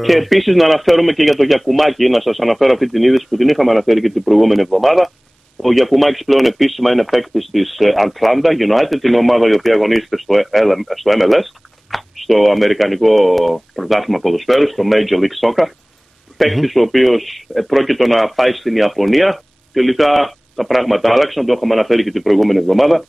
Και επίσης να αναφέρουμε και για το Γιακουμάκη, να σας αναφέρω αυτή την είδηση που την είχαμε αναφέρει και την προηγούμενη εβδομάδα. Ο Γιακουμάκης πλέον επίσημα είναι παίκτης της ε, Atlanta United, την ομάδα η οποία αγωνίζεται στο, LM στο MLS, στο Αμερικανικό Πρωτάθλημα Ποδοσφαίρου, στο Major League Soccer. Παίκτης ο οποίος πρόκειται να πάει στην Ιαπωνία. Τελικά τα πράγματα άλλαξαν, το είχαμε αναφέρει και την προηγούμενη εβδομάδα.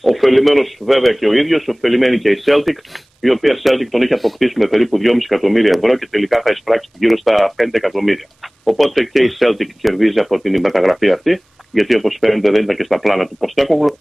Οφελημένο βέβαια και ο ίδιος, ωφελημένη και η Celtic, η οποία Celtic τον είχε αποκτήσει με περίπου 2,5 εκατομμύρια ευρώ και τελικά θα εισπράξει γύρω στα 5 εκατομμύρια. Οπότε και η Celtic κερδίζει από την μεταγραφή αυτή, γιατί όπως φαίνεται δεν ήταν και στα πλάνα του Ποστέκογλου,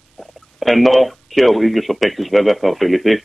ενώ και ο ίδιος ο παίκτης βέβαια θα ωφεληθεί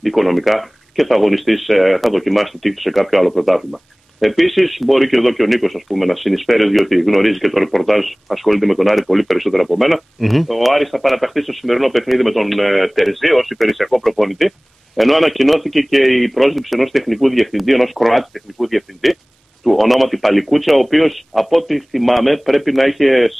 οικονομικά και θα αγωνιστεί, σε- θα δοκιμάσει τη τύχη σε κάποιο άλλο πρωτάθλημα. Επίσης, μπορεί και εδώ και ο Νίκος να συνεισφέρει, διότι γνωρίζει και το ρεπορτάζ, ασχολείται με τον Άρη πολύ περισσότερο από μένα. Ο Άρης θα παραταχθεί στο σημερινό παιχνίδι με τον ε, Τερζή ως υπηρεσιακό προπονητή. Ενώ ανακοινώθηκε και η πρόσληψη ενός τεχνικού διευθυντή, ενός Κροάτη τεχνικού διευθυντή, του ονόματι Παλικούτσα, ο οποίος από ό,τι θυμάμαι πρέπει να είχε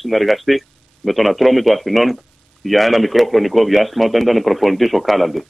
συνεργαστεί με τον Ατρόμητο Αθηνών για ένα μικρό χρονικό διάστημα όταν ήταν προπονητής ο Κάναντι.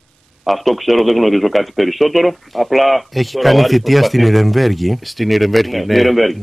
Αυτό ξέρω, δεν γνωρίζω κάτι περισσότερο. Απλά Έχει τώρα ο κάνει Άρης θητεία προσπαθεί. στην Ιρεμβέργη. Στην Ιρεμβέργη, Ναι, ναι. Νιρεμβέργη.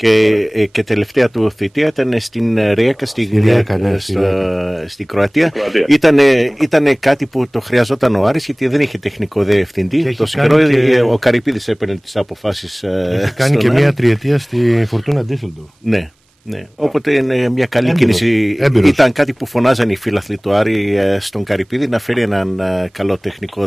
Και, ε, και τελευταία του θητεία ήταν στην ε, Ριέκα, στη, Στη Ριέκα, ναι, ε, στη στο- Ριέκα. στη Κροατία. Κροατία. Ήτανε, ήτανε κάτι που το χρειαζόταν ο Άρης γιατί δεν είχε τεχνικό διευθυντή. έχει Το κάνει συγκρό, και- ε, ο Καρυπίδης έπαιρνε τις αποφάσεις ε, Έχει κάνει στον και Άρη. μία τριετία στη Φορτούνα Ντίσσελντορφ. Ναι. Ναι. Οπότε είναι μια καλή Έμπειρος. κίνηση. Έμπειρος. Ήταν κάτι που φωνάζαν οι φίλαθλοι του Άρη ε, στον Καρυπίδη να φέρει έναν ε, καλό τεχνικό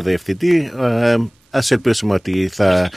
διευθυντή. Ε, ας ελπίσουμε ότι θα,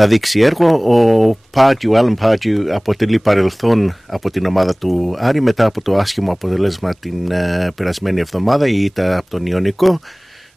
θα δείξει έργο. Ο Πάτιου, Άλεν Πάτιου αποτελεί παρελθόν από την ομάδα του Άρη μετά από το άσχημο αποτελέσμα την ε, περασμένη εβδομάδα η ήττα από τον Ιωνικό.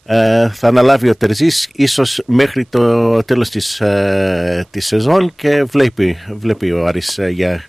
Ε, θα αναλάβει ο Τερζής ίσως μέχρι το τέλος της, ε, της σεζόν και βλέπει, βλέπει ο Άρης ε, για,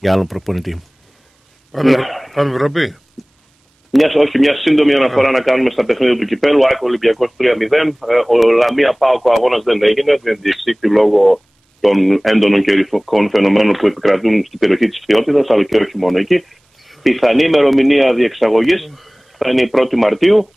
για άλλον προπονητή. Πάμε, πάμε Ευρώπη. Μιας, όχι, μια σύντομη αναφορά να κάνουμε στα παιχνίδια του κυπέλου. Άκο Ολυμπιακός 3-0. Ε, ο Λαμία Πάοκ ο αγώνας δεν έγινε. Δεν διεξήχθη λόγω των έντονων καιρικών φαινομένων που επικρατούν στην περιοχή της Φθιώτηδα, αλλά και όχι μόνο εκεί. Πιθανή ημερομηνία διεξαγωγής θα είναι η 1η Μαρτίου.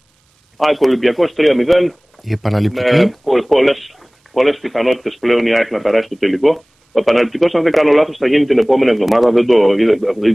Άκο Ολυμπιακός 3-0. Η επαναληπτική. Με πολλές πολλές πιθανότητες πλέον η ΑΕΚ να περάσει το τελικό. Ο επαναληπτικός, αν δεν κάνω λάθος, θα γίνει την επόμενη εβδομάδα. Δεν το,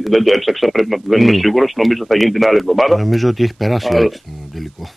δεν το έψαξα, πρέπει να δεν είμαι Μμ. σίγουρος. Νομίζω θα γίνει την άλλη εβδομάδα. Νομίζω ότι έχει περάσει Αλλά- έτσι, στον τελικό.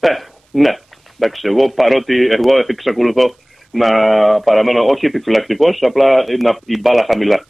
Ε, ναι. Εντάξει, εγώ παρότι εγώ εξακολουθώ να παραμένω όχι επιφυλακτικός, απλά να, η μπάλα χαμηλά.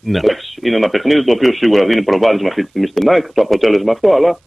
Ναι. Εντάξει, είναι ένα παιχνίδι το οποίο σίγουρα δίνει προβάδισμα αυτή τη στιγμή στην ΑΕΚ, το αποτέλεσμα αυτό, αλλά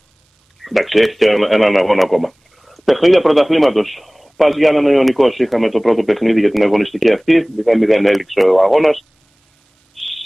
εντάξει, έχει και ένα- έναν αγώνα ακόμα. Παιχνίδια πρωταθλήματος. Πα Γιάννα Ιωνικός. Είχαμε το πρώτο παιχνίδι για την αγωνιστική αυτή. 0-0 έληξε ο αγώνας.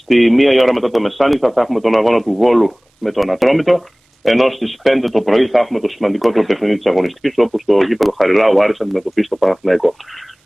Στη μία η ώρα μετά το μεσάνυχτα θα έχουμε τον αγώνα του Βόλου με τον Ατρόμητο. Ενώ στις 5 το πρωί θα έχουμε το σημαντικότερο παιχνίδι της αγωνιστικής, όπου στο γήπεδο Χαριλάου Άρης αντιμετωπίσει το Παναθηναϊκό.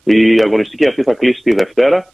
Η αγωνιστική αυτή θα κλείσει τη Δευτέρα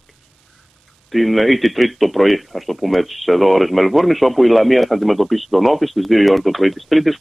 την, ή τη Τρίτη το πρωί, ας το πούμε έτσι, εδώ ώρες Μελβούρνης, όπου η Λαμία θα αντιμετωπίσει τον Όφη στις 2 η ώρα το πρωί της Τρίτης.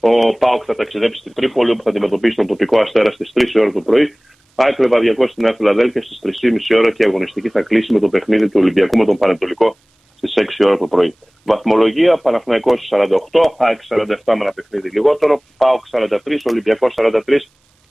Ο Πάοκ θα ταξιδέψει στη Τρίπολη, όπου θα αντιμετωπίσει τον τοπικό αστέρα στις 3 η ώρα το πρωί. ΑΕΚ Λεβαδιακό στη Νέα Φιλαδέλφια στις 3.30 ώρα και η αγωνιστική θα κλείσει με το παιχνίδι του Ολυμπιακού με τον Πανετολικό στις 6 η ώρα το πρωί. Βαθμολογία Παναθηναϊκός 48, ΑΕΚ 47 με ένα παιχνίδι λιγότερο, ΠΑΟΚ 43, Ολυμπιακός 43,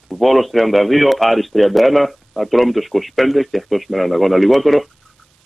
Βόλος 32, Άρης 31, Ατρόμητος 25 και αυτός με έναν αγώνα λιγότερο,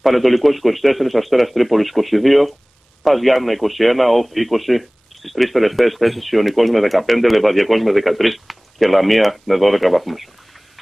Πανετολικός 24, Αστέρας Τρίπολης 22, Πας Γιάννα 21, Όφη 20, στις τρεις τελευταίες θέσεις Ιωνικός με 15, Λεβαδιακός με 13 και Λαμία με 12 βαθμούς.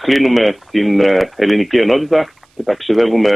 Κλείνουμε την ε, ελληνική ενότητα και ταξιδεύουμε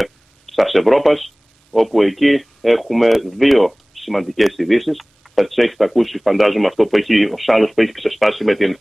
στας Ευρώπας, όπου εκεί έχουμε δύο σημαντικές ειδήσεις. Θα τις έχετε ακούσει, φαντάζομαι, αυτό που έχει, ο Σάλος που έχει ξεσπάσει με την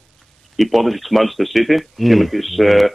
υπόθεση της Manchester City και με, τις, ε, ε,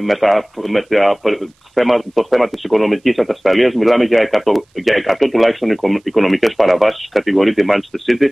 με, τα, με τα, θέμα, το θέμα της οικονομικής ατασταλίας. Μιλάμε για 100, για 100 τουλάχιστον οικο- οικονομικές παραβάσεις, κατηγορείται η Manchester City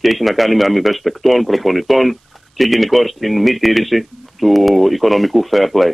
και έχει να κάνει με αμοιβές παικτών, προπονητών και γενικώ την μη τήρηση του οικονομικού fair play.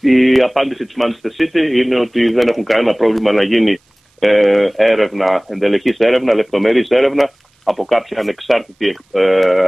Η απάντηση της Manchester City είναι ότι δεν έχουν κανένα πρόβλημα να γίνει ε, έρευνα, εντελεχής έρευνα, λεπτομερής έρευνα από κάποια ανεξάρτητη ε,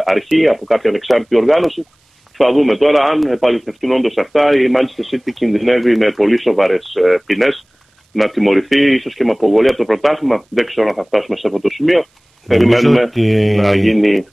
αρχή, από κάποια ανεξάρτητη οργάνωση. Θα δούμε τώρα αν επαληθευτούν όντως αυτά. Η Manchester City κινδυνεύει με πολύ σοβαρές ε, ποινές να τιμωρηθεί, ίσως και με αποβολή από το πρωτάθλημα. Δεν ξέρω αν θα φτάσουμε σε αυτό το σημείο. Περιμένουμε ότι- να γίνει.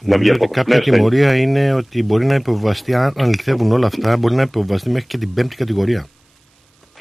Να βγει Νομίζω ότι από κάποια Ναι, Στέλιο. τιμωρία είναι ότι μπορεί να υποβαστεί, αν αληθεύουν όλα αυτά, μπορεί να υποβαστεί μέχρι και την πέμπτη κατηγορία.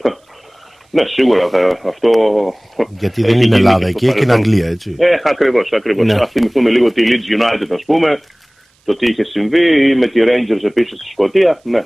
Ναι, σίγουρα θα, αυτό. Γιατί έχει δεν είναι γίνει Ελλάδα και εκεί, στο έχει την παρελθόν. Αγγλία, έτσι. Ε, ακριβώς, ακριβώς. Ναι. Α θυμηθούμε λίγο τη Leeds United, ας πούμε, το τι είχε συμβεί, ή με τη Rangers επίσης στη Σκωτία. Ναι.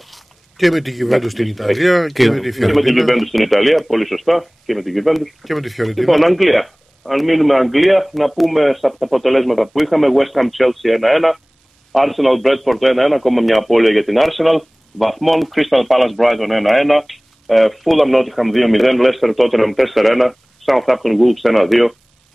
Και με τη Juventus στην Ιταλία και, με τη Και με την Φιωρεντίνα Juventus στην Ιταλία, πολύ σωστά. Και με την Juventus. και με τη Φιωρεντίνα. Λοιπόν, Αγγλία. Αν μείνουμε Αγγλία, να πούμε στα τα αποτελέσματα που είχαμε. West Ham Chelsea 1-1. Arsenal Bradford 1-1. Ακόμα μια απώλεια για την Arsenal. Βαθμών. Crystal Palace Brighton 1-1. ε, Fulham Nottingham 2-0. Leicester Tottenham 4-1. Southampton Wolves 1-2.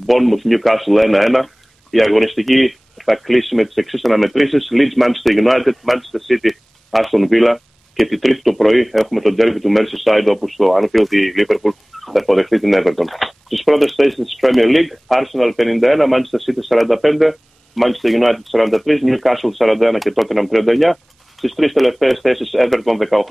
Bournemouth Newcastle 1-1. Η αγωνιστική θα κλείσει με τις εξής αναμετρήσεις. Leeds Manchester United, Manchester City Aston Villa Και τη Τρίτη το πρωί έχουμε το derby του Merseyside όπου στο Anfield η Liverpool θα υποδεχθεί την Everton. Στι πρώτε θέσει τη Premier League, Arsenal 51, Manchester City 45, Manchester United 43, Newcastle 41 και Tottenham 39. Στι τρει τελευταίε θέσει, Everton 18,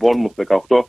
Bournemouth 18,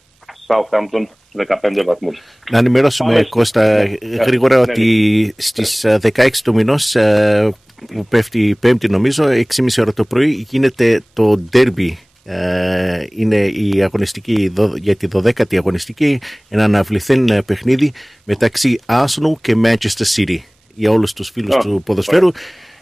Southampton 15 βαθμού. Να ενημερώσουμε, Πάμε Κώστα, ναι, γρήγορα ναι, ότι στις ε, 16 του μηνός ε, που πέφτει η Πέμπτη νομίζω, 6.30 ώρα το πρωί, γίνεται το derby. Ε, είναι η αγωνιστική δο- για τη 12η αγωνιστική ένα αναβληθέν ε, παιχνίδι μεταξύ Arsenal και Manchester City για όλους τους φίλους Α, του ποδοσφαίρου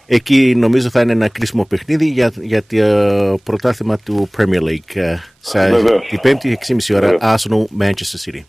εκεί νομίζω θα είναι ένα κρίσιμο παιχνίδι για, για το ε, πρωτάθλημα του Premier League ε, σε, Βεβαίως. την Πέμπτη 6.30 ώρα Βεβαίως. Arsenal Manchester City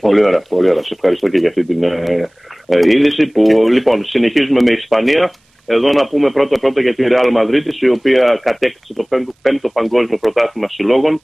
Πολύ ωραία, πολύ ωραία. Σε ευχαριστώ και για αυτή την ε, ε, είδηση που λοιπόν συνεχίζουμε με Ισπανία. Εδώ να πούμε πρώτα πρώτα για τη Real Madrid, η οποία κατέκτησε το πέμπτο, πέμπτο παγκόσμιο πρωτάθλημα συλλόγων.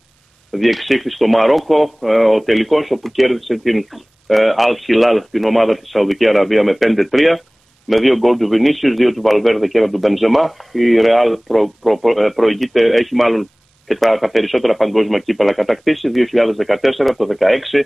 Διεξήχθη στο Μαρόκο ε, ο τελικός, όπου κέρδισε την ε, Al Hilal, την ομάδα της Σαουδική Αραβία, με 5-3. Με δύο γκολ του Βινίσιους, δύο του Βαλβέρδε και ένα του Μπενζεμά. Η Real προ, προ, προ- ε, προηγείται, έχει μάλλον και τα, τα περισσότερα παγκόσμια κύπελα κατακτήσει. 2014, το 2016,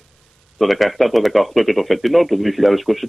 το 17, το 18 και το φετινό, το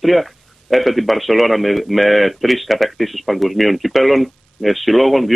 2023. Έφερε την Παρσελώνα με, με τρεις κατακτήσεις παγκοσμίων κυπέλων ε, συλλόγων 2009,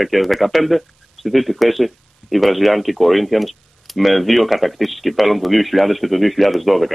11 και 15. Στη τρίτη θέση η Βραζιλιάνικη Corinthians με δύο κατακτήσεις κυπέλων το 2000 και το 2012.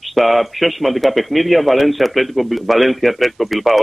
Στα πιο σημαντικά παιχνίδια, Βαλένθια Ατλέτικο, Βαλένθια Ατλέτικο Μπιλμπάο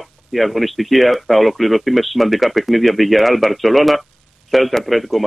1-2. Η αγωνιστική θα ολοκληρωθεί με σημαντικά παιχνίδια Βιγεράλ Μπαρτσελώνα, Θέλτα Ατλέτικο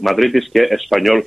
Μαδρίτης και Εσπανιόλ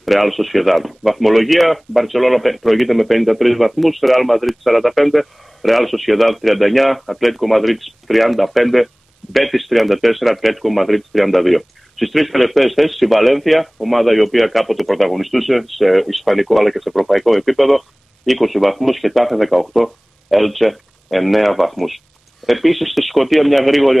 Real Sociedad. Βαθμολογία, Μπαρτσελώνα πε- προηγείται με 53 βαθμούς, Real Madrid 45, Real Sociedad 39, Ατλέτικο Madrid 35, Betis 34, Ατλέτικο Madrid 32. Στις τρεις τελευταίες θέσεις η Βαλένθια, ομάδα η οποία κάποτε πρωταγωνιστούσε σε ισπανικό αλλά και σε ευρωπαϊκό επίπεδο, 20 βαθμούς, Χετάφε 18, Έλτσε 9 βαθμούς. Επίσης στη Σκωτία μια γρήγορη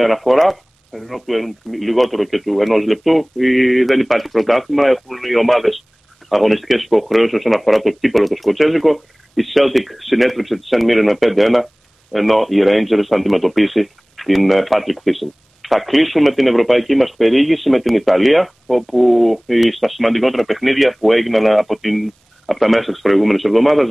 αναφορά, ενώ του εν- λιγότερο και του ενός λεπτού. Η- δεν υπάρχει πρωτάθλημα, έχουν οι ομάδες αγωνιστικές υποχρεώσεις όσον αφορά το κύπελο το σκοτσέζικο. Η Celtic συνέτριψε τη Σεν Μίρεν με 5-1, ενώ η Rangers θα αντιμετωπίσει την ε, Patrick Thyssen. Θα κλείσουμε την ευρωπαϊκή μας περιήγηση με την Ιταλία, όπου οι- στα σημαντικότερα παιχνίδια που έγιναν από, την, από τα μέσα της προηγούμενης εβδομάδας,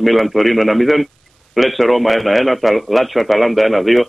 Μίλαν Τωρίνο 1-0, Λέτσε Ρώμα 1-1, τα- Λάτσιο Αταλάντα 1-2.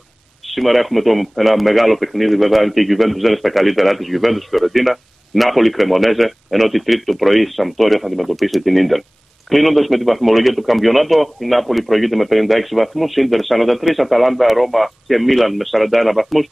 Σήμερα έχουμε το, ένα μεγάλο παιχνίδι, βέβαια, αν και η Juventus δεν είναι στα καλύτερά της Juventus Φιωρεντίνα. Νάπολη Κρεμονέζε, ενώ τη Τρίτη το πρωί η Σαμπτόρια θα αντιμετωπίσει την Ίντερ. Κλείνοντας με τη βαθμολογία του Καμπιονάτο, η Νάπολη προηγείται με 56 βαθμούς, Ίντερ 43, Αταλάντα, Ρώμα και Μίλαν με 41 βαθμούς,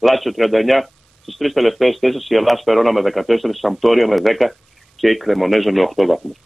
Λάτσιο 39. Στις τρεις τελευταίες θέσεις η Ελλάδα Φερόνα με 14, Σαμπτόρια με 10 και η Κρεμονέζε με 8 βαθμούς.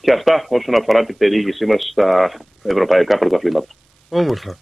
Και αυτά όσον αφορά την περιήγησή μας στα ευρωπαϊκά πρωταθλήματα. Όμορφα.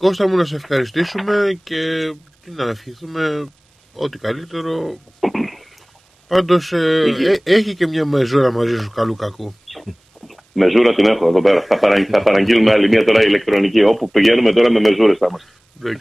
Κώστα μου να σε ευχαριστήσουμε και τι να ευχηθούμε ό,τι καλύτερο. Πάντως ε, ε, έχει και μια μεζούρα μαζί σου καλού κακού. Μεζούρα την έχω εδώ πέρα. Θα, παρα, θα παραγγείλουμε άλλη μία τώρα ηλεκτρονική. Όπου πηγαίνουμε τώρα με μεζούρες θα είμαστε.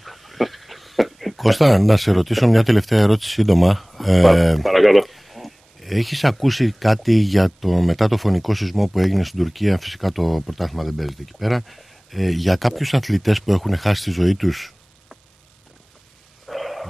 Κώστα, να σε ρωτήσω μια τελευταία ερώτηση σύντομα. Ε, Πα- παρακαλώ. Έχεις ακούσει κάτι για το μετά το φωνικό σεισμό που έγινε στην Τουρκία, φυσικά το πρωτάθλημα δεν παίζεται εκεί πέρα, ε, για κάποιους αθλητές που έχουν χάσει τη ζωή τους,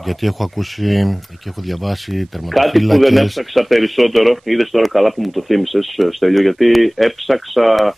γιατί έχω ακούσει και έχω διαβάσει Κάτι που δεν τερματοφύλακες, έψαξα περισσότερο, είδες τώρα καλά που μου το θύμισες, Στέλιο, γιατί έψαξα.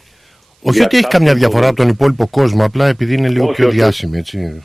όχι για ότι έχει κάποιον καμιά διαφορά ποδο- από τον υπόλοιπο κόσμο, απλά επειδή είναι λίγο Όχι, πιο όχι, όχι. διάσημη, έτσι.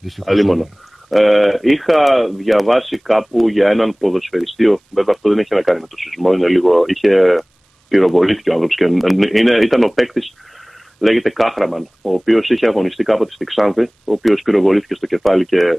Δυστυχώς. Αλλήμον. Ε, είχα διαβάσει κάπου για έναν ποδοσφαιριστή, βέβαια αυτό δεν έχει να κάνει με το σεισμό, είναι λίγο, είχε πυροβολήθηκε ο άνθρωπος και είναι, ήταν ο παίκτης, λέγεται Κάχραμαν, ο οποίος είχε αγωνιστεί κάποτε στη Ξάνθη, ο οποίος πυροβολήθηκε στο κεφάλι και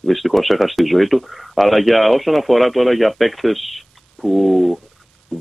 δυστυχώς έχασε τη ζωή του. Αλλά για όσον αφορά τώρα για παίκτες που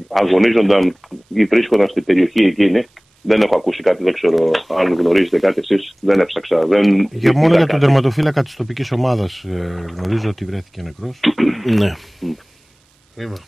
αγωνίζονταν ή βρίσκονταν στην περιοχή εκείνη, δεν έχω ακούσει κάτι, δεν ξέρω αν γνωρίζετε κάτι εσείς, δεν έψαξα. Δεν Για μόνο είδα για τον κάτι. τερματοφύλακα της τοπικής ομάδας ε, γνωρίζω ότι βρέθηκε νεκρός. Ναι.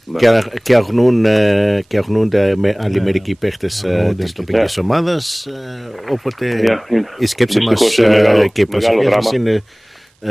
Ναι. Και, α- και, αγνούν, ε, και αγνούνται με άλλοι μερικοί παίχτες ε, Αγνοούνται της και- τοπικής Ναι. ομάδας ε, οπότε Yeah, είναι- η σκέψη μας δυστυχώς είναι ε, μεγάλο- και η μεγάλο προσοχή μας δράμα. είναι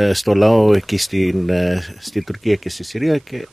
ε, στο λαό εκεί στην, ε, στη Τουρκία και στη Συρία και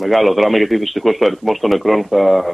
Μεγάλο δράμα γιατί δυστυχώς ο αριθμός των νεκρών θα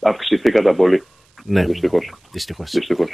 αυξηθεί κατά πολύ. ναι, Δυστυχώς. δυστυχώς. Δυστυχώς.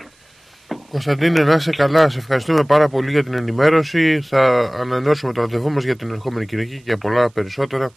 Κωνσταντίνε, να είσαι καλά. Σε ευχαριστούμε πάρα πολύ για την ενημέρωση. Θα ανανεώσουμε το ραντεβού μας για την ερχόμενη Κυριακή και για πολλά περισσότερα.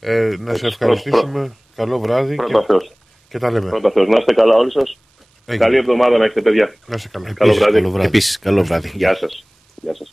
Ε, να σε ευχαριστήσουμε. Καλό βράδυ Πρώτα και, Θεός. και τα λέμε. Πρώτα Θεός. Να είστε καλά όλοι σας. Έγινε. Καλή εβδομάδα να έχετε παιδιά. Να είστε καλά. Καλό Επίσης, βράδυ. καλό βράδυ. Επίσης, καλό βράδυ. Γεια σας. Γεια σας.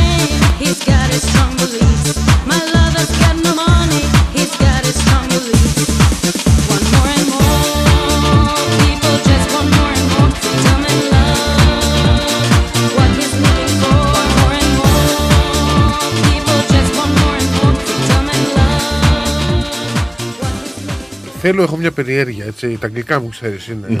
Θέλω, έχω μια περιέργεια, έτσι, τα αγγλικά μου ξέρεις είναι.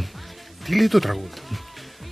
Τι λέει το τραγούδι;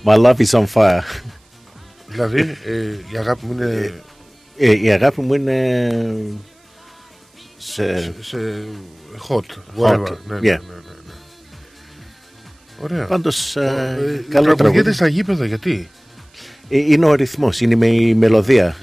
My love is on fire. Δηλαδή, ε, η αγάπη μου είναι Ε, η αγάπη μου είναι σε... σε hot, whatever. Hot, Ναι, ναι, yeah. ναι, ναι, ναι. Ωραία. Πάντως, ε, Ε, καλό τραγουδιέται τραγούδι. στα γήπεδα, γιατί; Ε, Είναι ο ρυθμός, είναι με η μελωδία.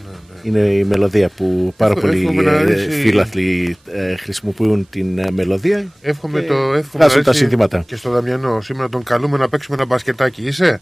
Είναι η μελωδία που πάρα Εύχομαι- πολλοί εύχομαι να ε, αρέσει- φίλαθλοι ε, χρησιμοποιούν την ε, μελωδία Εύχομαι και το εύχομαι να βγάζουν τα έρθει συνθήματα. Και στο Δαμιανό, σήμερα τον καλούμε να παίξουμε ένα μπασκετάκι. Είσαι;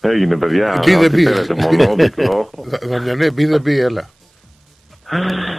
Έγινε παιδιά. Μπει δεν Τι μπει. θέλετε μόνο, μικρό. Δα- Δαμιανέ, μπει δεν μπει, έλα.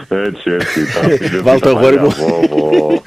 Έτσι, έτσι. τα φίλια Βάλ' το τα αγόρι μου. παλιά, βο, βο.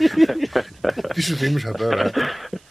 Τι σου θύμισα τώρα.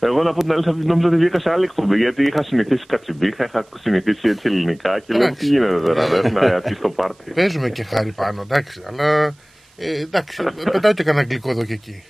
Εγώ να πω την αλήθεια, νόμιζα ότι βγήκα σε άλλη εκπομπή γιατί είχα συνηθίσει κατσιμπίχα, είχα συνηθίσει έτσι ελληνικά και λέω Εντάξει. τι γίνεται τώρα, δεν να αρχίσει το πάρτι. Παίζουμε και χάρη πάνω, εντάξει, αλλά ε, εντάξει, πετάω και κανένα αγγλικό εδώ και εκεί.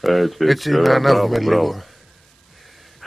Έτσι, Έτσι, να ωραία, ανάβουμε μπράβο,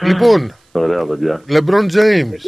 λίγο. Λοιπόν, Ωραία, παιδιά. LeBron James.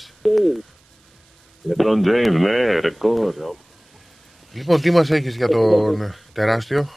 LeBron James, ναι, ρεκόρ. Λοιπόν, τι μας έχεις για τον τεράστιο;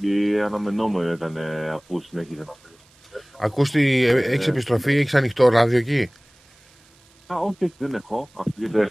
Η αναμενόμενο ήταν ε, αφού συνέχιζε να παίζει. Ακούστη, ε, έχεις επιστροφή, έχεις ανοιχτό ράδιο εκεί; Α, όχι, όχι, δεν έχω. Ακούγεται.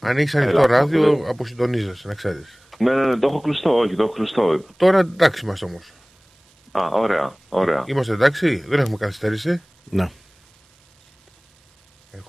Αν έχεις Έλα, ανοιχτό ράδιο, ακούω. αποσυντονίζεσαι, να ξέρεις. Ναι, ναι, ναι, το έχω κλειστό, όχι, το έχω κλειστό. Τώρα εντάξει είμαστε όμως. Α, ωραία, ωραία. Είμαστε εντάξει, δεν έχουμε καθυστέρηση. Να.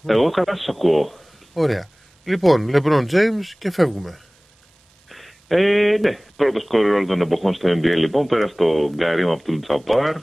Εγώ καλά σας ακούω. Ωραία. Λοιπόν, LeBron James και φεύγουμε. Ε, ναι, πρώτος σκόρ όλων των εποχών στο NBA λοιπόν, πέρα στο Γκαρίμ Απτούλ Τζαμπάρ.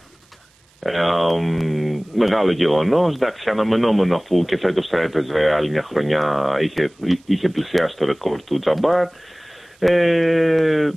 Ε, αμ, μεγάλο γεγονός. Εντάξει, αναμενόμενο αφού και φέτος θα έπαιζε άλλη μια χρονιά, είχε, είχε πλησιάσει το ρεκόρ του Τζαμπάρ. Ε, ε,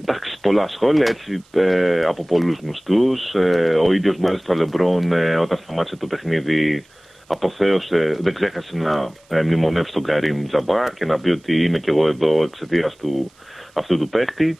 εντάξει, πολλά σχόλια έτσι ε, από πολλούς γνωστούς. Ε, ο ίδιος μάλιστα ο Λεμπρόν ε, όταν σταμάτησε το παιχνίδι αποθέωσε, δεν ξέχασε να ε, μνημονεύσει τον Καρύμ Τζαμπάρ και να πει ότι είμαι και εγώ εδώ εξαιτίας του αυτού του παίχτη.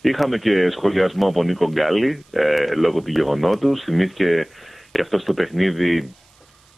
Είχαμε και σχολιασμό από Νίκο Γκάλι ε, λόγω του γεγονότου. Θυμήθηκε και αυτός στο παιχνίδι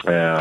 ε,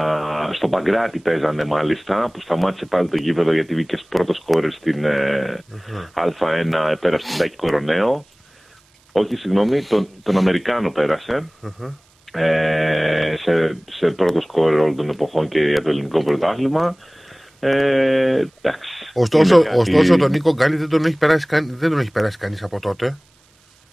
στο Παγκράτη παίζανε μάλιστα που σταμάτησε πάλι το γήπεδο γιατί βγήκε πρώτος σκόρερ στην ε, Α1 πέρασε τον Τάκη Κοροναίο. Όχι, συγγνώμη, τον, τον Αμερικάνο πέρασε ε, σε, σε πρώτο σκόρερ όλων των εποχών και για το ελληνικό πρωτάθλημα. Ε, εντάξει. Ωστόσο, Είναι κάτι- ωστόσο τον Νίκο Γκάλι δεν τον έχει περάσει, καν- δεν τον έχει περάσει κανείς από τότε.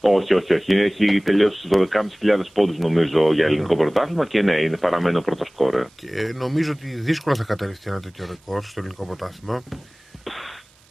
Όχι, όχι, όχι. Έχει τελειώσει στου 12.500 πόντους νομίζω για ελληνικό πρωτάθλημα και ναι, είναι παραμένει ο πρώτος σκόρε. Και νομίζω ότι δύσκολα θα καταρριφθεί ένα τέτοιο ρεκόρ στο ελληνικό πρωτάθλημα.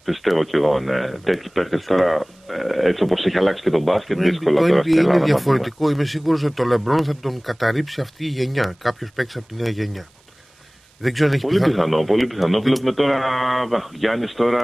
Πιστεύω κι εγώ, ναι. Τέτοιοι παίχτες τώρα, ε, έτσι όπως έχει αλλάξει και τον μπάσκετ, δύσκολα Το τώρα NBA στην Ελλάδα. είναι να διαφορετικό. Είμαι σίγουρος ότι το Λεμπρόν θα τον καταρρύψει αυτή η γενιά. Κάποιος παίξεις από τη νέα γενιά. Δεν ξέρω αν έχει Πολύ πιθα- πιθανό, πολύ πιθανό. Βλέπουμε τώρα, Γιάννης τώρα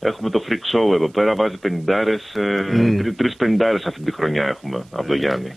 έχουμε το freak show εδώ πέρα, βάζει 50 Μμμ. ε, τρεις 50 αυτή τη χρονιά έχουμε από τον Γιάννη.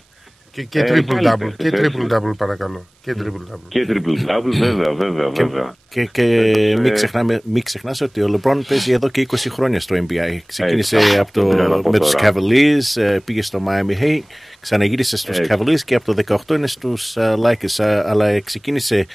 Και, και Ε, triple άλλοι double. Και παίκτες, έτσι. triple double παρακαλώ. Και triple double. Και triple double, βέβαια, βέβαια, βέβαια. Και, και Ε, μην, ξεχνάμε, μην ξεχνάς ότι ο LeBron παίζει εδώ και 20 χρόνια στο NBA. Ξεκίνησε Έτσι. από το, Δεν να πω με τους τώρα. Cavaliers, ε, πήγε στο Miami Heat, ξαναγύρισε στους Έτσι. Cavaliers και από το 18 είναι στους ε, Lakers. Ε, αλλά ε, ξεκίνησε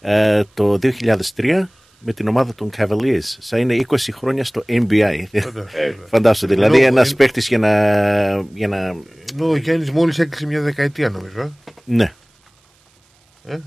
ε, το 2003 με την ομάδα των Cavaliers. Σαν είναι 20 χρόνια στο NBA. Φαντάσου, δηλαδή Ενώ- ένας παίχτης για να, για να... Ενώ ο Γιάννης μόλις έκλεισε μια δεκαετία νομίζω. ε. Ναι. Ε,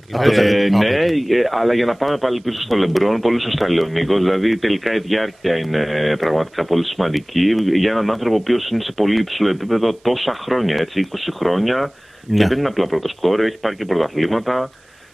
Ε, ναι, ε, αλλά για να πάμε πάλι πίσω στο Λεμπρόν, πολύ σωστά λέει ο Νίκος, δηλαδή τελικά η διάρκεια είναι πραγματικά πολύ σημαντική για έναν άνθρωπο ο οποίος είναι σε πολύ υψηλό επίπεδο τόσα χρόνια, έτσι, 20 χρόνια Ναι. και δεν είναι απλά πρώτος σκόρε, έχει πάρει και πρωταθλήματα.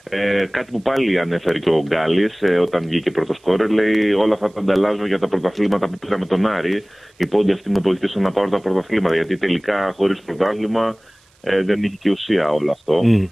Ε, κάτι που πάλι ανέφερε και ο Γκάλιες ε, όταν βγήκε πρώτος σκόρε, λέει όλα αυτά τα ανταλλάζω για τα πρωταθλήματα που πήρα με τον Άρη. Οι πόντοι αυτοί με βοηθήσαν να πάρω τα πρωταθλήματα, γιατί τελικά χωρίς πρωτάθλημα ε, δεν είχε και ουσία όλο αυτό. Μμ.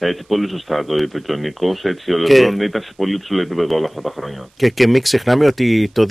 Έτσι, πολύ σωστά το είπε και ο Νίκος. Έτσι, ο Και- Λεμπρόν ήταν σε πολύ ψηλό επίπεδο όλα αυτά τα χρόνια. Και, και μην ξεχνάμε ότι το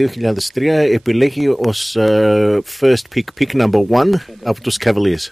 2003 επιλέγει ως ε, first pick, pick number one από τους Cavaliers.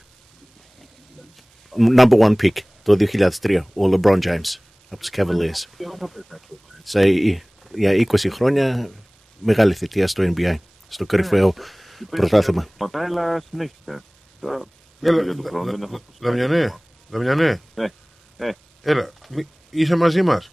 Number one pick το 2003, ο LeBron James από τους Cavaliers. Σε, ε, για 20 χρόνια μεγάλη θητεία στο NBA, στο κορυφαίο πρωτάθλημα. Ματάελα συνέχισε. Τώρα, Έλα, για τον χρόνο δεν έχω. Δαμιανέ, Δαμιανέ. Ναι, ναι. Έλα, μη- είσαι μαζί μας.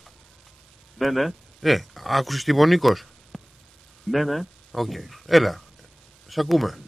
Ναι, ναι. Ε, άκουσες τι είπε ο Νίκος. Ναι, ναι. Οκ. Έλα, σ' ακούμε.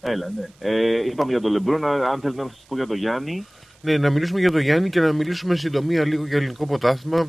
Έλα, ναι. Ε, είπαμε για τον Λεμπρόν, α- αν θέλετε να σας πω για τον Γιάννη. Ναι, να μιλήσουμε για τον Γιάννη και να μιλήσουμε εν συντομία λίγο για ελληνικό πρωτάθλημα.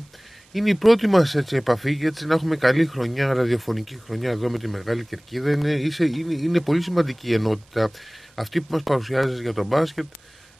Είναι η πρώτη μας επαφή και έτσι να έχουμε καλή χρονιά, ραδιοφωνική χρονιά εδώ με τη Μεγάλη Κερκίδα. Είναι, είσαι- είναι, είναι πολύ σημαντική η ενότητα αυτή που μας παρουσιάζεις για τον μπάσκετ.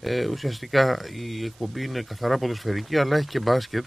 Ε, ουσιαστικά η εκπομπή είναι καθαρά ποδοσφαιρική, αλλά έχει και μπάσκετ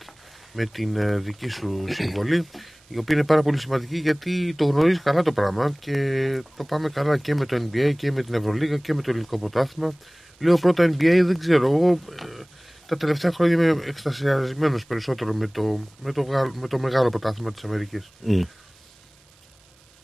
με την ε, δική σου συμβολή, η οποία είναι πάρα πολύ σημαντική γιατί το γνωρίζεις καλά το πράγμα και το πάμε καλά και με το NBA και με την Ευρωλίγα και με το ελληνικό ποτάθλημα. Λέω πρώτα NBA, δεν ξέρω. Εγώ ε, τα τελευταία χρόνια είμαι εκστασιασμένος περισσότερο με το, με, το, γα- με το μεγάλο ποτάθλημα της Αμερικής. Μμ.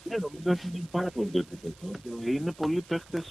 Ναι, νομίζω ότι είναι πάρα πολύ το επίπεδο. Και Είναι πολλοί παίχτε,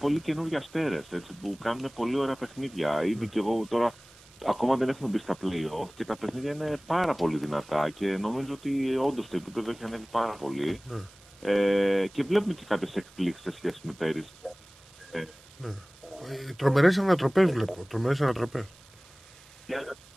πολύ καινούργια αστέρε που κάνουν πολύ ωραία παιχνίδια. Ήδη και εγώ τώρα ακόμα δεν έχουμε μπει στα play-off και τα παιχνίδια είναι πάρα πολύ δυνατά και νομίζω ότι όντως το επίπεδο έχει ανέβει πάρα πολύ. Ε, και βλέπουμε και κάποιες εκπλήξεις σε σχέση με πέρυσι. Ε, Ναι. Ε, Τρομερές ανατροπές βλέπω. Τρομερές ανατροπές.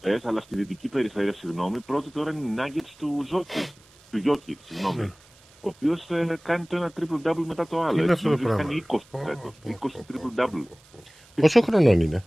πες, αλλά στη δυτική περιφέρεια, συγγνώμη, πρώτη τώρα είναι οι Nuggets του Ζόκη. Του Γιώκη, συγγνώμη. Ναι. Ο οποίος κάνει το ένα triple double μετά το άλλο. Τι είναι έτσι. αυτό το Νομίζω πράγμα; Κάνει 20 φέτος. 20 triple double. Πόσο χρονών είναι;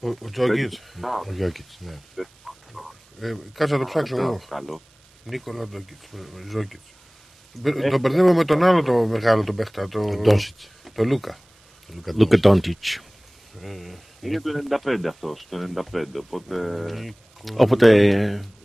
Ο, ο Τζόκιτς. ο Γιώκητς, ναι. Ε, κάτσε να το ψάξω εγώ. Καλό. Νίκολα Τζόκιτς. Ε, Ζόκιτς. Μπε- Τον μπερδεύω με τον άλλο το μεγάλο τον παίχτα. Το, Ντόσιτς. το Λούκα. Λούκα Ντόντιτς. Είναι το 95 αυτός, το 95, οπότε... Οπότε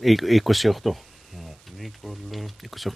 ε, ε, 28. Νίκολα 28.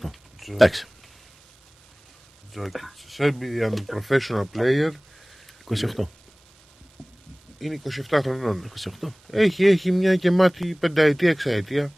Εντάξει. Τζόκιτς. Serbian professional player. 28. Είναι 27 χρονών. 28. Έχει, έχει μια γεμάτη πενταετία, εξαετία.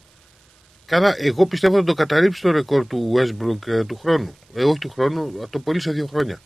Καλά, εγώ πιστεύω ότι το καταρρύψει το ρεκόρ του Westbrook ε, του χρόνου. Ε, όχι του χρόνου, το πολύ σε δύο χρόνια.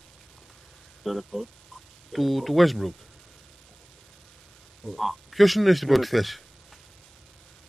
Το ρεκόρ. Του, του Westbrook. Ποιος είναι στην πρώτη θέση;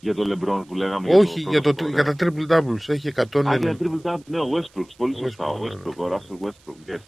Για το LeBron που λέγαμε. όχι, το για, το, πρώτο για τα triple doubles. Έχει 100. Α, για triple double, ναι, ο Westbrook, πολύ σωστά, ο Westbrook, ναι, Westbrook, ο Russell Westbrook, yes.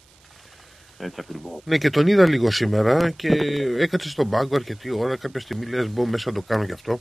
Έτσι ακριβώς. Ναι, και τον είδα λίγο σήμερα και έκατσε στον πάγκο αρκετή ώρα. Κάποια στιγμή λες: Μπω μέσα να το κάνω κι αυτό.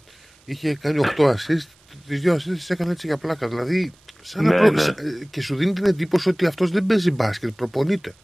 Είχε κάνει 8 assist. Τις δύο assist τις έκανε έτσι για πλάκα. Δηλαδή, σαν να Ναι, προ- ναι. σα- ε, και σου δίνει την εντύπωση ότι αυτός δεν παίζει μπάσκετ, προπονείται.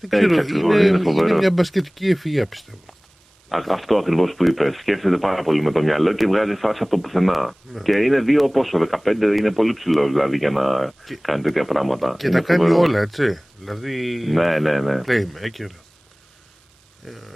Δεν Έτσι ξέρω, ακριβώς, είναι, είναι φοβερό. είναι μια μπασκετική ευφυΐα πιστεύω. Α- Αυτό ακριβώς που είπες. Σκέφτεται πάρα πολύ με το μυαλό και βγάζει φάση από το πουθενά. Ναι. Και είναι δύο πόσο, 15 είναι πολύ ψηλός δηλαδή για να κάνει τέτοια πράγματα. Και Είναι τα κάνει φοβερό. όλα, έτσι. Δηλαδή. Ναι, ναι, ναι. Playmaker.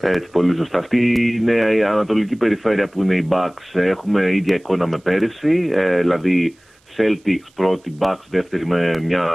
Έτσι, πολύ σωστά. Αυτή είναι η ανατολική περιφέρεια που είναι οι Bucks. Έχουμε ίδια εικόνα με πέρυσι. Ε, δηλαδή Celtics πρώτη, Bucks δεύτερη με μια,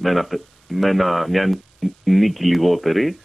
με ένα, με ένα- μια νίκη λιγότερη.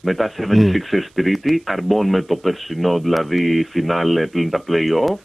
Μετά 76ers τρίτη, καρμπών με το περσινό δηλαδή φινάλε πλην τα play-off.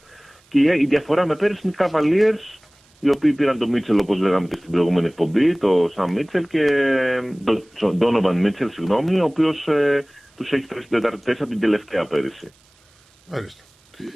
Και η, η διαφορά με πέρυσι είναι οι Cavaliers, οι οποίοι πήραν το Μίτσελ όπως λέγαμε και στην προηγούμενη εκπομπή, το Sam Μίτσελ και τον Donovan Μίτσελ, συγγνώμη, ο οποίος ε, τους έχει φέρει στην τετάρτη θέση από την τελευταία πέρυσι. Μάλιστα.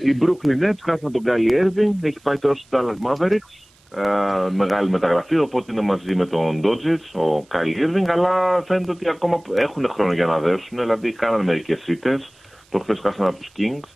Η Brooklyn Nets χάσαν τον Γκάλι Irving, έχει πάει τώρα στους Dallas Mavericks, ε, μεγάλη μεταγραφή, οπότε είναι μαζί με τον Dodgers, ο Γκάλι Irving, αλλά φαίνεται ότι ακόμα έχουν χρόνο για να δέσουν, δηλαδή κάνανε μερικές ήττες, το χθες χάσαν από τους Kings,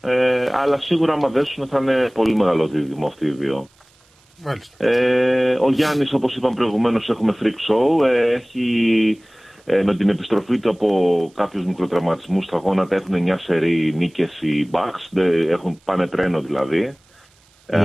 ε, αλλά σίγουρα άμα δέσουν θα είναι πολύ μεγάλο δίδυμο αυτοί οι δύο. Μάλιστα. Ε, ο Γιάννης, όπως είπαμε προηγουμένως, έχουμε freak show. Ε, έχει ε, με την επιστροφή του από κάποιους μικροτραυματισμούς στα γόνατα έχουν 9 σερή νίκες οι Bucks. Δε- έχουν πάνε τρένο δηλαδή. Ε,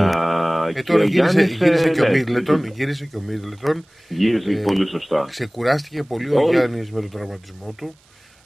και τώρα ο γύρισε, Γιάννης, γύρισε ε, και ο ναι, Μίτλετον. Γύρισε και ο Μίτλετον. Γύρισε Ε, πολύ σωστά. Ξεκουράστηκε πολύ ο Όλοι- Γιάννης με τον τραυματισμό του.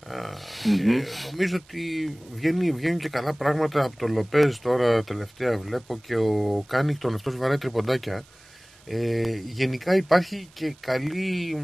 Α, Μμμ. ε, νομίζω ότι βγαίνει, βγαίνουν και καλά πράγματα από τον Lopez τώρα τελευταία βλέπω και ο Connaughton αυτός βαράει τριποντάκια. Ε, γενικά υπάρχει και καλή,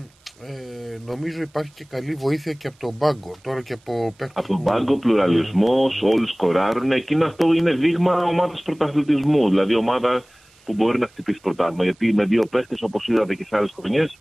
ε, νομίζω υπάρχει και καλή βοήθεια και από τον πάγκο τώρα και από παίχτες Από τον που- πάγκο, πλουραλισμός, όλοι σκοράρουν. Εκείνο αυτό είναι δείγμα ομάδας πρωταθλητισμού. Δηλαδή ομάδα που μπορεί να χτυπήσει πρωτάθλημα. Γιατί με δύο παίχτες, όπως είδατε και σε άλλες χρονιές,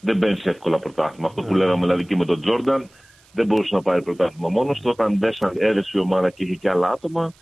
δεν μπαίνει σε εύκολα πρωτάθλημα. Αυτό που λέγαμε δηλαδή και με τον Τζόρνταν, δεν μπορούσε να πάρει πρωτάθλημα μόνος του. Όταν δέσαν, έδεσε η ομάδα και είχε και άλλα άτομα,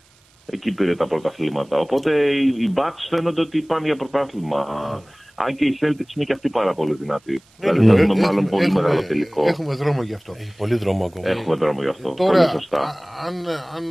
εκεί πήρε τα πρωταθλήματα. Οπότε οι, οι Bucks φαίνονται ότι πάνε για πρωτάθλημα. Αν και οι Celtics είναι και αυτοί πάρα πολύ δυνατοί. Δηλαδή θα Ε, δούμε μάλλον έχουμε- πολύ έχουμε- μεγάλο τελικό. Έχουμε δρόμο γι' αυτό. Έχει πολύ δρόμο ακόμα. Έχουμε δρόμο γι' αυτό. Τώρα, Πολύ σωστά. α- αν, αν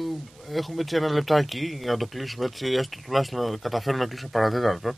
έχουμε έτσι ένα λεπτάκι για να το κλείσουμε έτσι, έστω τουλάχιστον να καταφέρω να κλείσω παρατέταρτο.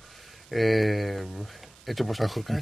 Ε, έτσι όπως θα έχω κάνει.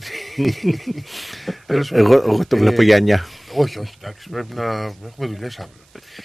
Τέλος πάντων. Εγώ, εγώ το βλέπω Ε, για 9. Όχι, όχι, εντάξει, πρέπει να έχουμε δουλειές αύριο.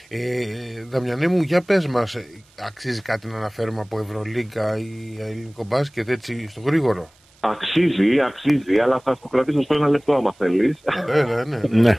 Ε, Δαμιανέ μου, για πες μας, ε, αξίζει κάτι να αναφέρουμε από Ευρωλίγκα ή ελληνικό μπάσκετ έτσι στο γρήγορο; Αξίζει, αξίζει, αλλά θα το κρατήσω στο ένα λεπτό άμα θέλεις. Ναι, ναι, ναι. Ναι.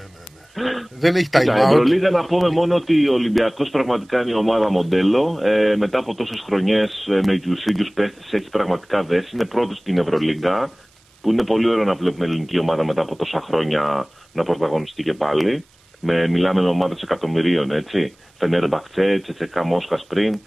Δεν έχει time Στην out. Ευρωλίγα να πούμε μόνο ότι ο Ολυμπιακός πραγματικά είναι η ομάδα μοντέλο. Ε, μετά από τόσες χρονιές ε, με τους ίδιους παίχτες έχει πραγματικά δέσει. Είναι πρώτος στην Ευρωλίγα, που είναι πολύ ωραίο να βλέπουμε ελληνική ομάδα μετά από τόσα χρόνια να πρωταγωνιστεί και πάλι. Με, μιλάμε με ομάδες εκατομμυρίων, έτσι. Φενέρ Μπακτσέ, Τσετσεκά Μόσχας πριν.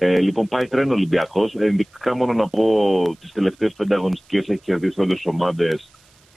Ε, λοιπόν, πάει τρένο Ολυμπιακός. Ενδεικτικά μόνο να πω τις τελευταίες πέντε αγωνιστικές έχει κερδίσει όλες τις ομάδες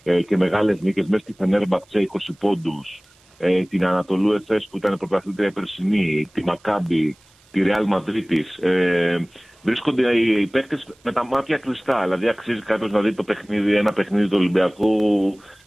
ε, και μεγάλες νίκες μέσα στη Φενέρ Μπακτσέ 20 πόντους. Ε, την Ανατολού Εφές που ήταν πρωταθλήτρια περσινή, τη Μακάμπη, τη Ρεάλ Μαδρίτη. Ε, βρίσκονται οι, οι παίκτες με τα μάτια κλειστά. Δηλαδή, αξίζει κάποιος να δει το παιχνίδι, ένα παιχνίδι του Ολυμπιακού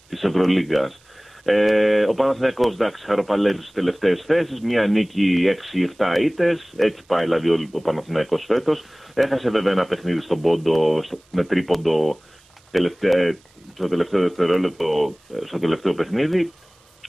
της Ευρωλίγκας. Ε, ο Παναθηναϊκός εντάξει χαροπαλεύει στις τελευταίες θέσεις, μία νίκη 6-7 ήττες, έτσι πάει δηλαδή ο, ο Παναθηναϊκός φέτος. Έχασε βέβαια ένα παιχνίδι στον πόντο, στο- με τρίποντο τελευταία, στο τελευταίο δευτερόλεπτο, ε, στο τελευταίο παιχνίδι.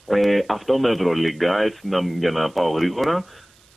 Ε, αυτό με Ευρωλίγκα, έτσι να, για να πάω γρήγορα.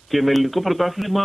Και με ελληνικό πρωτάθλημα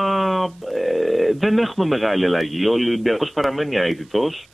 ε, δεν έχουμε μεγάλη αλλαγή. Ο Ολυμπιακός παραμένει αίτητος.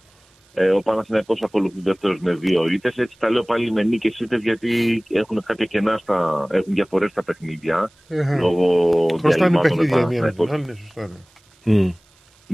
Ε, ο Παναθηναϊκός ακολουθεί δεύτερος με δύο ήττες. Έτσι τα λέω πάλι με νίκες ήττες γιατί έχουν κάποια κενά στα. έχουν διαφορές στα παιχνίδια. Ε, λόγω Χρωστάνε διαλυμάτων παιχνίδια η μία με Παναθηναϊκός. την άλλη, ναι, σωστά. ναι.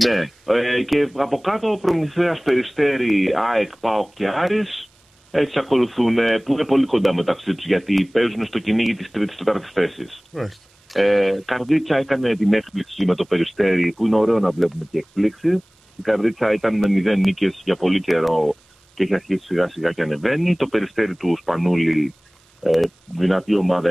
Ναι, ε, και από κάτω ο Προμηθέας Περιστέρη, ΑΕΚ, ΠΑΟΚ και Άρης έτσι ακολουθούν, ε, που είναι πολύ κοντά μεταξύ τους γιατί παίζουν στο κυνήγι της τρίτης τέταρτης θέσης. Μάλιστα. Ε, Καρδίτσα έκανε την έκπληξη με το Περιστέρι που είναι ωραίο να βλέπουμε και εκπλήξεις. Η Καρδίτσα ήταν με μηδέν νίκες για πολύ καιρό και έχει αρχίσει σιγά σιγά και ανεβαίνει. Το Περιστέρι του Σπανούλη, ε, δυνατή ομάδα,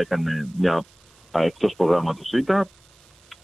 έκανε μια α, εκτός προγράμματος ήττα.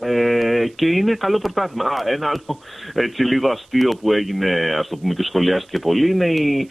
Ε, και είναι καλό πρωτάθλημα. Α, ένα άλλο έτσι λίγο αστείο που έγινε, ας το πούμε και σχολιάστηκε πολύ, είναι η,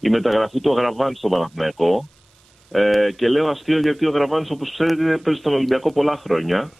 η μεταγραφή του Αγραβάνη στον Παναθηναϊκό. Ε, και λέω αστείο γιατί ο Γραβάνης όπως ξέρετε παίζει στον Ολυμπιακό πολλά χρόνια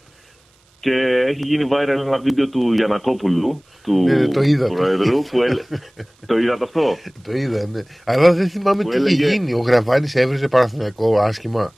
και έχει γίνει viral ένα βίντεο του Γιανακόπουλου, του Ναι, το είδα. Προέδρου, που έλε... το είδατε αυτό; Το είδα, ναι. Αλλά δεν θυμάμαι Που τι είχε έλεγε- γίνει. Ο Γραβάνης έβριζε Παναθηναϊκό άσχημα.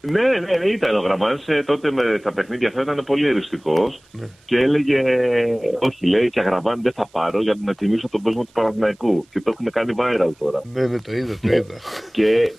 Ναι, ναι, ναι, ήταν ο Γραμμάνης ε, τότε με τα παιχνίδια αυτά ήταν πολύ εριστικός Ναι. και έλεγε, όχι λέει και Γραμμάνη δεν θα πάρω για να τιμήσω τον κόσμο του Παναθηναϊκού και το έχουν κάνει viral τώρα. Ναι, ναι, το είδα, το είδα. Και,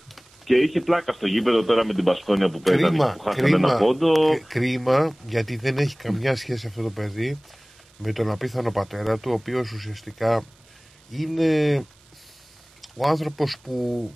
και είχε πλάκα στο γήπεδο τώρα με την Πασκόνια που παίζανε Κρίμα, που χάσανε ένα κρίμα, πόντο. κρι- κρίμα, γιατί δεν έχει καμιά σχέση αυτό το παιδί με τον απίθανο πατέρα του, ο οποίος ουσιαστικά είναι ο άνθρωπος που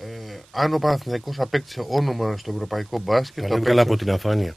ε, αν ο Παναθηναϊκός απέκτησε όνομα στο ευρωπαϊκό μπάσκετ... Τον έβγαλε από την αφάνεια.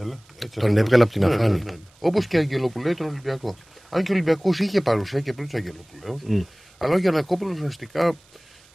Έλα, έτσι Τον ακριβώς. έβγαλε από την Ναι, ναι, αφάνεια. ναι, ναι. Όπως και Αγγελοπουλέη τον Ολυμπιακό. Αν και ο Ολυμπιακός είχε παρουσία και πριν τους Αγγελοπουλέους, Μμ. αλλά ο Γιανακόπουλος ουσιαστικά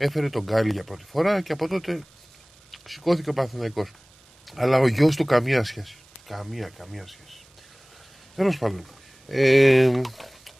έφερε τον Γκάλι για πρώτη φορά και από τότε σηκώθηκε ο Παναθηναϊκός. Αλλά ο γιος του καμία σχέση. Καμία, καμία σχέση. Τέλος πάντων. Ε,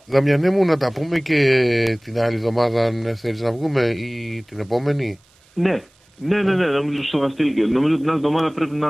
Δαμιανέ μου να τα πούμε και την άλλη εβδομάδα αν θέλεις να βγούμε ή την επόμενη; Ναι, ναι, ναι, ναι, νομίζω στο Βαστίλ και νομίζω την άλλη εβδομάδα πρέπει να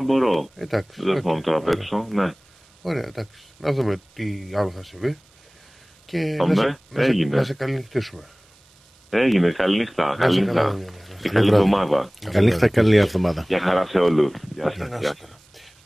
μπορώ. Εντάξει. Δεν θυμάμαι τώρα απ' έξω, ναι. Ωραία, εντάξει. Να δούμε τι άλλο θα συμβεί. Και Πάμε, να, σε, να, σε, έγινε. να σε καληνυχτήσουμε. Έγινε, καληνύχτα, Να είσαι καληνύχτα. καλά, Και καλή βράδυ. εβδομάδα. Καλή νύχτα, καλή εβδομάδα. Γεια χαρά σε όλους. Γεια σας. Να Γεια είστε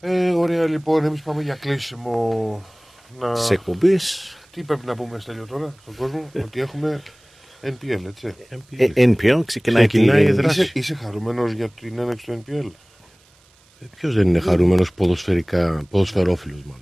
σας. Ε, ωραία λοιπόν, εμείς πάμε για κλείσιμο. Να... Της εκπομπής. Τι πρέπει να πούμε Στέλιο τώρα στον κόσμο, ότι έχουμε NPL, έτσι. Ε, NPL ξεκινάει Ξεκινάει τη- η δράση. Είσαι, είσαι χαρούμενος για την έναρξη του NPL. Ποιος δεν είναι χαρούμενος ποδοσφαιρικά, ποδοσφαιρόφιλος μάλλον;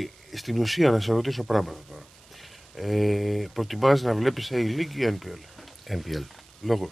Ε, στην ουσία να σε ρωτήσω πράγματα τώρα. Ε, προτιμάς να βλέπεις A-League ή NPL. NPL. Λόγος.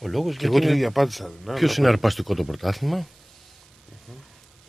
Ο λόγος Και εγώ την ίδια απάντησα. δεν Ποιος αλλά- είναι αρπαστικό το πρωτάθλημα;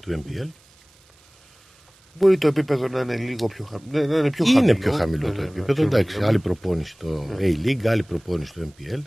Του NPL. Μπορεί το επίπεδο να είναι λίγο πιο χαμηλό. Να είναι πιο είναι χαμηλό. πιο χαμηλό Ναι, το ναι, ναι, επίπεδο. ξέρω Εντάξει, τι λέμε. άλλη προπόνηση στο Ναι. A-League, άλλη προπόνηση στο NPL.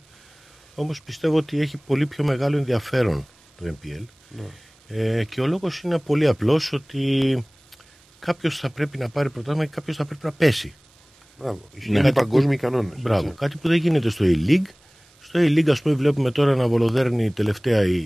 Όμως πιστεύω ότι έχει πολύ πιο μεγάλο ενδιαφέρον το NPL. Ναι. Ε, και ο λόγος είναι πολύ απλός ότι κάποιος θα πρέπει να πάρει πρωτάθλημα και κάποιος θα πρέπει να πέσει. Μπράβο. Ισχύουν Ναι. οι παγκόσμιοι κανόνες. Μπράβο. Κάτι που δεν γίνεται στο A-League. Στο A-League, ας πούμε, βλέπουμε τώρα να βολοδέρνει τελευταία η,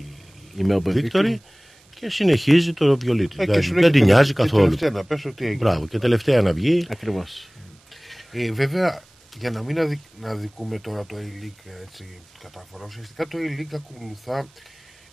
η Melbourne Victory Victory. και συνεχίζει το βιολί τη. Ε, και δεν σου λέει δεν και την τελε- νοιάζει και καθόλου. τελευταία να πες ότι έγινε. Μπράβο. Και τελευταία να βγει. Ακριβώς. Ε, βέβαια, για να μην αδικ, να δικούμε τώρα το A-League έτσι, κατάφορα, ουσιαστικά το A-League ακολουθά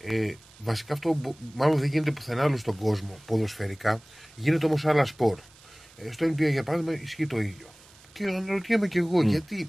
ε, βασικά αυτό που μάλλον δεν γίνεται πουθενά άλλο στον κόσμο ποδοσφαιρικά, γίνεται όμως σε άλλα σπορ. Ε, στο NBA για παράδειγμα ισχύει το ίδιο. Και αναρωτιέμαι και εγώ γιατί,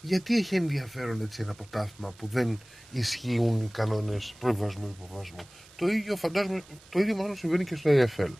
γιατί έχει ενδιαφέρον έτσι ένα ποτάθμα που δεν ισχύουν οι κανόνες προβασμού υποβασμού. Το ίδιο φαντάζομαι, το ίδιο μάλλον συμβαίνει και στο AFL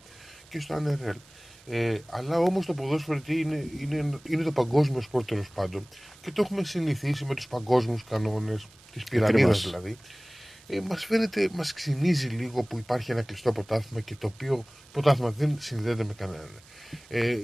και στο NRL. Ε, αλλά όμως το ποδόσφαιρο τι είναι, είναι, είναι το παγκόσμιο σπορ τέλος πάντων και το έχουμε συνηθίσει με τους παγκόσμιους κανόνες της πυραμίδας Ακριβώς. δηλαδή. Ε, μας φαίνεται, μας ξυνίζει λίγο που υπάρχει ένα κλειστό ποτάθμα και το οποίο ποτάθμα δεν συνδέεται με κανέναν. Ε,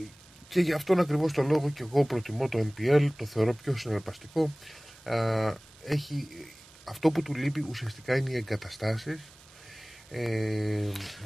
και γι' αυτόν ακριβώς το λόγο και εγώ προτιμώ το NPL, το θεωρώ πιο συναρπαστικό. Α, έχει, αυτό που του λείπει ουσιαστικά είναι οι εγκαταστάσεις. Ε,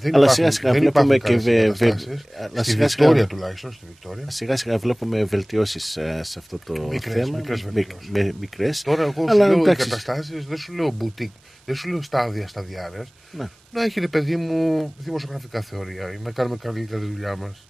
δεν Αλλά υπάρχουν- σιγά σιγά δεν βλέπουμε υπάρχουν και καλές βε- βε- εγκαταστάσεις. αλλά Στη σιγά σιγά- Βικτόρια τουλάχιστον, στη Βικτόρια. Σιγά σιγά βλέπουμε βελτιώσεις σε αυτό το Μικρές, θέμα. μικρές Μικ- βελτιώσεις. με- μικρές. Τώρα εγώ Αλλά σου λέω εντάξει, εγκαταστάσεις, δεν σου λέω boutique, δεν σου λέω στάδια σταδιάρες. Ναι. Να έχει ρε παιδί μου δημοσιογραφικά θεωρία, να κάνουμε καλύτερα τη δουλειά μας.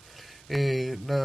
Ε, να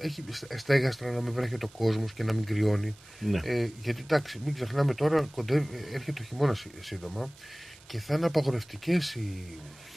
έχει στε- στέγαστρα να μην βρέχει το κόσμος και να μην κρυώνει. Ναι. Ε, γιατί εντάξει, μην ξεχνάμε τώρα, κοντεύει, έρχεται το χειμώνας σύ- σύντομα και θα είναι απαγορευτικές οι,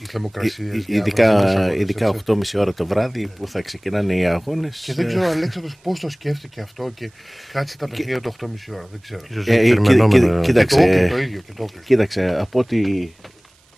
οι θερμοκρασίες. Ε, ε, ειδικά, ειδικά 8.30 ώρα το βράδυ που θα ξεκινάνε οι αγώνες. Και δεν ξέρω, Αλέξανδρος, πώς το σκέφτηκε αυτό και κάτσε τα παιχνίδια το 8.30 ώρα. Δεν ξέρω. Ίσως Ε, έχει ε, θερμενόμενο. κοίτα- Και κοίταξε, το Oakley το ίδιο. Και το Oakley. κοίταξε, από ό,τι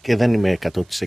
και δεν είμαι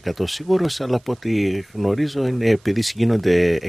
100% σίγουρος, αλλά από ό,τι γνωρίζω είναι επειδή γίνονται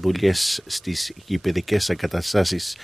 δουλειέ στις γηπαιδικές εγκαταστάσεις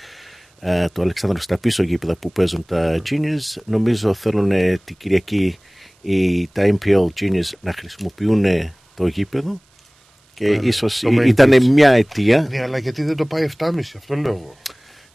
ε, του Αλεξάνδρου στα πίσω γήπεδα που παίζουν τα Genius. Νομίζω θέλουν ε, την Κυριακή οι, τα MPL Genius να χρησιμοποιούν ε, το γήπεδο και Ναι, ίσως το main ήταν pitch. μια αιτία. Ναι, αλλά γιατί δεν το πάει 7.30, αυτό λέω εγώ.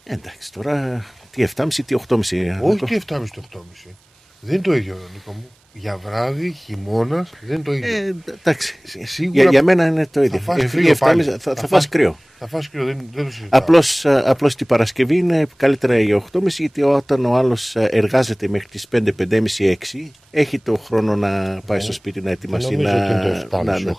Εντάξει, τώρα τι 7,5 τι 8,5. Όχι και 7.30 το 8.30. Δεν είναι το ίδιο, Νίκο μου. Για βράδυ, χειμώνας, δεν είναι το ίδιο. Ε, εντάξει. Σίγουρα Για, για μένα είναι το ίδιο. Θα φας Ε, κρύο 7,5 πάλι. θα, θα, Θα φας φας- κρύο. Θα φας κρύο, δεν, δεν το συζητάω. Απλώς, ε, απλώς την Παρασκευή είναι καλύτερα η 8.30 γιατί όταν ο άλλος ε, εργάζεται μέχρι τις 5, 5.30, 6 έχει το χρόνο να πάει στο σπίτι να ετοιμαστεί Νομίζω να... ότι είναι το 7,5, να- να-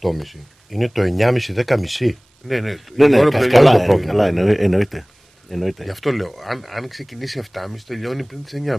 8,5. Είναι το 9,5, 10,5. Ναι, ναι. Ναι, η ναι, ώρα που κα- τελειώνει καλά, το ε, πρόγραμμα. καλά εννοεί- εννοείται. εννοείται. Γι' αυτό λέω, αν, αν ξεκινήσει 7.30 τελειώνει πριν τις 9.30.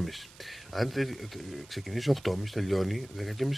Αν τε, τε- ξεκινήσει 8.30 τελειώνει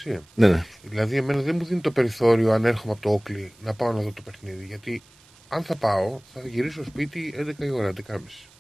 10.30. Ναι, ναι. Δηλαδή, εμένα δεν μου δίνει το περιθώριο αν έρχομαι από το Όκλι να πάω να δω το παιχνίδι. Γιατί αν θα πάω, θα γυρίσω σπίτι 11 η ώρα, 11.30.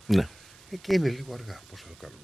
Ναι. Ε, και είναι λίγο αργά. Πώς θα το κάνουμε.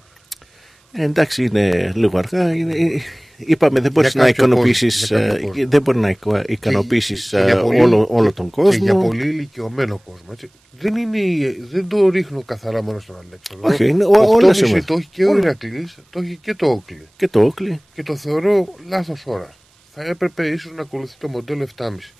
Ε, εντάξει, είναι λίγο αργά. Είναι, ε, είπαμε, δεν μπορείς Για να κάποιο ικανοποιήσει κόσμο, για κάποιο κόσμο. δεν μπορεί να εικο- ικανοποιήσεις, Και- και για ε, πολύ- όλο, όλο τον κόσμο. Και για πολύ ηλικιωμένο κόσμο. Έτσι. Δεν, είναι, δεν το ρίχνω καθαρά μόνο στον Αλέξανδρο. Όχι, είναι ο- όλες οι 8.30 ομάδες. το έχει και ο Όλα. Ηρακλής, το έχει και το Όκλι. Και το Όκλι. Και το θεωρώ λάθος ώρα. Θα έπρεπε ίσως να ακολουθεί το μοντέλο 7,5.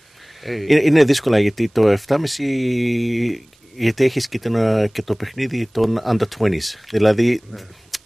Ε, Είναι, είναι δύσκολα γιατί το 7,5 γιατί έχεις και, τον, και το παιχνίδι των under 20s. Δηλαδή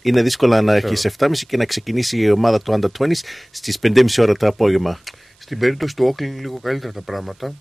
είναι δύσκολο να Ξέρω. έχεις 7,5 και να ξεκινήσει η ομάδα του under 20s στις 5,5 ώρα το απόγευμα. Στην περίπτωση του Όκλι είναι λίγο καλύτερα τα πράγματα.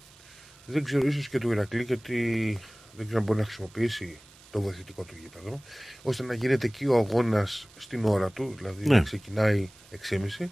Δεν ξέρω, ίσως και του Ηρακλή, γιατί δεν ξέρω αν μπορεί να χρησιμοποιήσει το βοηθητικό του γήπεδο, ώστε να γίνεται εκεί ο αγώνας στην ώρα του, δηλαδή Ναι. να ξεκινάει 6,5.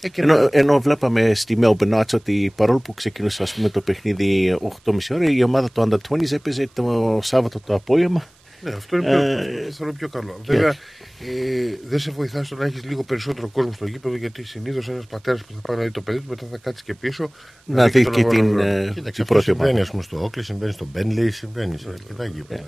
Ε, και Ενώ, να- ενώ βλέπαμε στη Melbourne Arts ότι παρόλο που ξεκίνησε ας πούμε, το παιχνίδι 8,5 ώρα, η ομάδα του Under 20 έπαιζε το Σάββατο το απόγευμα. Ναι, αυτό είναι πιο, Ε, το θεωρώ πιο καλό. ναι. Βέβαια, ε, δεν σε βοηθά στο να έχεις λίγο περισσότερο κόσμο στο γήπεδο, γιατί συνήθως ένας πατέρας που θα πάει να δει το παιδί του μετά θα κάτσει και πίσω. Να δει τον και αγώνα την, ολόκληρο. ε, Κοίταξε, την αυτό πρώτη συμβαίνει ομάδα. ας πούμε στο Όκλι, συμβαίνει στο Μπέντλεϊ, συμβαίνει σε αρκετά γήπεδα.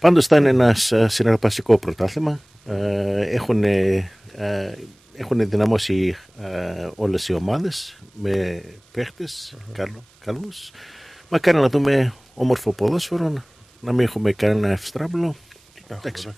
Πάντως θα είναι ένας συναρπαστικό πρωτάθλημα. Ε, έχουν, ε, έχουν δυναμώσει ε, όλες οι ομάδες με παίχτες καλό, καλούς. Μακάρι να δούμε όμορφο ποδόσφαιρο, να μην έχουμε κανένα ευστράμπλο. Εντάξει.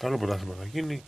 Καλό πρωτάθλημα θα γίνει.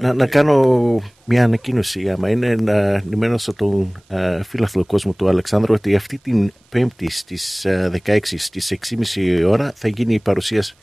Να, να κάνω μια ανακοίνωση, άμα είναι να ενημερώσω τον uh, φίλαθλο κόσμο του Αλεξάνδρου ότι αυτή την Πέμπτη στις ε, 16 στις 6.30 ώρα θα γίνει η παρουσίαση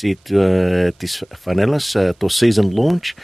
uh, της φανέλας, ε, το season launch ε,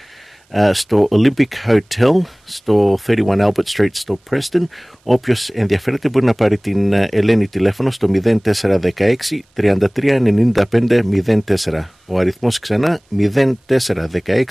στο Olympic Hotel στο 31 Albert Street στο Preston. Όποιος ενδιαφέρεται μπορεί να πάρει την ε, Ελένη τηλέφωνο στο 0416 33 95 04. Ο αριθμός ξανά 0416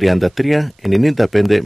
33 95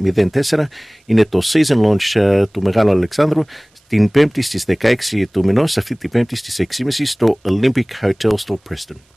04 είναι το season launch ε, του Μεγάλου Αλεξάνδρου την Πέμπτη στις 16 του μηνός, αυτή την Πέμπτη στις 6.30 στο Olympic Hotel στο Preston.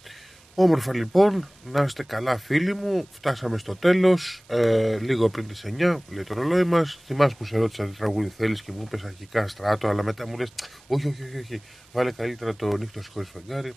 Όμορφα λοιπόν, να είστε καλά φίλοι μου. Φτάσαμε στο τέλος. Ε, λίγο πριν τις 9, λέει το ρολόι μας. Θυμάσαι που σε ρώτησα τι τραγούδι θέλεις και μου είπες αρχικά στράτο, αλλά μετά μου λες: Όχι, όχι, όχι, όχι. Βάλε καλύτερα το νύχτος χωρίς φεγγάρι.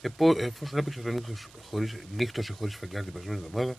Επό, εφόσον έπαιξε το νύχτος χωρίς νύχτωσε χωρίς φεγγάρι την περσμένη εβδομάδα,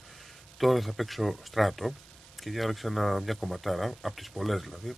τώρα θα παίξω στράτο και διάλεξα ένα, μια κομματάρα, από τις πολλές δηλαδή,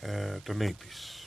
ε, τον 80's.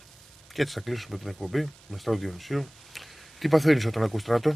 Και έτσι θα κλείσουμε την εκπομπή με στράτο Διονυσίου. Τι παθαίνεις όταν ακούς στράτο;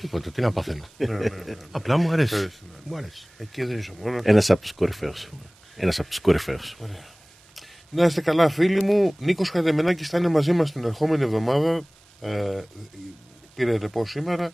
Τίποτα, τι να παθαίνω. Ναι, ναι, ναι. Απλά μου αρέσει. Αρέσει, ναι. Μου αρέσει. Εκεί δεν είσαι μόνος. Ένας από τους κορυφαίους. Ένας από τους κορυφαίους. Να είστε καλά, φίλοι μου. Νίκος Χαδεμενάκη θα είναι μαζί μας την ερχόμενη εβδομάδα. Ε, πήρε ρεπό σήμερα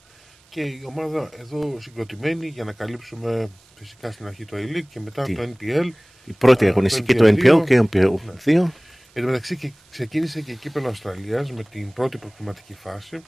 και η ομάδα εδώ συγκροτημένη για να καλύψουμε φυσικά στην αρχή το A-League και μετά Τι- το NPL. Η πρώτη ε, αγωνιστική το το NPL 2. και NPL 2. Εν τω μεταξύ και ξεκίνησε και η κύπελο Αυστραλίας με την πρώτη προκριματική φάση.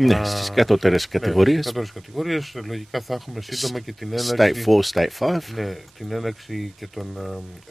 Ναι, Α, στις κατώτερες κατηγορίες. Ναι, στις κατώτερες κατηγορίες. Λογικά θα έχουμε σύντομα και την State έναρξη. 4, State 5. Ναι, την έναρξη και των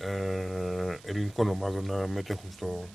ε, ε, ελληνικών ομάδων να μετέχουν στο,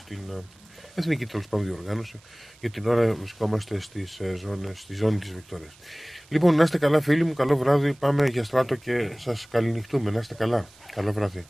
στην ε, εθνική τέλος πάντων διοργάνωση. Για την ώρα βρισκόμαστε στις, ε, ζώνες, στη ζώνη της Βικτόριας. Λοιπόν, να είστε καλά φίλοι μου, καλό βράδυ, πάμε για στράτο και σας καληνυχτούμε. Να είστε καλά. Καλό βράδυ.